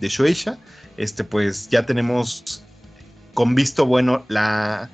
de, Shueisha, este, pues ya tenemos con visto bueno la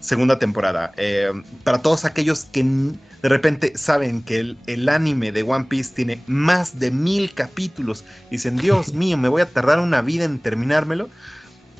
segunda temporada. Eh, para todos aquellos que de repente saben que el, el, anime de One Piece tiene más de mil capítulos y dicen, Dios mío, me voy a tardar una vida en terminármelo.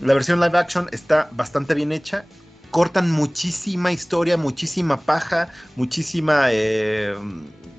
La versión live action está bastante bien hecha cortan muchísima historia, muchísima paja, muchísima eh,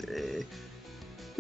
eh,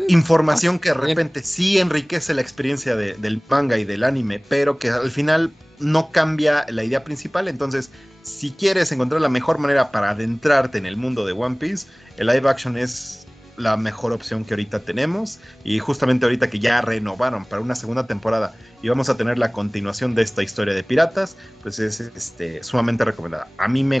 información que de repente sí enriquece la experiencia del manga y del anime, pero que al final no cambia la idea principal. Entonces, si quieres encontrar la mejor manera para adentrarte en el mundo de One Piece, el live action es la mejor opción que ahorita tenemos. Y justamente ahorita que ya renovaron para una segunda temporada y vamos a tener la continuación de esta historia de piratas, pues es este, sumamente recomendada. A mí me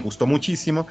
gustó muchísimo.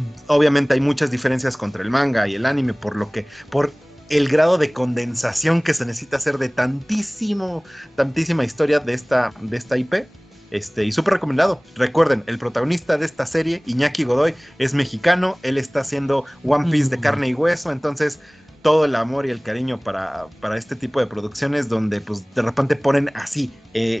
Obviamente hay muchas diferencias contra el manga y el anime, por lo que, por el grado de condensación que se necesita hacer de tantísimo, tantísima historia de esta, de esta IP este, y súper recomendado. Recuerden, el protagonista de esta serie, Iñaki Godoy, es mexicano. Él está haciendo One Piece de carne y hueso. Entonces, todo el amor y el cariño para, para este tipo de producciones donde pues de repente ponen así, eh,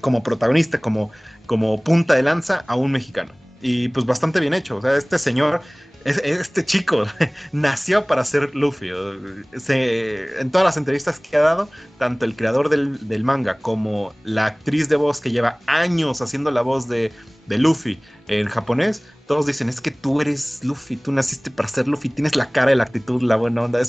como protagonista, como, como punta de lanza a un mexicano. Y pues bastante bien hecho. O sea, este señor este chico nació para ser Luffy. en todas las entrevistas que ha dado, tanto el creador del, manga como la actriz de voz que lleva años haciendo la voz de, Luffy en japonés, todos dicen, es que tú eres Luffy, tú naciste para ser Luffy, tienes la cara, la actitud, la buena onda, es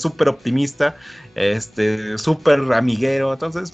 súper optimista, este, súper amiguero, entonces,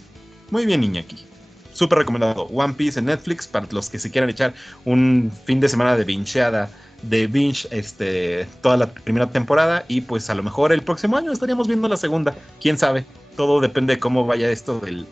muy bien Iñaki. Súper recomendado. One Piece en Netflix para los que se quieran echar un fin de semana de vincheada de Binge este, toda la primera temporada y pues a lo mejor el próximo año estaríamos viendo la segunda, quién sabe, todo depende de cómo vaya esto del,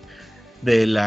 del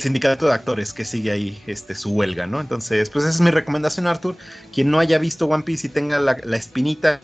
sindicato de actores que sigue ahí este, su huelga, ¿no? Entonces, pues esa es mi recomendación, Arthur. Quien no haya visto One Piece y tenga la, la espinita,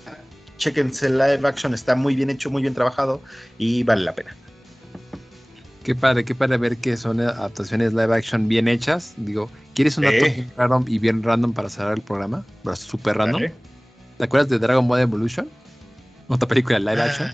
chequense live action, está muy bien hecho, muy bien trabajado y vale la pena. Qué padre, qué padre ver que son adaptaciones live action bien hechas. Digo, ¿quieres un dato random y bien random para cerrar el programa? Super random. ¿Te acuerdas de Dragon Ball Evolution? Otra película live action.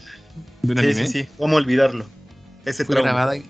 ¿De un sí, sí, sí. ¿Cómo olvidarlo? Ese fue, grabada en,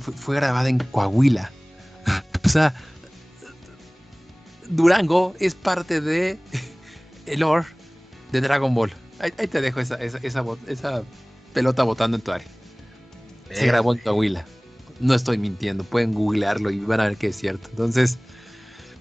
fue, grabada en Coahuila. o sea, Durango es parte de el lore de Dragon Ball. Ahí, te dejo esa, esa, esa, esa pelota botando en tu área. Se grabó en Coahuila. No estoy mintiendo, pueden googlearlo y van a ver que es cierto. Entonces,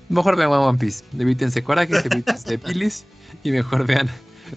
mejor vean One Piece. Evítense corajes, evítense pilis y mejor vean,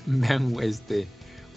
vean este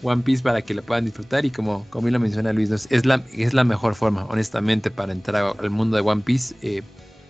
One Piece para que lo puedan disfrutar. Y como, como lo menciona Luis, es la, es la mejor forma, honestamente, para entrar al mundo de One Piece. Eh,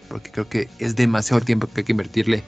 porque creo que es demasiado tiempo que hay que invertirle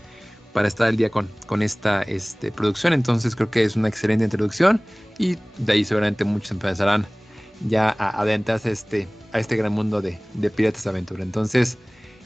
para estar al día con, con esta este, producción. Entonces creo que es una excelente introducción y de ahí seguramente muchos empezarán ya a adentrarse este, a este gran mundo de, de Piratas Aventura. Entonces,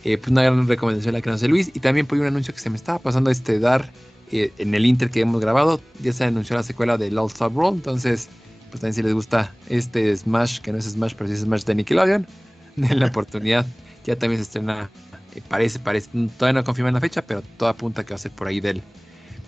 eh, pues una gran recomendación la que nos hace Luis. Y también por un anuncio que se me estaba pasando este dar eh, en el Inter que hemos grabado. Ya se anunció la secuela de Lost Sub Roll. Entonces, pues también si les gusta este Smash, que no es Smash, pero sí es Smash de Nickelodeon, den la oportunidad. Ya también se estrena, eh, parece, parece, todavía no confirman la fecha, pero todo apunta que va a ser por ahí del,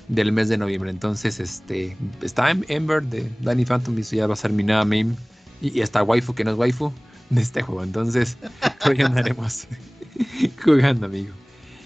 del mes de noviembre. Entonces, este está en Ember de Danny Phantom y eso ya va a ser mi nueva meme y, hasta waifu que no es waifu de este juego. Entonces, hoy andaremos jugando, amigo.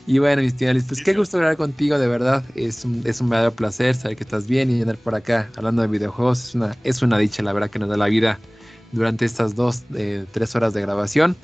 Y bueno, mis tíos, pues qué gusto hablar contigo, de verdad. Es un, es un verdadero placer saber que estás bien y andar por acá hablando de videojuegos. Es una, es una dicha, la verdad, que nos da la vida durante estas dos, eh, tres horas de grabación.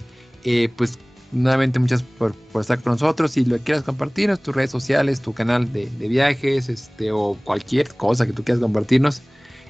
Eh, pues nuevamente muchas por, por, estar con nosotros. Si lo quieras compartirnos, tus redes sociales, tu canal de, de, viajes, este, o cualquier cosa que tú quieras compartirnos,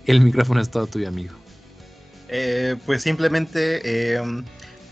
el micrófono es todo tuyo, amigo. Eh, pues simplemente eh,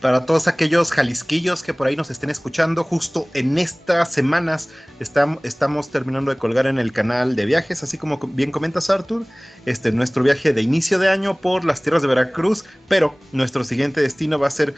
para todos aquellos jalisquillos que por ahí nos estén escuchando, justo en estas semanas estamos, terminando de colgar en el canal de viajes, así como bien comentas Arthur, este, nuestro viaje de inicio de año por las tierras de Veracruz, pero nuestro siguiente destino va a ser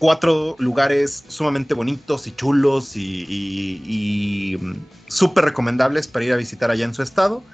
cuatro lugares sumamente bonitos y chulos y, y súper recomendables para ir a visitar allá en su estado.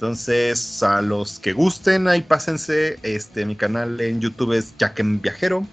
Entonces, a los que gusten, ahí pásense. Este, mi canal en YouTube es Jacken Viajero.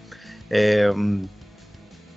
Em,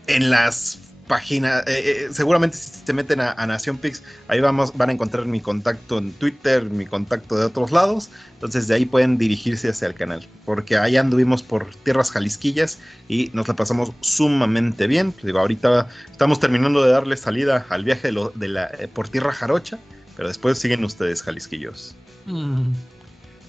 en las páginas, eh, eh, seguramente si se meten a, Nación Pix, ahí vamos, van a encontrar mi contacto en Twitter, mi contacto de otros lados. Entonces de ahí pueden dirigirse hacia el canal. Porque ahí anduvimos por tierras jalisquillas y nos la pasamos sumamente bien. Digo, ahorita estamos terminando de darle salida al viaje de, la, eh, por tierra jarocha. Pero después siguen ustedes, Jalisquillos. Mm.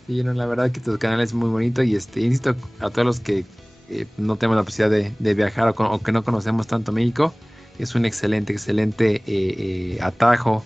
Sí, la verdad que tu canal es muy bonito y este, insisto a todos los que eh, no tenemos la posibilidad de, viajar o, que no conocemos tanto México, es un excelente, excelente eh, eh, atajo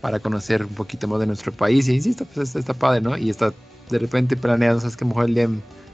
para conocer un poquito más de nuestro país. Y insisto, pues está, padre, ¿no? Y está de repente planeado, sabes que mejor el día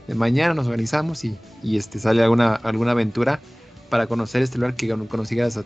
de mañana nos organizamos y, y, este sale alguna, alguna aventura para conocer este lugar que no conocías a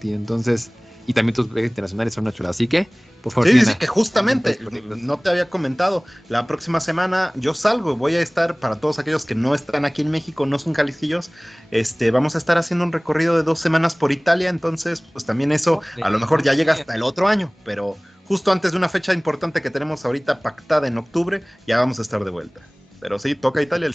ti. Entonces, y también tus viajes internacionales son una Así que, por favor. Sí, sí, que justamente, no te había comentado, la próxima semana yo salgo, voy a estar, para todos aquellos que no están aquí en México, no son jalisquillos, este, vamos a estar haciendo un recorrido de dos semanas por Italia, entonces, pues también eso a lo mejor ya llega hasta el otro año, pero justo antes de una fecha importante que tenemos ahorita pactada en octubre, ya vamos a estar de vuelta. Pero sí, toca Italia el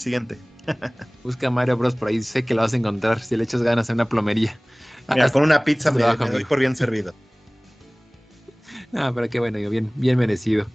siguiente. Busca a Mario Bros por ahí, sé que lo vas a encontrar si le echas ganas en una plomería. Mira, con una pizza me, doy por bien servido. No, pero qué bueno, bien, bien merecido.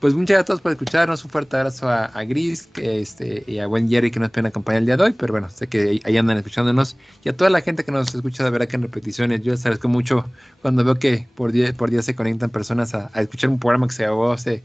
Pues muchas gracias a todos por escucharnos. Un fuerte abrazo a, Gris que, este, y a buen Jerry que nos pueden acompañar el día de hoy. Pero bueno, sé que ahí andan escuchándonos. Y a toda la gente que nos escucha, de verdad que en repeticiones. Yo les agradezco mucho cuando veo que por día, por día se conectan personas a, escuchar un programa que se grabó hace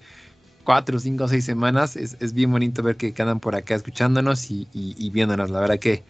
cuatro, cinco, seis semanas. Es, es bien bonito ver que, andan por acá escuchándonos y, y viéndonos. La verdad que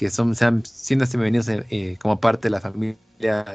que son, sean siendo bienvenidos eh, eh, como parte de la familia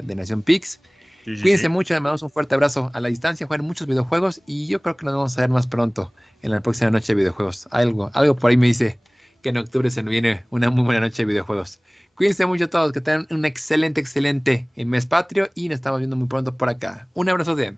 de Nación Pix. Cuídense mucho, les mandamos un fuerte abrazo a la distancia, jueguen muchos videojuegos y yo creo que nos vamos a ver más pronto en la próxima noche de videojuegos. Algo, algo por ahí me dice que en octubre se nos viene una muy buena noche de videojuegos. Cuídense mucho todos, que tengan un excelente, excelente mes patrio y nos estamos viendo muy pronto por acá. Un abrazo de.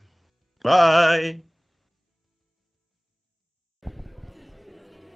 Bye.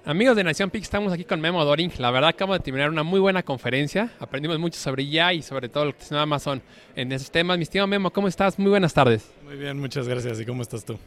Amigos de Nación Pix, estamos aquí con Memo Doring. La verdad, acabamos de terminar una muy buena conferencia. Aprendimos mucho sobre ya y sobre todo lo que es Amazon en esos temas. Mi estimado Memo, ¿cómo estás? Muy buenas tardes. Muy bien, muchas gracias. ¿Y cómo estás tú?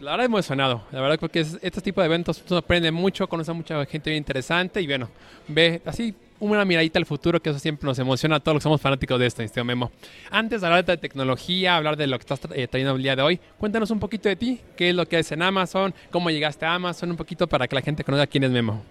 La verdad, emocionado. La verdad, porque este tipo de eventos nos aprende mucho, conoce a mucha gente bien interesante y bueno, ve así una miradita al futuro, que eso siempre nos emociona a todos los que somos fanáticos de esto, este Memo. Antes de hablar de tecnología, hablar de lo que estás eh, trayendo el día de hoy, cuéntanos un poquito de ti, qué es lo que es en Amazon, cómo llegaste a Amazon, un poquito para que la gente conozca quién es Memo.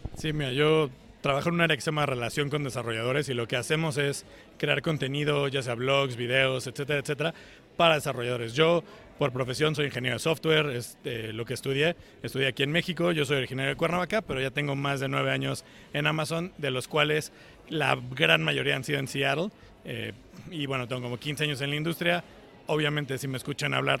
Sí, mira, yo trabajo en un área que se llama relación con desarrolladores y lo que hacemos es crear contenido, ya sea blogs, videos, etcétera, etcétera, para desarrolladores. Yo por profesión soy ingeniero de software, es eh, lo que estudié. Estudié aquí en México, yo soy originario de Cuernavaca, pero ya tengo más de nueve años en Amazon, de los cuales la gran mayoría han sido en Seattle. Eh, y bueno, tengo como 15 años en la industria. Obviamente, si me escuchan hablar,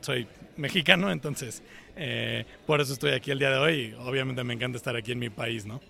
soy mexicano, entonces eh, por eso estoy aquí el día de hoy. Obviamente me encanta estar aquí en mi país, ¿no?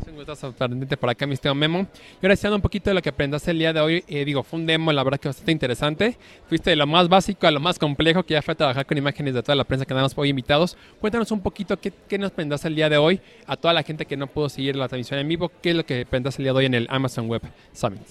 Es un gusto sorprendente por acá, mi estimado Memo. Y ahora hablando un poquito de lo que aprendaste el día de hoy, eh, digo, fue un demo, la verdad que bastante interesante. Fuiste de lo más básico a lo más complejo, que ya fue trabajar con imágenes de toda la prensa que andamos hoy invitados. Cuéntanos un poquito qué, qué nos aprendaste el día de hoy a toda la gente que no pudo seguir la transmisión en vivo, qué es lo que aprendaste el día de hoy en el Amazon Web Summit.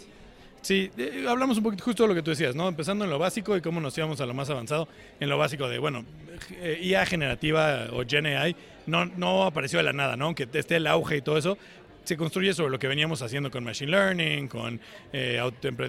Sí, eh, hablamos un poquito justo de lo que tú decías, ¿no? Empezando en lo básico y cómo nos íbamos a lo más avanzado. En lo básico de, bueno, eh, IA generativa o Gen AI no, no apareció de la nada, ¿no? Aunque esté el auge y todo eso, se construye sobre lo que veníamos haciendo con Machine Learning, con eh,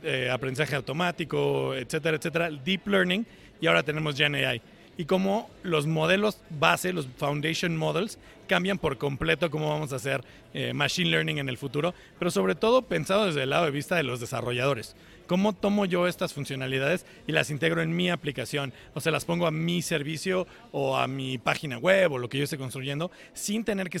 eh, aprendizaje automático, etcétera, etcétera, Deep Learning, y ahora tenemos Gen AI. Y cómo los modelos base, los foundation models, cambian por completo cómo vamos a hacer eh, Machine Learning en el futuro, pero sobre todo pensado desde el lado de vista de los desarrolladores. ¿Cómo tomo yo estas funcionalidades y las integro en mi aplicación? O se las pongo a mi servicio o a mi página web o lo que yo esté construyendo sin tener que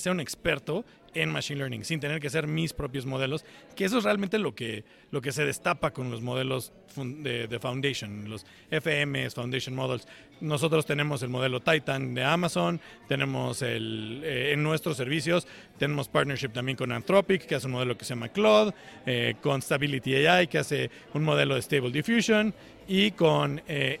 ser un experto en Machine Learning, sin tener que ser mis propios modelos, que eso es realmente lo que, lo que se destapa con los modelos de, Foundation, los FMs, Foundation Models. Nosotros tenemos el modelo Titan de Amazon, tenemos el, eh, en nuestros servicios, tenemos partnership también con Anthropic, que hace un modelo que se llama Claude, eh, con Stability AI, que hace un modelo de Stable Diffusion, y con eh,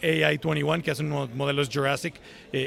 AI21, que hace unos modelos Jurassic,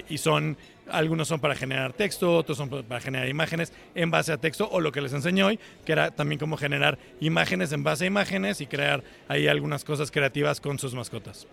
y son algunos son para generar texto, otros son para generar imágenes en base a texto o lo que les enseñé hoy, que era también cómo generar imágenes en base a imágenes y crear ahí algunas cosas creativas con sus mascotas.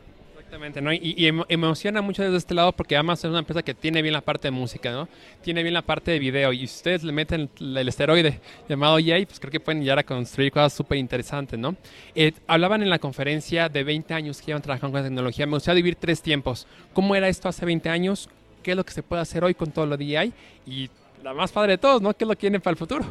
Exactamente, ¿no? Y, emociona mucho desde este lado porque Amazon es una empresa que tiene bien la parte de música, ¿no? Tiene bien la parte de video y si ustedes le meten el, esteroide llamado EA, pues creo que pueden llegar a construir cosas súper interesantes, ¿no? Eh, hablaban en la conferencia de 20 años que llevan trabajando con la tecnología. Me gustaría vivir tres tiempos. ¿Cómo era esto hace 20 años? ¿Qué es lo que se puede hacer hoy con todo lo EA? Y la más padre de todos, ¿no? ¿Qué lo que para el futuro?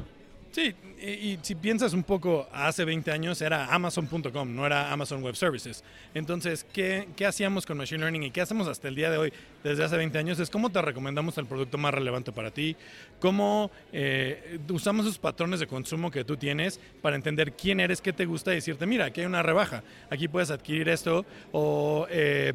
Sí, y, si piensas un poco, hace 20 años era Amazon.com, no era Amazon Web Services. Entonces, ¿qué, ¿qué, hacíamos con Machine Learning y qué hacemos hasta el día de hoy, desde hace 20 años? Es cómo te recomendamos el producto más relevante para ti, cómo eh, usamos esos patrones de consumo que tú tienes para entender quién eres, qué te gusta y decirte, mira, aquí hay una rebaja, aquí puedes adquirir esto, o eh,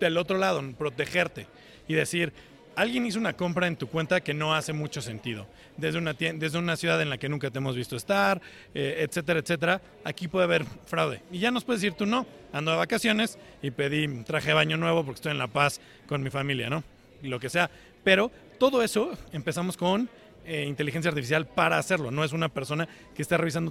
del otro lado, protegerte y decir, alguien hizo una compra en tu cuenta que no hace mucho sentido. Desde una, desde una ciudad en la que nunca te hemos visto estar, eh, etcétera, etcétera. Aquí puede haber fraude. Y ya nos puedes decir tú no. Ando de vacaciones y pedí traje de baño nuevo porque estoy en La Paz con mi familia, ¿no? Lo que sea. Pero todo eso empezamos con eh, inteligencia artificial para hacerlo. No es una persona que esté revisando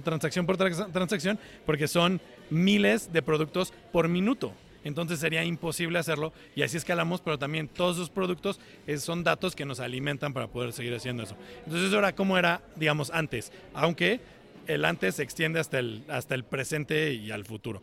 transacción por transacción porque son miles de productos por minuto entonces sería imposible hacerlo y así escalamos, pero también todos esos productos son datos que nos alimentan para poder seguir haciendo eso. Entonces eso era como era, digamos, antes, aunque el antes se extiende hasta el, hasta el presente y al futuro.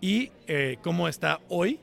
Y eh, cómo está hoy,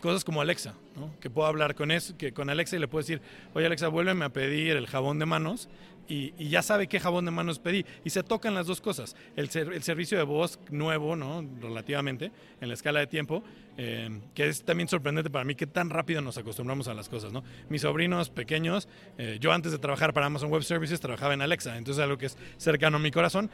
cosas como Alexa, que puedo hablar con, eso, que con Alexa y le puedo decir, oye Alexa, vuélveme a pedir el jabón de manos y, ya sabe qué jabón de manos pedí. Y se tocan las dos cosas. El, el servicio de voz nuevo, ¿no? relativamente, en la escala de tiempo, eh, que es también sorprendente para mí que tan rápido nos acostumbramos a las cosas. ¿no? Mis sobrinos pequeños, eh, yo antes de trabajar para Amazon Web Services trabajaba en Alexa, entonces es algo que es cercano a mi corazón.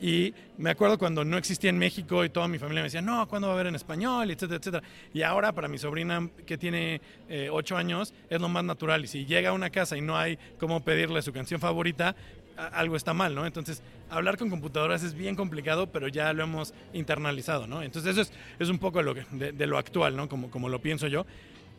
Y me acuerdo cuando no existía en México y toda mi familia me decía, no, ¿cuándo va a haber en español? etcétera, etcétera. Y ahora para mi sobrina que tiene eh, 8 años es lo más natural. Y si llega a una casa y no hay cómo pedirle su canción favorita, algo está mal, ¿no? Entonces, hablar con computadoras es bien complicado, pero ya lo hemos internalizado, ¿no? Entonces, eso es, un poco lo de, lo actual, ¿no? Como, lo pienso yo.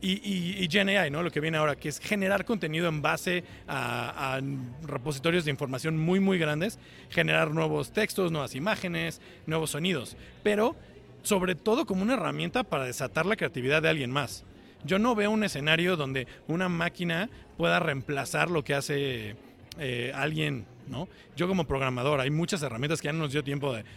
Y, y, y GenAI, ¿no? Lo que viene ahora, que es generar contenido en base a, repositorios de información muy, muy grandes, generar nuevos textos, nuevas imágenes, nuevos sonidos, pero sobre todo como una herramienta para desatar la creatividad de alguien más. Yo no veo un escenario donde una máquina pueda reemplazar lo que hace eh, alguien, ¿no? Yo como programador, hay muchas herramientas que ya no nos dio tiempo de,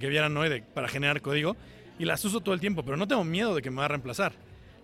que vieran hoy para generar código y las uso todo el tiempo, pero no tengo miedo de que me va a reemplazar.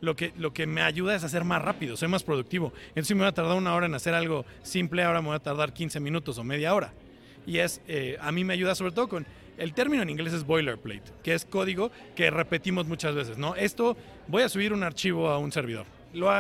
Lo que, lo que me ayuda es a ser más rápido, ser más productivo. Entonces, si me voy a tardar una hora en hacer algo simple, ahora me voy a tardar 15 minutos o media hora. Y es, eh, a mí me ayuda sobre todo con, el término en inglés es boilerplate, que es código que repetimos muchas veces, ¿no? Esto, voy a subir un archivo a un servidor lo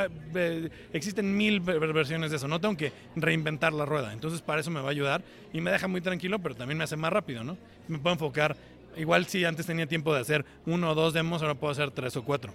existen mil versiones de eso, no tengo que reinventar la rueda. Entonces para eso me va a ayudar y me deja muy tranquilo, pero también me hace más rápido, ¿no? Me puedo enfocar, igual si antes tenía tiempo de hacer uno o dos demos, ahora puedo hacer tres o cuatro.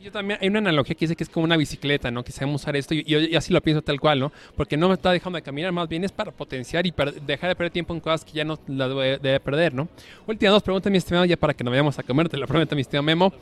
Yo también, hay una analogía que dice que es como una bicicleta, ¿no? Que sabemos usar esto y, y, así lo pienso tal cual, ¿no? Porque no me está dejando de caminar, más bien es para potenciar y dejar de perder tiempo en cosas que ya no la debe, perder, ¿no? Últimas dos preguntas, mi estimado, ya para que nos vayamos a comer, te lo prometo, mi estimado Memo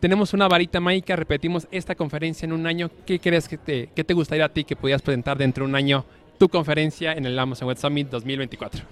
tenemos una varita mágica, repetimos esta conferencia en un año. ¿Qué crees que te, te gustaría a ti que pudieras presentar dentro de un año tu conferencia en el Amazon Web Summit 2024?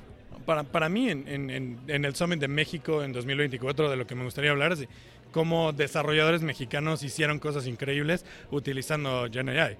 Para, para mí, en, en, en, el Summit de México en 2024, de lo que me gustaría hablar es de cómo desarrolladores mexicanos hicieron cosas increíbles utilizando GenAI.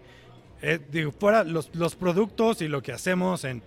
Eh, fuera los, los productos y lo que hacemos en,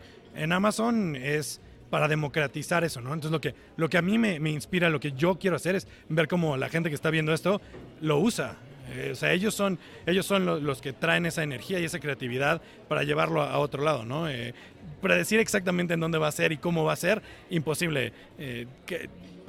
Amazon es para democratizar eso, ¿no? Entonces lo que, lo que a mí me, inspira, lo que yo quiero hacer es ver cómo la gente que está viendo esto lo usa. Eh, o sea, ellos son, ellos son los, que traen esa energía y esa creatividad para llevarlo a, otro lado, ¿no? Eh, predecir exactamente en dónde va a ser y cómo va a ser, imposible. Eh,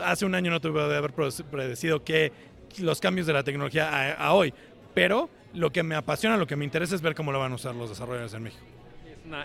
hace un año no tuve de haber predecido que los cambios de la tecnología a hoy, pero lo que me apasiona, lo que me interesa es ver cómo lo van a usar los desarrolladores en México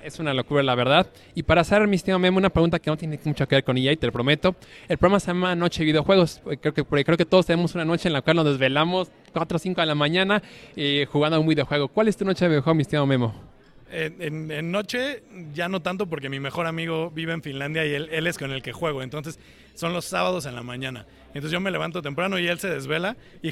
es una locura, la verdad. Y para hacer, mi estimado Memo, una pregunta que no tiene mucho que ver con y te lo prometo. El programa se llama Noche de Videojuegos. Creo que, creo que todos tenemos una noche en la cual nos desvelamos 4 o 5 de la mañana eh, jugando a un videojuego. ¿Cuál es tu noche de videojuego, mi estimado Memo? En, noche ya no tanto porque mi mejor amigo vive en Finlandia y él, él, es con el que juego. Entonces son los sábados en la mañana. Entonces yo me levanto temprano y él se desvela y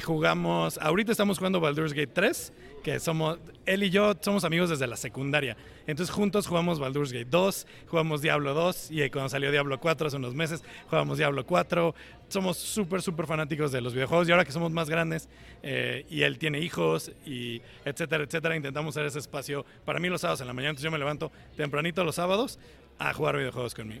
jugamos. Ahorita estamos jugando Baldur's Gate 3 que somos, él y yo somos amigos desde la secundaria. Entonces juntos jugamos Baldur's Gate 2, jugamos Diablo 2 y cuando salió Diablo 4 hace unos meses jugamos Diablo 4. Somos súper, súper fanáticos de los videojuegos y ahora que somos más grandes eh, y él tiene hijos y etcétera, etcétera, intentamos hacer ese espacio para mí los sábados en la mañana. Entonces yo me levanto tempranito los sábados a jugar videojuegos con mi,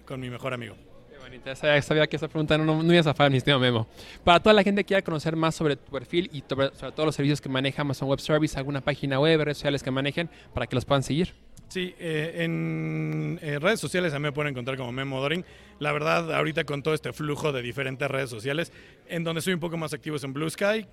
con mi mejor amigo. Bonita, sabía, sabía que esa pregunta no, no, no iba a zafar, mi estimado Memo. Para toda la gente que quiera conocer más sobre tu perfil y sobre, todos los servicios que maneja Amazon Web Service, alguna página web, redes sociales que manejen, para que los puedan seguir. Sí, eh, en, en redes sociales a mí me pueden encontrar como Memo Doring. La verdad, ahorita con todo este flujo de diferentes redes sociales, en donde soy un poco más activo es en Blue Sky,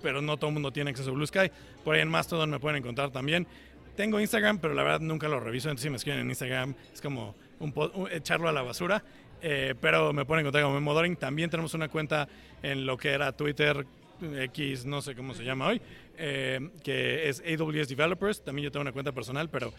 pero no todo el mundo tiene acceso a Blue Sky. Por ahí en Mastodon me pueden encontrar también. Tengo Instagram, pero la verdad nunca lo reviso, entonces si me escriben en Instagram es como un un- echarlo a la basura. Eh, pero me pueden encontrar como Memo Doring. También tenemos una cuenta en lo que era Twitter, X, no sé cómo se llama hoy, eh, que es AWS Developers. También yo tengo una cuenta personal, pero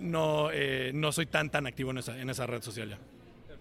no, eh, no soy tan tan activo en esa, en esa red social ya.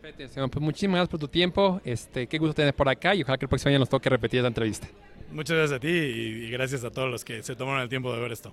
Perfecto. Pues muchísimas gracias por tu tiempo. Este, qué gusto tener por acá y ojalá que el próximo año nos toque repetir esta entrevista. Muchas gracias a ti y gracias a todos los que se tomaron el tiempo de ver esto.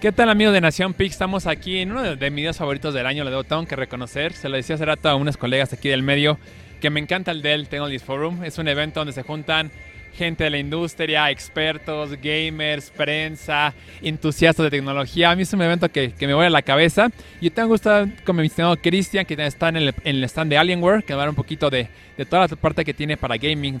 ¿Qué tal amigos de Nación Pix? Estamos aquí en uno de, de mis videos favoritos del año, lo debo tengo que reconocer. Se lo decía hace rato a unos colegas aquí del medio que me encanta el Dell Technologies Forum. Es un evento donde se juntan gente de la industria, expertos, gamers, prensa, entusiastas de tecnología. A mí es un evento que, que me vuela la cabeza. Y tengo gusto con mi estimado Cristian, que está en el, en el stand de Alienware, que va a dar un poquito de, de toda la parte que tiene para gaming,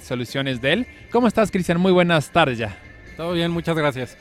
soluciones Dell. ¿Cómo estás, Cristian? Muy buenas tardes ya. Todo bien, muchas gracias.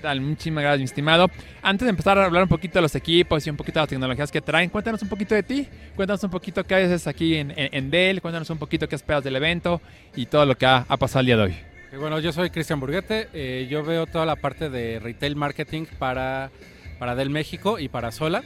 ¿Qué? Muchísimas gracias, mi estimado. Antes de empezar a hablar un poquito de los equipos y un poquito de las tecnologías que traen, cuéntanos un poquito de ti. Cuéntanos un poquito qué haces aquí en, en, Dell. Cuéntanos un poquito qué esperas del evento y todo lo que ha, ha pasado el día de hoy. Eh, Bueno, yo soy Cristian Burguete. eh, yo veo toda la parte de retail marketing para, para Dell México y para Sola.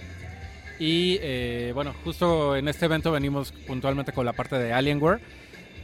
Y eh, bueno, justo en este evento venimos puntualmente con la parte de Alienware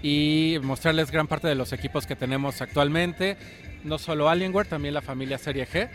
y mostrarles gran parte de los equipos que tenemos actualmente. No solo Alienware, también la familia Serie G.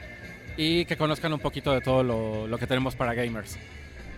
Y que conozcan un poquito de todo lo, lo que tenemos para gamers.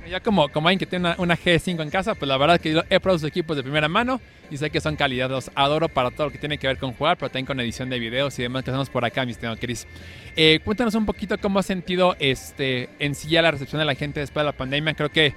Ya como, como alguien que tiene una, una G5 en casa, pues la verdad es que yo he probado sus equipos de primera mano y sé que son calidad. Los adoro para todo lo que tiene que ver con jugar, pero también con edición de videos y demás que hacemos por acá, mi estimado Chris. Eh, cuéntanos un poquito cómo has sentido este, en sí ya la recepción de la gente después de la pandemia. Creo que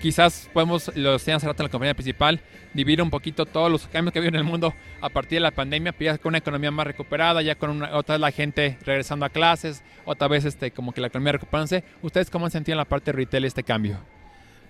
quizás podemos, lo decían hace rato en la compañía principal, dividir un poquito todos los cambios que ha en el mundo a partir de la pandemia, pero ya con una economía más recuperada, ya con una, otra vez la gente regresando a clases, otra vez este, como que la economía recuperándose. ¿Ustedes cómo han sentido en la parte de retail este cambio?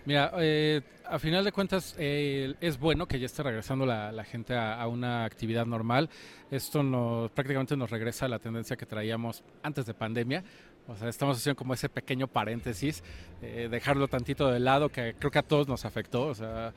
Mira, eh, a final de cuentas eh, es bueno que ya esté regresando la, la gente a, a una actividad normal. Esto nos, prácticamente nos regresa a la tendencia que traíamos antes de pandemia. O sea, estamos haciendo como ese pequeño paréntesis, eh, dejarlo tantito de lado, que creo que a todos nos afectó, o sea,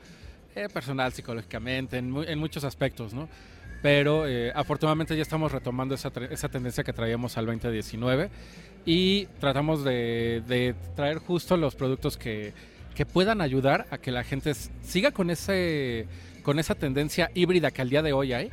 eh, personal, psicológicamente, en, en muchos aspectos, ¿no? Pero eh, afortunadamente ya estamos retomando esa, esa tendencia que traíamos al 2019 y tratamos de, de traer justo los productos que, que puedan ayudar a que la gente siga con ese con esa tendencia híbrida que al día de hoy hay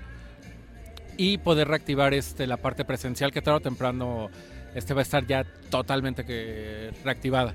y poder reactivar este la parte presencial que tarde o temprano este va a estar ya totalmente que reactivada.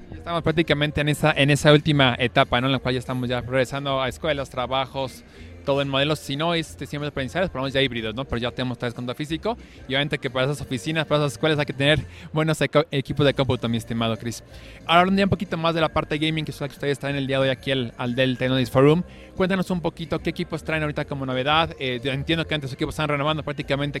Estamos prácticamente en esa, en esa última etapa, ¿no? En la cual ya estamos ya regresando a escuelas, trabajos, todo en modelos, si no este, siempre presenciales, pero ya híbridos, ¿no? Pero ya tenemos tres contra físico y obviamente que para esas oficinas, para esas escuelas hay que tener buenos equipos de cómputo, mi estimado Chris. Ahora hablando un poquito más de la parte gaming que ustedes traen el día de hoy aquí al, al Dell Technologies Forum, cuéntanos un poquito qué equipos traen ahorita como novedad. Eh, entiendo que antes los equipos están renovando prácticamente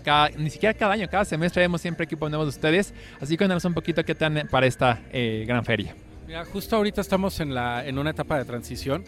cada, ni siquiera cada año, cada semestre vemos siempre equipos nuevos de ustedes, así que cuéntanos un poquito qué traen para esta eh, gran feria. Mira, justo ahorita estamos en, la, en una etapa de transición.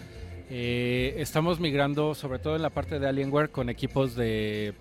Eh, estamos migrando, sobre todo en la parte de Alienware, con equipos de,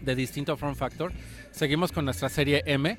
de distinto form factor. Seguimos con nuestra serie M,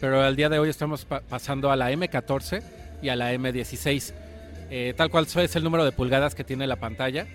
pero al día de hoy estamos pa- pasando a la M14 y a la M16. Eh, tal cual es el número de pulgadas que tiene la pantalla.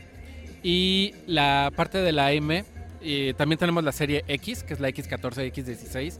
Y la parte de la M, eh, también tenemos la serie X, que es la X14 y X16.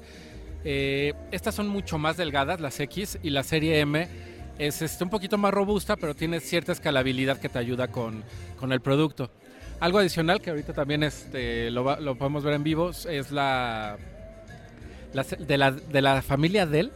Eh, estas son mucho más delgadas, las X, y la serie M es este, un poquito más robusta, pero tiene cierta escalabilidad que te ayuda con, con el producto. Algo adicional que ahorita también este, lo, lo podemos ver en vivo es la, de, la, de la familia Dell,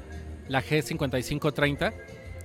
la G5530.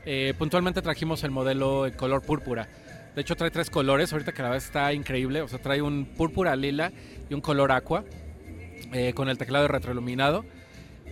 Eh, puntualmente trajimos el modelo en color púrpura. De hecho trae tres colores, ahorita que la vez está increíble, o sea, trae un púrpura lila y un color aqua eh, con el teclado retroiluminado.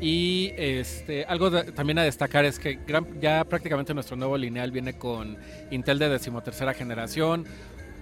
Y este, algo de- también a destacar es que gran- ya prácticamente nuestro nuevo lineal viene con Intel de decimotercera generación.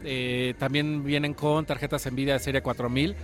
eh, también vienen con tarjetas Nvidia de serie 4000.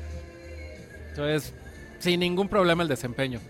Entonces, sin ningún problema el desempeño.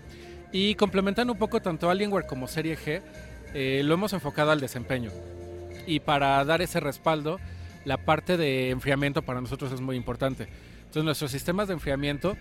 Y complementando un poco tanto Alienware como Serie G, eh, lo hemos enfocado al desempeño. Y para dar ese respaldo, la parte de enfriamiento para nosotros es muy importante. Entonces, nuestros sistemas de enfriamiento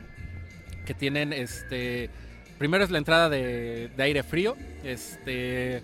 que tienen este primero es la entrada de, de aire frío este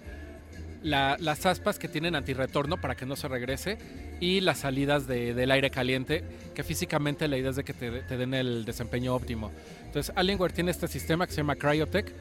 la- las aspas que tienen antirretorno para que no se regrese y las salidas de- del aire caliente que físicamente la idea es de que te, te den el desempeño óptimo. Entonces Alienware tiene este sistema que se llama Cryotech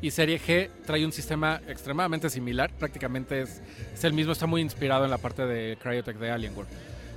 y Serie G trae un sistema extremadamente similar prácticamente es, es el mismo está muy inspirado en la parte de Cryotech de Alienware.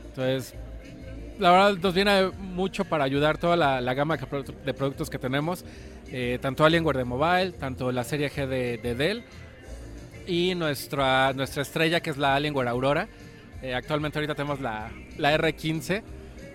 Entonces la verdad nos viene mucho para ayudar toda la, la gama de produ- de productos que tenemos, eh, tanto Alienware de mobile, tanto la serie G de, de Dell y nuestra, nuestra estrella que es la Alienware Aurora. Eh, actualmente ahorita tenemos la, la R15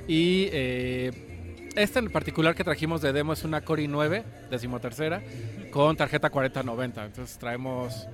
y eh, esta en particular que trajimos de demo es una Core i9 decimotercera con tarjeta 4090. Entonces traemos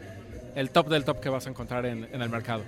el top del top que vas a encontrar en, en el mercado.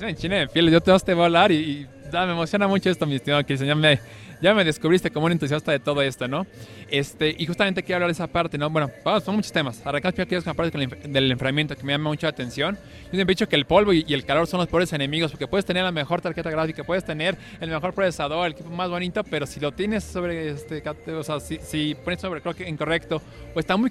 En China de piel, yo te vas a hablar y, ah, me emociona mucho esto, mi estimado Cristian. Ya me, ya me descubriste como un entusiasta de todo esto, ¿no? Este, y justamente quiero hablar de esa parte, ¿no? Bueno, vamos, son muchos temas. Arrancamos primero la parte del enf- del enfriamiento que me llama mucho la atención. Yo siempre he dicho que el polvo y, el calor son los peores enemigos porque puedes tener la mejor tarjeta gráfica, puedes tener el mejor procesador, el equipo más bonito, pero si lo tienes sobre, este, o sea, si, si pones sobre creo que incorrecto o está muy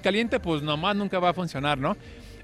caliente, pues nomás nunca va a funcionar, ¿no?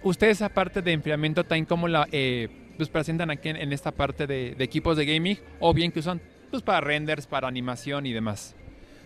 Ustedes esa parte de enfriamiento también como la eh, pues presentan aquí en, en esta parte de, de equipos de gaming o bien que usan pues para renders, para animación y demás.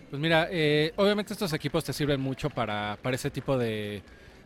Pues mira, eh, obviamente estos equipos te sirven mucho para, para ese tipo de,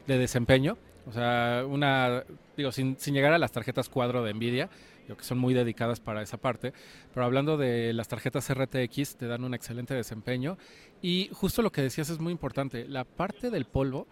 de desempeño. O sea, una, digo, sin, sin llegar a las tarjetas cuadro de Nvidia, digo, que son muy dedicadas para esa parte, pero hablando de las tarjetas RTX, te dan un excelente desempeño. Y justo lo que decías es muy importante, la parte del polvo,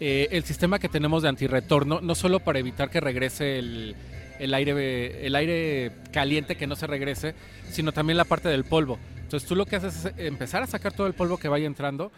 eh, el sistema que tenemos de antirretorno, no solo para evitar que regrese el, el aire, el aire caliente que no se regrese, sino también la parte del polvo. Entonces tú lo que haces es empezar a sacar todo el polvo que vaya entrando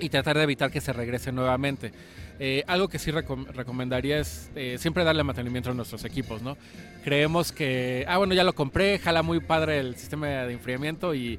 y tratar de evitar que se regrese nuevamente. Eh, algo que sí recom- recomendaría es eh, siempre darle mantenimiento a nuestros equipos, ¿no? Creemos que, ah, bueno, ya lo compré, jala muy padre el sistema de enfriamiento y,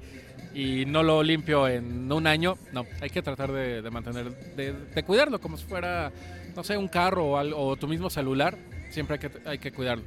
y no lo limpio en un año. No, hay que tratar de, de mantener, de, de cuidarlo como si fuera, no sé, un carro o, algo, o tu mismo celular. Siempre hay que, hay que cuidarlo.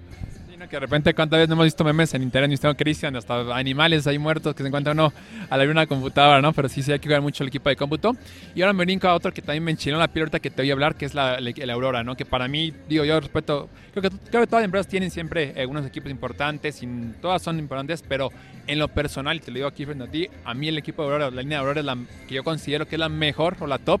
Sí, ¿no? Que de repente, ¿cuántas veces no hemos visto memes en internet? Mis Cristian, hasta animales ahí muertos que se encuentran uno a la una computadora, ¿no? Pero sí, sí hay que cuidar mucho el equipo de cómputo. Y ahora me brinco a otro que también me enchinó la piel ahorita que te voy a hablar, que es la, la, la Aurora, ¿no? Que para mí, digo, yo respeto, creo que, creo que todas las empresas tienen siempre eh, unos equipos importantes, y todas son importantes, pero en lo personal, te lo digo aquí frente a ti, a mí el equipo de Aurora, la línea de Aurora es la que yo considero que es la mejor o la top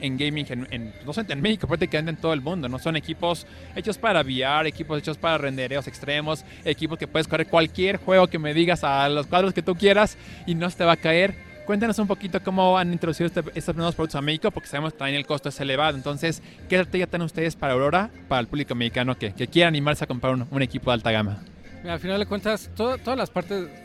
en gaming, en, en, no sé, en México, prácticamente en todo el mundo, ¿no? Son equipos hechos para VR, equipos hechos para rendereos extremos, equipos que puedes correr cualquier juego que me digas a los cuadros que tú quieras y no se te va a caer. Cuéntanos un poquito cómo han introducido este, estos nuevos productos a México, porque sabemos que también el costo es elevado. Entonces, ¿qué estrategia tienen ustedes para Aurora, para el público mexicano que, que quiera animarse a comprar un, un equipo de alta gama? Mira, al final de cuentas, todo- todas las partes,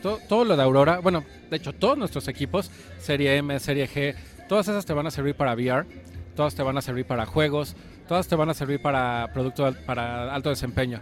todo, todo lo de Aurora, bueno, de hecho, todos nuestros equipos, Serie M, Serie G, todas esas te van a servir para VR, todas te van a servir para juegos, todas te van a servir para producto para alto desempeño.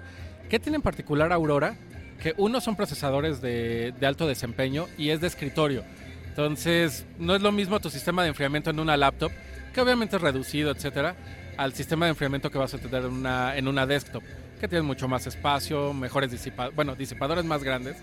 ¿Qué tiene en particular Aurora? Que uno son procesadores de, alto desempeño y es de escritorio. Entonces, no es lo mismo tu sistema de enfriamiento en una laptop, que obviamente es reducido, etcétera, al sistema de enfriamiento que vas a tener en una, en una desktop, que tiene mucho más espacio, mejores disipadores, bueno, disipadores más grandes,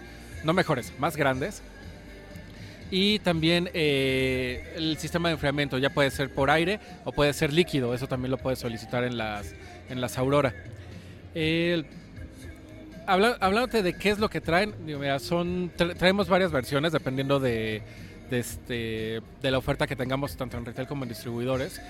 no mejores, más grandes. Y también eh, el sistema de enfriamiento ya puede ser por aire o puede ser líquido, eso también lo puedes solicitar en las, en las Aurora. El- habla- hablándote de qué es lo que traen, son, tra- traemos varias versiones dependiendo de, este, de la oferta que tengamos tanto en retail como en distribuidores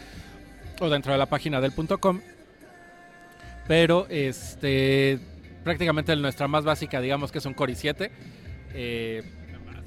o dentro de la página del .com. Pero este, prácticamente nuestra más básica, digamos que es un Core i7. Eh,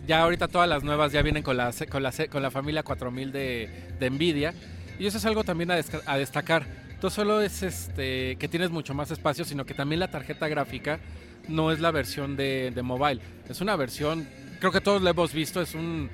ya ahorita todas las nuevas ya vienen con la, con la, con la familia 4000 de, de Nvidia. Y eso es algo también a destacar. No solo es este, que tienes mucho más espacio, sino que también la tarjeta gráfica no es la versión de, de mobile. Es una versión, creo que todos la hemos visto, es un...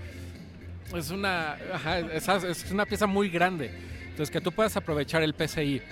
Es una, ajá, es, es una pieza muy grande. Entonces, que tú puedas aprovechar el PCI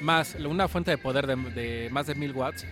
más una fuente de poder de, de más de 1000 watts,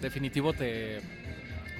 definitivo te,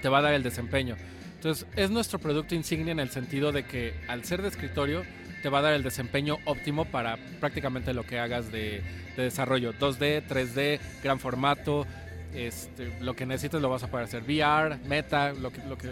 te va a dar el desempeño. Entonces, es nuestro producto insignia en el sentido de que al ser de escritorio, te va a dar el desempeño óptimo para prácticamente lo que hagas de, de desarrollo. 2D, 3D, gran formato, este, lo que necesites lo vas a poder hacer. VR, meta, lo que... Lo que.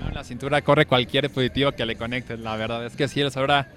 En la cintura corre cualquier dispositivo que le conectes, la verdad. Es que sí, es ahora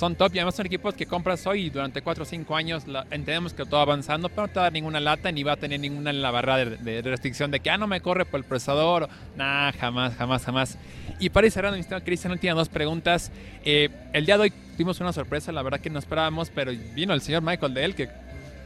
son top y además son equipos que compras hoy durante 4 o 5 años entendemos que todo avanzando, pero no te va a dar ninguna lata ni va a tener ninguna en la barra de, restricción de que, ah, no me corre por el procesador. Nah, jamás, jamás, jamás. Y para ir cerrando, mi estimado Cristian, últimas dos preguntas. Eh, el día de hoy tuvimos una sorpresa, la verdad que no esperábamos, pero vino el señor Michael Dell, que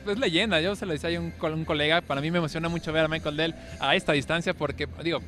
es leyenda. Yo se lo decía a un colega, para mí me emociona mucho ver a Michael Dell a esta distancia porque, digo,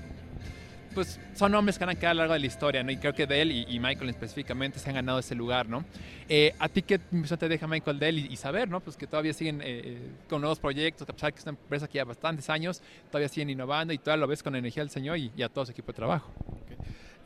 pues son hombres que han quedado a lo largo de la historia, ¿no? Y creo que Dell y, y Michael específicamente se han ganado ese lugar, ¿no? Eh, ¿A ti qué impresión te deja Michael Dell y, y saber, ¿no? Pues que todavía siguen eh, con nuevos proyectos, a pesar que es una empresa que ya bastantes años, todavía siguen innovando y todavía lo ves con energía del señor y, y a todo su equipo de trabajo. Okay.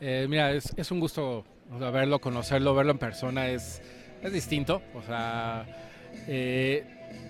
Eh, mira, es, es, un gusto verlo, conocerlo, verlo en persona, es, es distinto, o sea...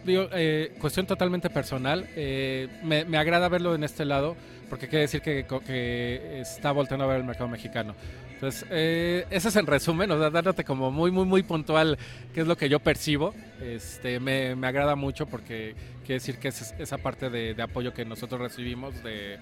Digo, eh, cuestión totalmente personal. Eh, me, me, agrada verlo en este lado porque quiere decir que, que está volteando a ver el mercado mexicano. Entonces, eh, ese es en resumen, o sea, dándote como muy, muy, muy puntual qué es lo que yo percibo. Este, me, me agrada mucho porque quiere decir que es esa parte de, de apoyo que nosotros recibimos de,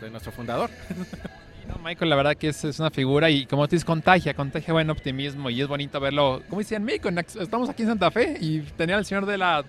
de nuestro fundador. No, Michael, la verdad que es, es, una figura y como tú dices, contagia, contagia buen optimismo y es bonito verlo. Como decían, México, estamos aquí en Santa Fe y tenía al señor de la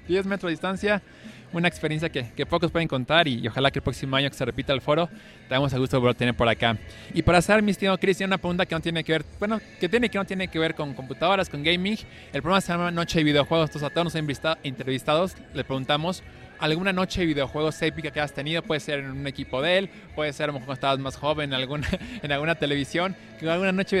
10 metros de distancia una experiencia que, que, pocos pueden contar y, ojalá que el próximo año que se repita el foro tengamos a gusto de tener por acá. Y para hacer, mi estimado Cristian, una pregunta que no tiene que ver, bueno, que tiene que no tiene que ver con computadoras, con gaming. El programa se llama Noche de Videojuegos. Entonces a todos los entrevistados le preguntamos alguna noche de videojuegos épica que has tenido, puede ser en un equipo de él, puede ser a lo mejor cuando estabas más joven en alguna, en alguna televisión, alguna noche de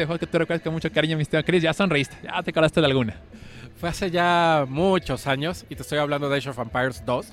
videojuegos que tú recuerdas con mucho cariño, mi estimado Chris, ya sonreíste, ya te acordaste de alguna. Fue hace ya muchos años y te estoy hablando de Age of Empires 2.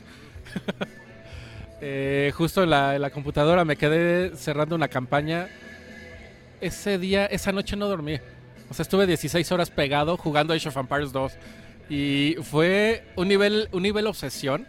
eh, justo en la, computadora me quedé cerrando una campaña. Ese día, esa noche no dormí. O sea, estuve 16 horas pegado jugando Age of Empires 2. Y fue un nivel, un nivel obsesión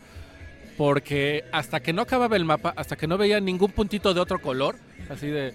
porque hasta que no acababa el mapa, hasta que no veía ningún puntito de otro color, así de,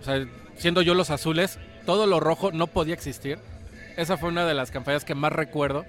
o sea, siendo yo los azules, todo lo rojo no podía existir. Esa fue una de las campañas que más recuerdo,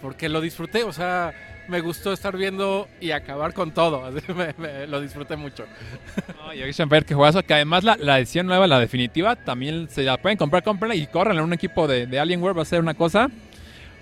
porque lo disfruté, o sea, me gustó estar viendo y acabar con todo, así me, me, lo disfruté mucho. Y Action Fair, que juegazo, que además la, la, edición nueva, la definitiva, también se la pueden comprar, cómprenla y corran en un equipo de, de Alienware, va a ser una cosa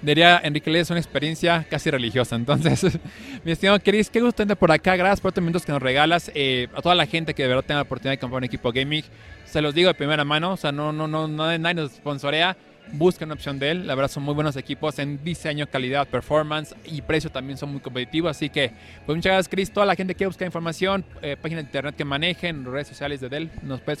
diría Enrique Ley, es una experiencia casi religiosa. Entonces, mi estimado Chris, qué gusto tenerte por acá. Gracias por estos minutos que nos regalas. Eh, a toda la gente que de verdad tenga la oportunidad de comprar un equipo gaming, se los digo de primera mano. O sea, no, no, no nadie nos sponsorea. Busquen opción de él. La verdad, son muy buenos equipos en diseño, calidad, performance y precio también son muy competitivos. Así que, pues muchas gracias, Chris. Toda la gente que busca información, eh, páginas de internet que manejen, redes sociales de Dell, ¿nos puedes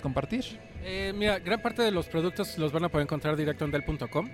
compartir? Eh, mira, gran parte de los productos los van a poder encontrar directo en Dell.com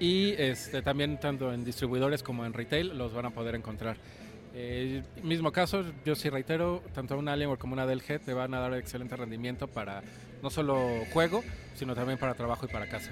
y este, también tanto en distribuidores como en retail los van a poder encontrar. Eh, mismo caso, yo sí reitero, tanto una Alienware como una Dell G te van a dar excelente rendimiento para no solo juego, sino también para trabajo y para casa.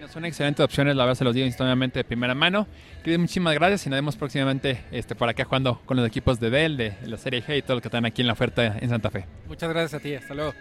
No son excelentes opciones, la verdad se los digo instantáneamente de primera mano. Chris, muchísimas gracias y nos vemos próximamente este, por acá jugando con los equipos de Dell, de la serie G y todo lo que están aquí en la oferta en Santa Fe. Muchas gracias a ti, hasta luego.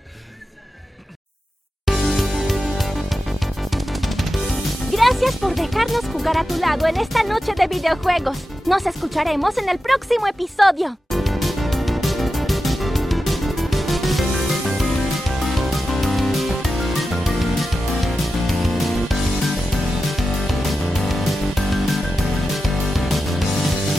Gracias por dejarnos jugar a tu lado en esta noche de videojuegos. Nos escucharemos en el próximo episodio.